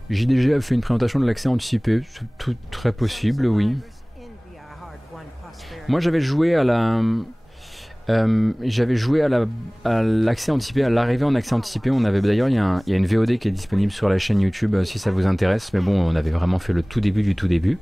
JDG a fait une présentation de l'accès anticipé, tout très possible, oui. Moi j'avais joué à la... Euh, j'avais joué à l'accès anticipé, à l'arrivée en accès anticipé. On avait d'ailleurs, il y, y, a une VOD qui est disponible sur la chaîne YouTube euh, si ça vous intéresse. Mais bon, on avait vraiment fait le tout début du tout début.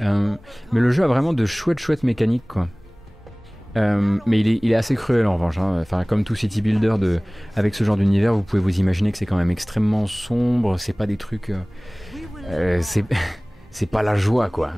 Euh, mais le jeu a vraiment de chouettes chouettes mécaniques quoi. Euh, mais il est, assez cruel en revanche. Hein. Enfin, comme tout city builder de, avec ce genre d'univers, vous pouvez vous imaginer que c'est quand même extrêmement sombre. C'est pas des trucs. Euh, euh c'est, pas la joie quoi.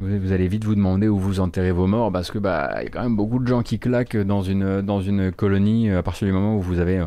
Vous, allez vite vous demander où vous enterrez vos morts parce que bah il y a quand même beaucoup de gens qui claquent dans une dans une colonie à partir du moment où vous avez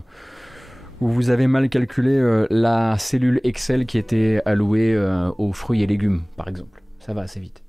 où vous avez mal calculé euh, la cellule Excel qui était allouée euh, aux fruits et légumes par exemple. Ça va assez vite.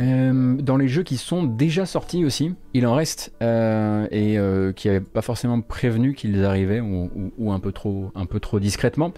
Euh, dans les jeux qui sont déjà sortis aussi, il en reste euh, et euh, qui n'avaient pas forcément prévenu qu'ils arrivaient ou, un, peu trop, discrètement.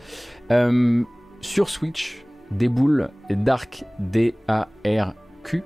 sur Switch déboule Dark D-A-R-Q,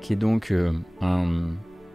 qui est donc un,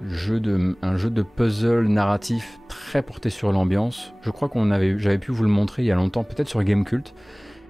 jeu de, un jeu de puzzle narratif très porté sur l'ambiance. Je crois qu'on avait, j'avais pu vous le montrer il y a longtemps, peut-être sur Gamecult.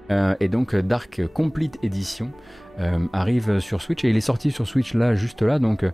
et donc Dark Complete Edition. Euh, arrive sur Switch et il est sorti sur Switch là, juste là, donc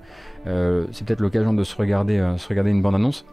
euh, c'est peut-être l'occasion de se regarder, euh, se regarder une bande-annonce.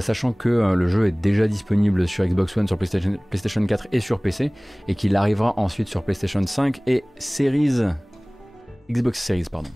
sachant que le jeu est déjà disponible sur Xbox One, sur PlayStation, PlayStation 4 et sur PC, et qu'il arrivera ensuite sur PlayStation 5 et Series, Xbox Series, pardon.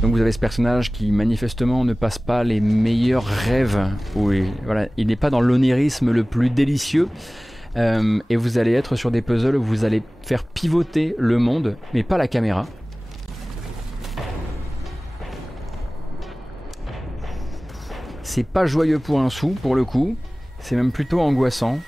Donc vous avez ce personnage qui manifestement ne passe pas les meilleurs rêves. Oui, voilà, il n'est pas dans l'onirisme le plus délicieux. Euh, et vous allez être sur des puzzles où vous allez faire pivoter le monde, mais pas la caméra. C'est pas joyeux pour un sou, pour le coup. C'est même plutôt angoissant.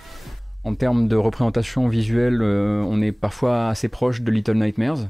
En termes de représentation visuelle, euh, on est parfois assez proche de Little Nightmares.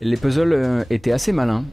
Les puzzles euh, étaient assez malins,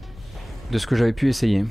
de ce que j'avais pu essayer.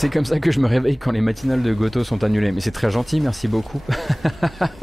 C'est comme ça que je me réveille quand les matinales de Goto sont annulées. Mais c'est très gentil, merci beaucoup.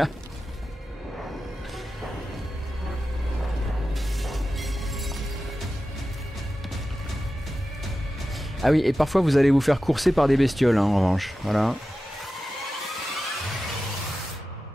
ah oui, et parfois vous allez vous faire courser par des bestioles, hein, en revanche. Voilà.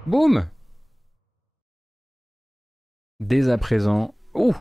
Boum Dès à présent... Ouh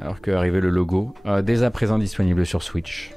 Alors que arrivé le logo. Euh, dès à présent disponible sur Switch.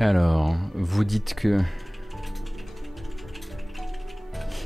Alors, vous dites que...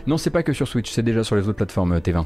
Non, c'est pas que sur Switch, c'est déjà sur les autres plateformes euh, T20.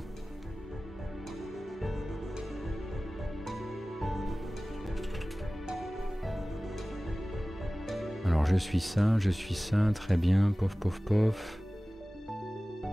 Alors je suis ça, je suis ça, très bien, pof pof pof.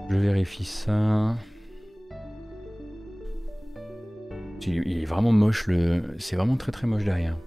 Je vérifie ça. Il est vraiment moche le. C'est vraiment très très moche derrière.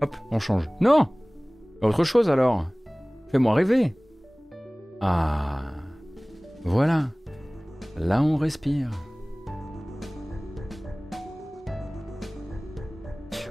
Hop, on change. Non autre chose alors? Fais-moi rêver Ah Voilà Là on respire.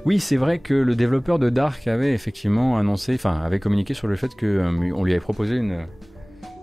Oui, c'est vrai que le développeur de Dark avait effectivement annoncé, enfin avait communiqué sur le fait qu'on euh, lui avait proposé une,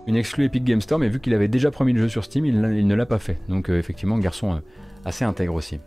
une exclue Epic Game Store, mais vu qu'il avait déjà promis le jeu sur Steam, il, ne l'a pas fait. Donc euh, effectivement, garçon euh, assez intègre aussi.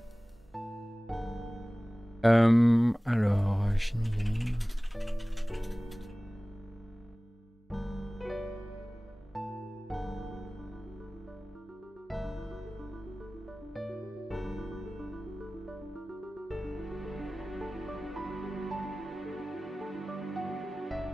alors, Shinigami.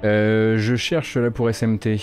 Euh, je cherche là pour SMT.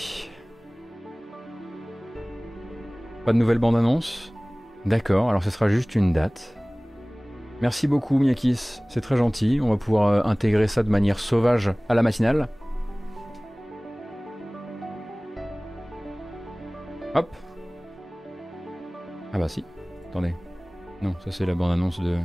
Pas de nouvelle bande-annonce? D'accord, alors ce sera juste une date. Merci beaucoup Miyakis, c'est très gentil. On va pouvoir euh, intégrer ça de manière sauvage à la matinale. Hop. Ah bah si. Attendez. Non, ça c'est la bande-annonce de...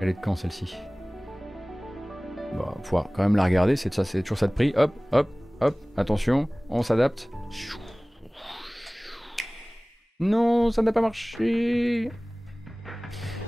Elle est de quand celle-ci? Bon, faut quand même la regarder, c'est ça, c'est toujours ça de prix. Hop, hop, hop, attention, on s'adapte. Non, ça n'a pas marché.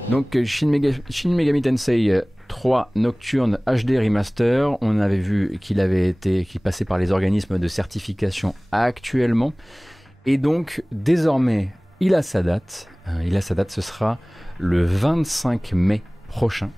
Donc Shin, Megami Tensei 3 Nocturne HD Remaster, on avait vu qu'il avait été qu'il passait par les organismes de certification actuellement et donc désormais, il a sa date. Euh, il a sa date, ce sera le 25 mai prochain.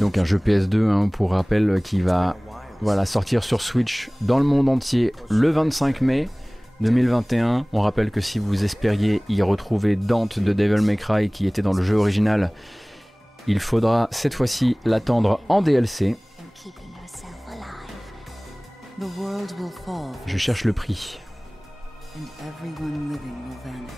Donc un jeu PS2 hein, pour rappel qui va voilà, sortir sur Switch dans le monde entier le 25 mai 2021. On rappelle que si vous espériez y retrouver Dante de Devil May Cry qui était dans le jeu original, il faudra cette fois-ci l'attendre en DLC. Je cherche le prix.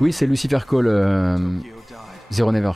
Oui, c'est Lucifer Call, euh, Zero Never.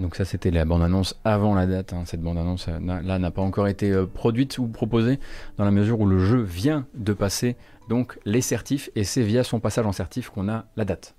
Donc ça c'était la bande-annonce avant la date. Hein. Cette bande-annonce euh, là n'a pas encore été euh, produite ou proposée dans la mesure où le jeu vient de passer donc les certifs et c'est via son passage en certif qu'on a la date.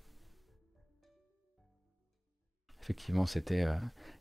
Effectivement c'était...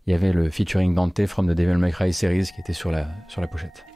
Il y avait le featuring Dante from the Devil May Cry series qui était sur la, sur la pochette.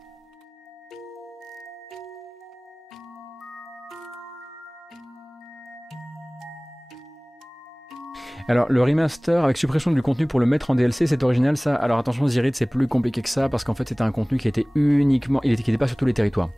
Alors, le remaster avec suppression du contenu pour le mettre en DLC, c'est original ça? Alors attention, Zirid, c'est plus compliqué que ça parce qu'en fait, c'était un contenu qui était uniquement. Il n'était pas sur tous les territoires.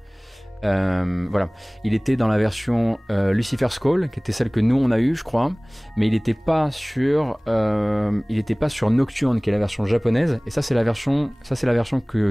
Euh, voilà, il était dans la version euh, Lucifer's Call, qui était celle que nous on a eu, je crois, mais il n'était pas sur, euh, il n'était pas sur Nocturne, qui est la version japonaise, et ça c'est la version, ça c'est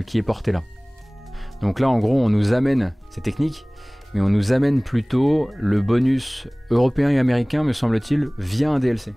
qui est portée là. Donc là, en gros, on nous amène, c'est technique, mais on nous amène plutôt le bonus européen et américain, me semble-t-il, via un DLC.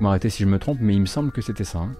M'arrêtez si je me trompe, mais il me semble que c'était ça. Hein.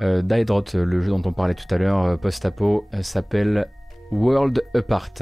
Euh, le jeu dont on parlait tout à l'heure, euh, post-apo, euh, s'appelle World Apart.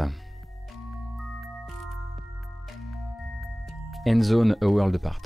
Endzone A World Apart.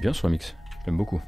Bien ce remix, j'aime beaucoup.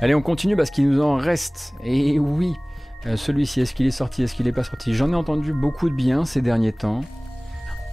Allez, on continue parce qu'il nous en reste. Et oui, euh, celui-ci, est-ce qu'il est sorti, est-ce qu'il n'est pas sorti? J'en ai entendu beaucoup de bien ces derniers temps.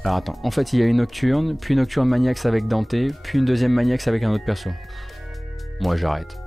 Alors attends, en fait, il y a une Nocturne, puis une Nocturne Maniax avec Dante, puis une deuxième Maniax avec un autre perso. Moi, j'arrête.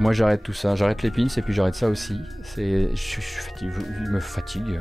Moi, j'arrête tout ça. J'arrête les pins et puis j'arrête ça aussi. C'est, je, me fatigue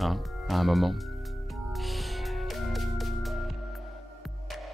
hein, à un moment.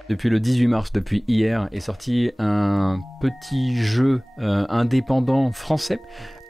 Depuis le 18 mars, depuis hier, est sorti un petit jeu euh, indépendant français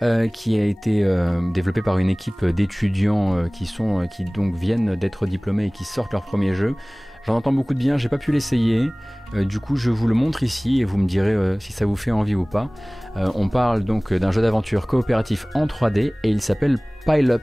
euh, qui a été euh, développé par une équipe d'étudiants qui sont qui donc viennent d'être diplômés et qui sortent leur premier jeu. J'en entends beaucoup de bien, j'ai pas pu l'essayer. du coup, je vous le montre ici et vous me direz si ça vous fait envie ou pas. on parle donc d'un jeu d'aventure coopératif en 3D et il s'appelle Pile Up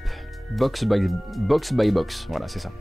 Box by Box. Voilà, c'est ça.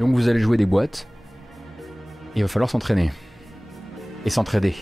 Donc vous allez jouer des boîtes. Il va falloir s'entraîner. Et s'entraider.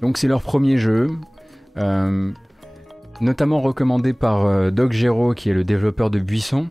Donc c'est leur premier jeu. Euh, notamment recommandé par euh, Doc Gero qui est le développeur de Buisson.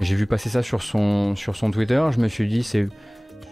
J'ai vu passer ça sur son, Twitter. Je me suis dit c'est,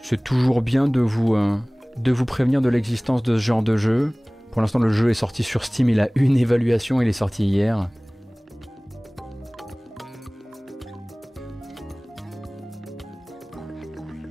c'est toujours bien de vous, euh, de vous prévenir de l'existence de ce genre de jeu. Pour l'instant, le jeu est sorti sur Steam, il a une évaluation, il est sorti hier.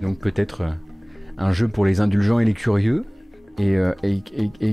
Donc peut-être euh, un jeu pour les indulgents et les curieux, et, euh,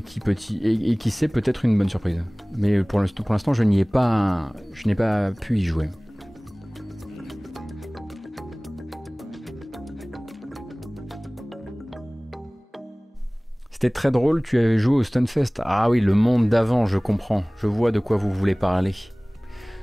qui, et, qui sait peut-être une bonne surprise. Mais pour l'instant, je n'y ai pas, je n'ai pas pu y jouer. C'était très drôle, tu avais joué au Stunfest. Ah oui, le monde d'avant, je comprends. Je vois de quoi vous voulez parler.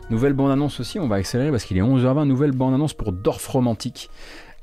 Nouvelle bande-annonce aussi, on va accélérer parce qu'il est 11h20. Nouvelle bande-annonce pour Dorf Romantique.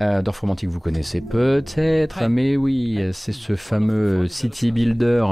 Euh, Dorf Romantique, vous connaissez peut-être, mais oui, c'est ce fameux city builder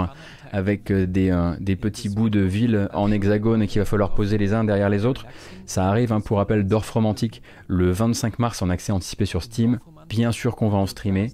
avec euh, des, euh, des, petits bouts de ville en hexagone qu'il va falloir poser les uns derrière les autres. Ça arrive, hein, pour rappel, Dorf Romantique le 25 mars en accès anticipé sur Steam. Bien sûr qu'on va en streamer.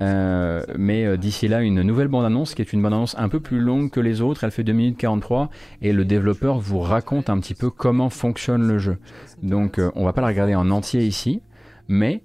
Euh, mais euh, d'ici là, une nouvelle bande-annonce qui est une bande-annonce un peu plus longue que les autres. Elle fait 2 minutes 43 et le développeur vous raconte un petit peu comment fonctionne le jeu. Donc, euh, on va pas la regarder en entier ici, mais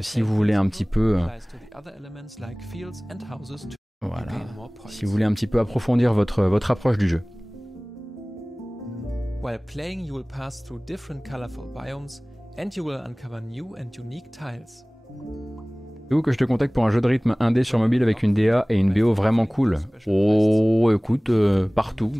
si vous voulez un petit peu. voilà. Si vous voulez un petit peu approfondir votre, votre approche du jeu. While playing, you will pass through different colorful biomes and you will uncover new and unique tiles. C'est où que je te contacte pour un jeu de rythme indé sur mobile avec une DA et une BO vraiment cool Oh, écoute, euh, partout.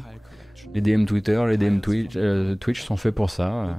Les DM Twitter, les DM Twitch, euh, Twitch sont faits pour ça.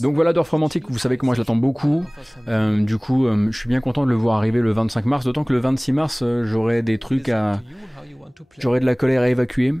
Donc voilà Dorf Romantique, vous savez que moi je l'attends beaucoup. Euh, du coup, je suis bien content de le voir arriver le 25 mars, d'autant que le 26 mars, j'aurai des trucs à... J'aurai de la colère à évacuer.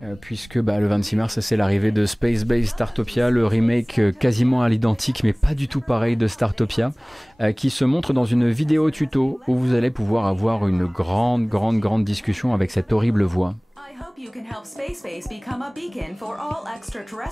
Euh, puisque bah, le 26 mars, c'est l'arrivée de Space Base Startopia, le remake euh, quasiment à l'identique, mais pas du tout pareil de Startopia, euh, qui se montre dans une vidéo tuto où vous allez pouvoir avoir une grande, grande, grande discussion avec cette horrible voix.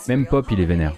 Même Pop, il est vénère.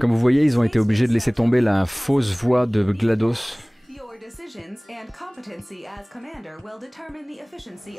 Comme vous voyez, ils ont été obligés de laisser tomber la fausse voix de GLaDOS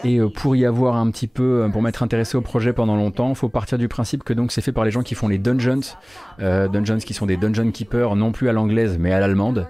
et euh, pour y avoir un petit peu, euh, pour m'être intéressé au projet pendant longtemps, il faut partir du principe que donc c'est fait par les gens qui font les dungeons, euh, dungeons qui sont des dungeon keepers non plus à l'anglaise mais à l'allemande.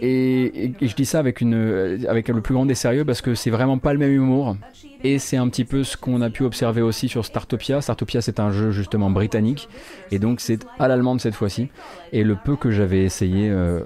Et, je dis ça avec, le plus grand des sérieux parce que c'est vraiment pas le même humour. Et c'est un petit peu ce qu'on a pu observer aussi sur Startopia. Startopia, c'est un jeu justement britannique, et donc c'est à l'allemande cette fois-ci. Et le peu que j'avais essayé, euh,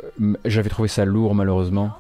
j'avais trouvé ça lourd malheureusement.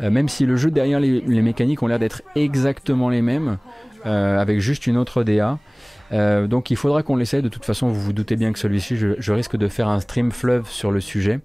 Euh, même si le jeu derrière les, mécaniques ont l'air d'être exactement les mêmes, euh, avec juste une autre DA. Donc il faudra qu'on l'essaye. De toute façon, vous vous doutez bien que celui-ci, je, je, risque de faire un stream fleuve sur le sujet.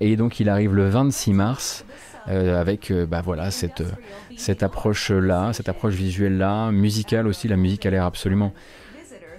et donc il arrive le 26 mars. Euh, avec euh, bah voilà cette euh, cette approche là, cette approche visuelle là, musicale aussi. La musique a l'air absolument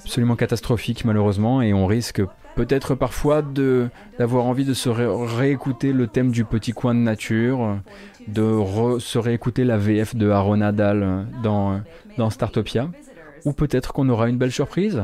absolument catastrophique malheureusement et on risque peut-être parfois de d'avoir envie de se réécouter le thème du petit coin de nature, de se réécouter la VF de Aaron Nadal dans dans Startopia, ou peut-être qu'on aura une belle surprise.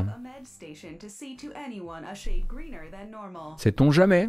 Sait-on jamais.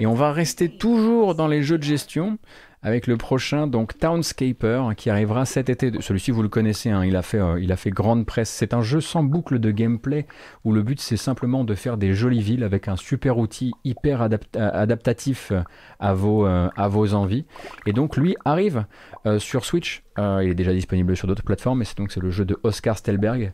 Et on va rester toujours dans les jeux de gestion avec le prochain donc Townscaper qui arrivera cet été. Celui-ci vous le connaissez, hein, il, a fait, euh, il a fait grande presse. C'est un jeu sans boucle de gameplay où le but c'est simplement de faire des jolies villes avec un super outil hyper adaptatif à vos, euh, à vos envies. Et donc lui arrive euh, sur Switch. il est déjà disponible sur d'autres plateformes, mais c'est donc le jeu de Oscar Stelberg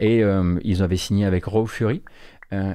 et ils avaient signé avec Raw Fury.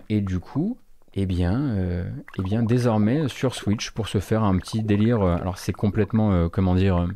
et du coup, eh bien, euh, eh bien, désormais sur Switch pour se faire un petit délire. Euh, alors c'est complètement, euh, comment dire,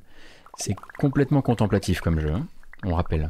c'est complètement contemplatif comme jeu. Hein, on rappelle.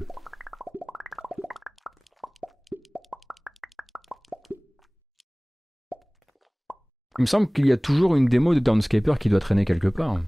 Il me semble qu'il y a toujours une démo de Downscaper qui doit traîner quelque part.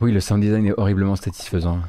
Oui, le sound design est horriblement satisfaisant.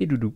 Et Doudou.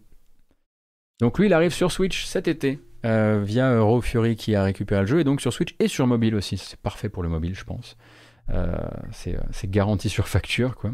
Donc lui, il arrive sur Switch cet été. Euh, via Raw Fury qui a récupéré le jeu et donc sur Switch et sur mobile aussi. C'est parfait pour le mobile, je pense. Euh, euh, c'est garanti sur facture quoi.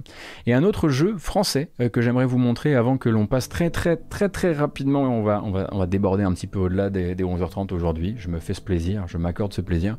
Et un autre jeu français euh, que j'aimerais vous montrer avant que l'on passe très très très très rapidement on va, on va, on va déborder un petit peu au-delà des, 11h30 aujourd'hui. Je me fais ce plaisir, je m'accorde ce plaisir.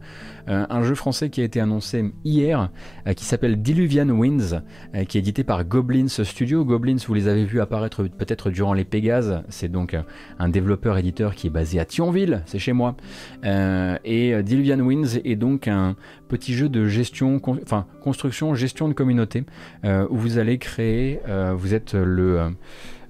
un jeu français qui a été annoncé hier qui s'appelle Diluvian Winds qui est édité par Goblins Studio. Goblins, vous les avez vus apparaître peut-être durant les Pégases. C'est donc un développeur éditeur qui est basé à Thionville, c'est chez moi. et Diluvian Winds est donc un petit jeu de gestion construction, gestion de communauté, euh, où vous allez créer, euh, vous êtes le,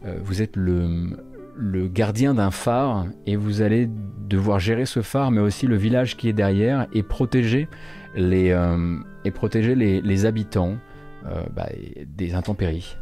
euh, le, gardien d'un phare et vous allez devoir gérer ce phare, mais aussi le village qui est derrière et protéger les habitants bah, des intempéries.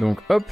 Donc hop.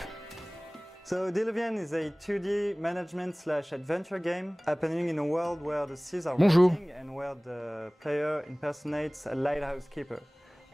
So Diluvian is a 2D management slash adventure game happening in a world where the seas are Bonjour. and where the player impersonates a lighthouse keeper.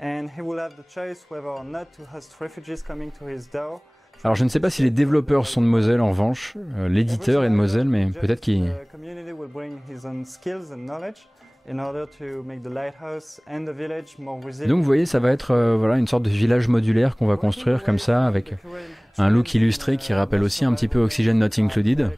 And he will have the choice whether or not to host refugees coming to his door. Alors je ne sais pas si les développeurs sont de Moselle en revanche, euh, l'éditeur est de Moselle, mais peut-être qu'il... Donc vous voyez, ça va être euh, voilà, une sorte de village modulaire qu'on va construire comme ça, avec un look illustré qui rappelle aussi un petit peu Oxygen Not Included.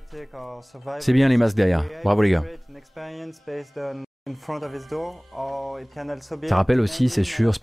C'est bien les masques derrière, bravo les gars. Ça rappelle aussi, c'est sûr,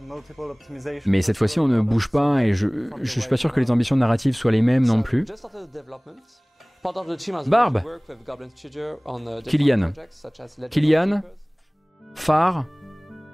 multiple optimization. Mais cette fois-ci, on ne bouge pas et je, je suis pas sûr que les ambitions narratives soient les mêmes non plus. Barbe Kylian. Kylian Phare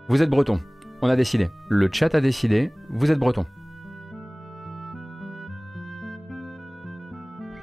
Vous êtes breton. On a décidé. Le chat a décidé. Vous êtes breton.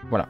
Voilà.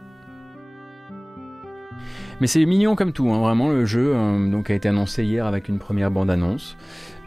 Mais c'est mignon comme tout, hein, vraiment le jeu euh, donc a été annoncé hier avec une première bande-annonce.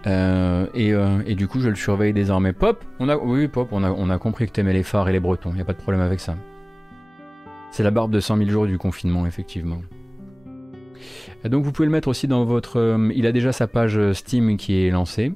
Euh, et, euh, et du coup je le surveille désormais. Pop, on a, oui Pop, on a, on a compris que t'aimais les phares et les bretons, y a pas de problème avec ça. C'est la barbe de 100 000 jours du confinement, effectivement. Euh, Donc vous pouvez le mettre aussi dans votre... euh, il a déjà sa page Steam qui est lancée.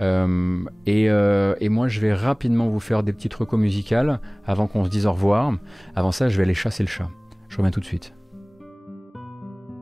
Euh, et, euh, et moi je vais rapidement vous faire des petites recos musicales avant qu'on se dise au revoir. Avant ça je vais aller chasser le chat. Je reviens tout de suite.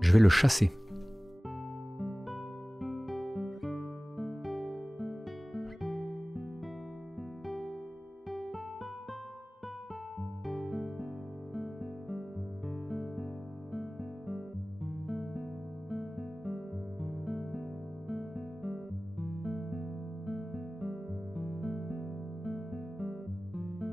Je vais le chasser.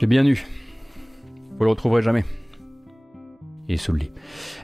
J'ai bien eu. Vous le retrouverez jamais. Et sous le lit.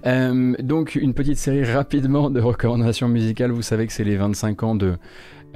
Euh, donc une petite série rapidement de recommandations musicales. Vous savez que c'est les 25 ans de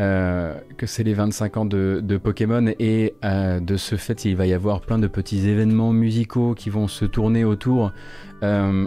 euh, que c'est les 25 ans de, Pokémon et euh, de ce fait il va y avoir plein de petits événements musicaux qui vont se tourner autour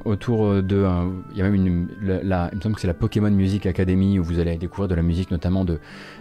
autour de il y a même une il me semble que c'est la Pokémon Music Academy où vous allez découvrir de la musique notamment de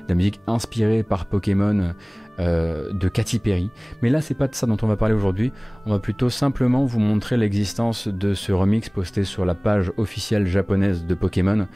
la musique inspirée par Pokémon euh, de Katy Perry mais là c'est pas de ça dont on va parler aujourd'hui on va plutôt simplement vous montrer l'existence de ce remix posté sur la page officielle japonaise de Pokémon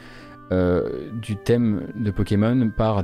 euh, du thème de Pokémon par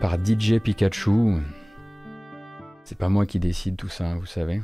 par DJ Pikachu. C'est pas moi qui décide tout ça, hein, vous savez.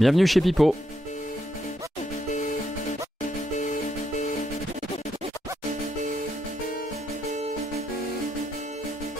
Bienvenue chez Pipo.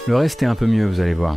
Le reste est un peu mieux, vous allez voir.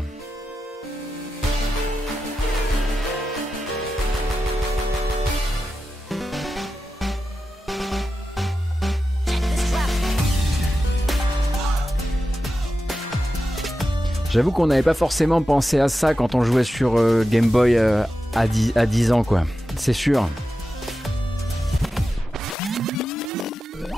J'avoue qu'on n'avait pas forcément pensé à ça quand on jouait sur euh, Game Boy euh, à, 10, à 10 ans, quoi. C'est sûr.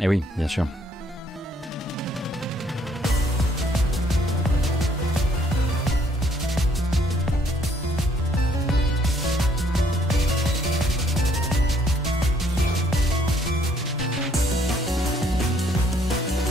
Eh oui, bien sûr.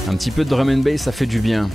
Un petit peu de drum and bass, ça fait du bien.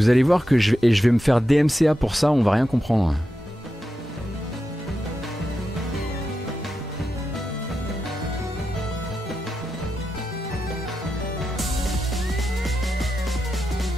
Vous allez voir que je, vais me faire DMCA pour ça, on va rien comprendre.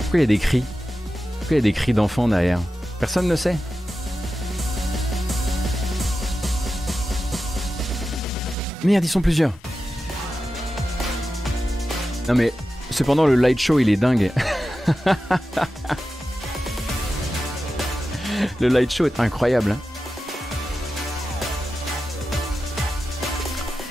Pourquoi il y a des cris Pourquoi il y a des cris d'enfants derrière Personne ne sait. Merde, ils sont plusieurs. Non mais, cependant, le light show, il est dingue. le light show est incroyable. hein.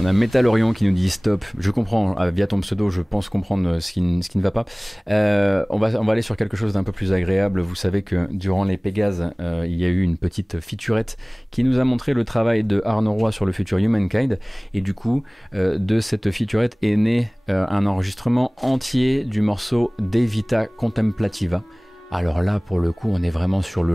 On a Metal Orion qui nous dit stop. Je comprends, ah, via ton pseudo, je pense comprendre ce qui, ne va pas. Euh, on, va, aller sur quelque chose d'un peu plus agréable. Vous savez que durant les Pégases, euh, il y a eu une petite featurette qui nous a montré le travail de Arnaud Roy sur le futur Humankind. Et du coup, euh, de cette featurette est né un enregistrement entier du morceau De Vita Contemplativa. Alors là, pour le coup, on est vraiment sur le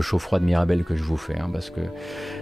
chaud froid de Mirabel que je vous fais, hein, parce que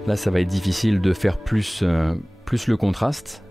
là, ça va être difficile de faire plus le contraste.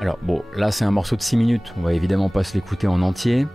Alors bon, là c'est un morceau de 6 minutes, on va évidemment pas se l'écouter en entier.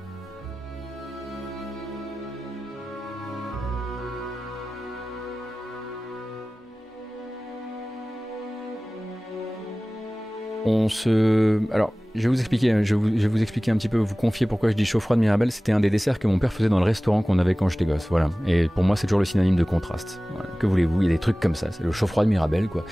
On se... Alors, je vais vous expliquer, je vais vous, expliquer un petit peu, vous confier pourquoi je dis chaud froid de Mirabelle. C'était un des desserts que mon père faisait dans le restaurant qu'on avait quand j'étais gosse. Voilà. Et pour moi, c'est toujours le synonyme de contraste. Que voulez-vous? Il y a des trucs comme ça. C'est le chaud froid de Mirabelle, quoi.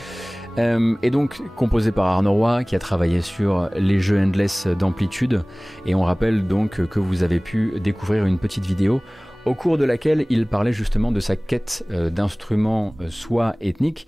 Euh, et donc, composé par Arnaud Roy, qui a travaillé sur les jeux Endless d'amplitude. Et on rappelle donc que vous avez pu découvrir une petite vidéo au cours de laquelle il parlait justement de sa quête euh, d'instruments euh, soit ethniques,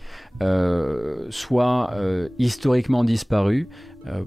soit historiquement disparus,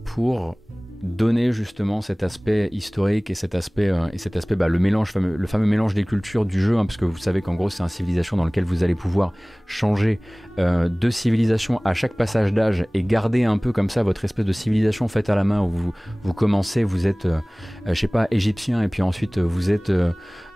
pour donner justement cet aspect historique et cet aspect euh, et cet aspect bah, le mélange fameux, le fameux mélange des cultures du jeu hein, parce que vous savez qu'en gros c'est une civilisation dans lequel vous allez pouvoir changer euh, de civilisation à chaque passage d'âge et garder un peu comme ça votre espèce de civilisation faite à la main où vous, commencez vous êtes euh, je sais pas égyptien et puis ensuite vous êtes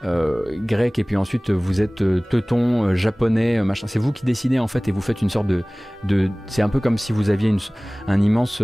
grec et puis ensuite vous êtes teuton japonais machin. C'est vous qui décidez en fait et vous faites une sorte de, de c'est un peu comme si vous aviez une, un immense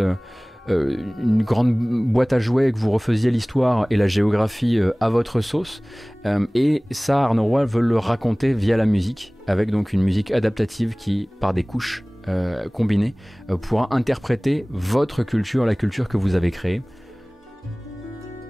une grande boîte à jouets et que vous refaisiez l'histoire et la géographie euh, à votre sauce. Euh, et ça, Arnaud Roy veut le raconter via la musique, avec donc une musique adaptative qui, par des couches euh, combinées, euh, pourra interpréter votre culture, la culture que vous avez créée.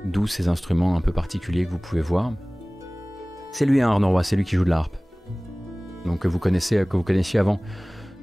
D'où ces instruments un peu particuliers que vous pouvez voir. C'est lui, hein, Arnaud Roy, c'est lui qui joue de la harpe. Donc que vous connaissez, que vous connaissiez avant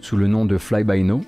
sous le nom de Fly By No.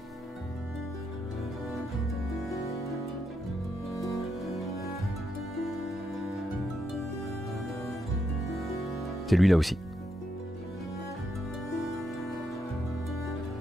C'est lui là aussi.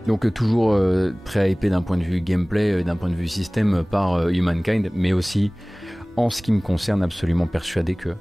Donc euh, toujours euh, très hypé d'un point de vue gameplay, et d'un point de vue système euh, par euh, Humankind, mais aussi en ce qui me concerne absolument persuadé que,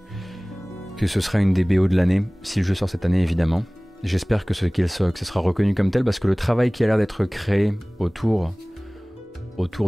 ce sera une des BO de l'année, si le jeu sort cette année évidemment. J'espère que ce, qu'il sera reconnu comme tel parce que le travail qui a l'air d'être créé autour,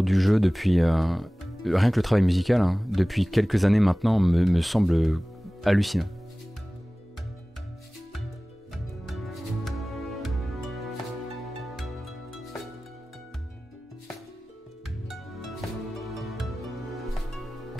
du jeu depuis... euh, rien que le travail musical, hein, depuis quelques années maintenant, me semble hallucinant.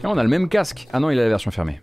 Ah, on a le même casque. Ah non, il a la version fermée.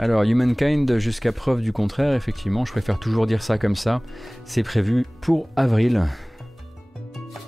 Alors, Humankind, jusqu'à preuve du contraire, effectivement, je préfère toujours dire ça comme ça. C'est prévu pour avril.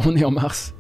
On est en mars.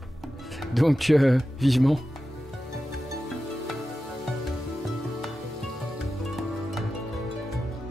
Donc, euh, vivement.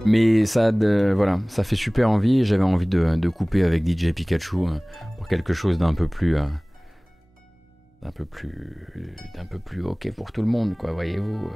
Mais ça, voilà, ça fait super envie. J'avais envie de, couper avec DJ Pikachu euh, pour quelque chose d'un peu plus, euh, d'un peu plus, d'un peu plus ok pour tout le monde, quoi. Voyez-vous,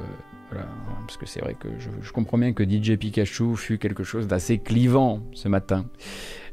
euh, parce que c'est vrai que je, comprends bien que DJ Pikachu fut quelque chose d'assez clivant ce matin,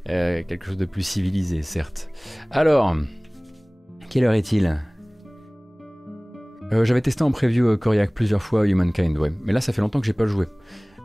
quelque chose de plus civilisé, certes. Alors, quelle heure est-il? J'avais testé en preview Koryak plusieurs fois Humankind, ouais, mais là ça fait longtemps que j'ai pas joué.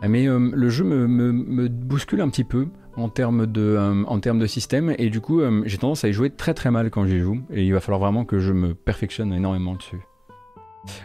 Euh, Mais euh, le jeu me, bouscule un petit peu en termes de, euh, en termes de système et du coup j'ai tendance à y jouer très très mal quand j'y joue et il va falloir vraiment que je me perfectionne énormément dessus.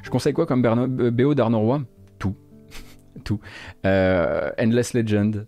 Je conseille quoi comme Berno- BO d'Arnaud Roy Tout. Tout. Endless Legend,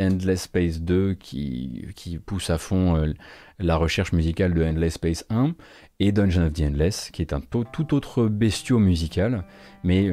Endless Space 2 qui, pousse à fond la recherche musicale de Endless Space 1 et Dungeon of the Endless qui est un to- tout autre bestiau musical mais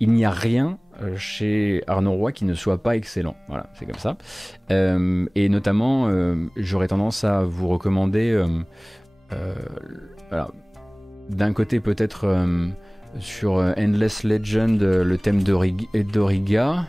il n'y a rien chez Arnaud Roy qui ne soit pas excellent. Voilà, c'est comme ça. Euh, et notamment, euh, j'aurais tendance à vous recommander euh, euh, d'un côté peut-être sur Endless Legend le thème d'Origa.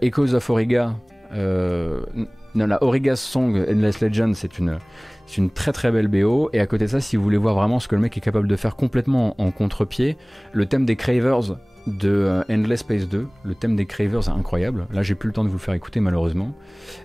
Echoes of Origa. non, la Origa's Song Endless Legend, c'est une, c'est une très très belle BO. Et à côté de ça, si vous voulez voir vraiment ce que le mec est capable de faire complètement en, contre-pied, le thème des Cravers de euh, Endless Space 2, le thème des Cravers incroyable. Là, j'ai plus le temps de vous le faire écouter malheureusement.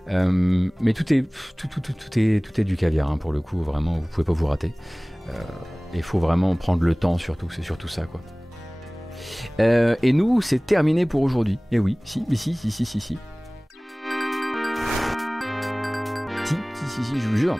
Euh, mais tout est, tout, tout, tout, est, tout est du caviar hein, pour le coup, vraiment, vous pouvez pas vous rater. Euh, il faut vraiment prendre le temps surtout, c'est surtout ça quoi. et nous, c'est terminé pour aujourd'hui. Et oui, si, si, si, si, si, si. Si, si, si, si, je vous jure.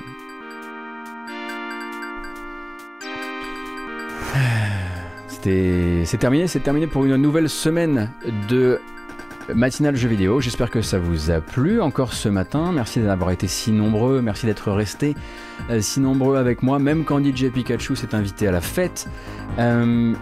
C'est terminé, c'est terminé pour une nouvelle semaine de matinale jeux vidéo. J'espère que ça vous a plu encore ce matin. Merci d'avoir été si nombreux, merci d'être restés si nombreux avec moi, même quand DJ Pikachu s'est invité à la fête. Euh,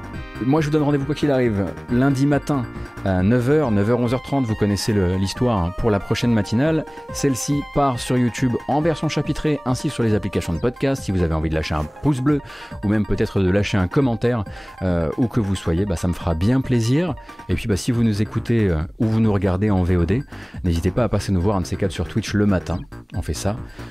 moi, je vous donne rendez-vous quoi qu'il arrive lundi matin à 9h, 9h, 11h30. Vous connaissez l'histoire pour la prochaine matinale. Celle-ci part sur YouTube en version chapitrée ainsi sur les applications de podcast. Si vous avez envie de lâcher un pouce bleu ou même peut-être de lâcher un commentaire euh, où que vous soyez, bah, ça me fera bien plaisir. Et puis, bah, si vous nous écoutez euh, ou vous nous regardez en VOD, n'hésitez pas à passer nous voir un de ces quatre sur Twitch le matin. On fait ça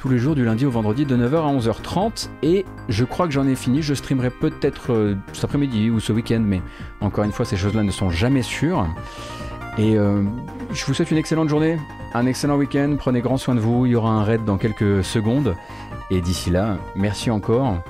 tous les jours du lundi au vendredi 9h à 11h30. Et je crois que j'en ai fini. Je streamerai peut-être euh, cet après-midi ou ce week-end, mais encore une fois, ces choses-là ne sont jamais sûres. Et euh, je vous souhaite une excellente journée, un excellent week-end, prenez grand soin de vous, il y aura un raid dans quelques secondes. Et d'ici là, merci encore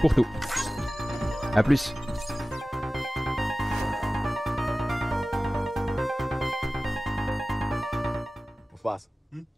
pour tout. A plus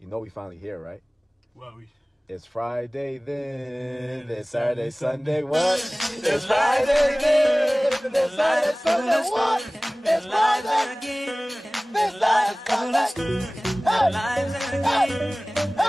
you know we finally here, right? It's Friday then, it's Saturday, Sunday, what? It's Friday then, it's Saturday, Sunday, what? It's Friday again, it's Friday, Sunday, hey, hey.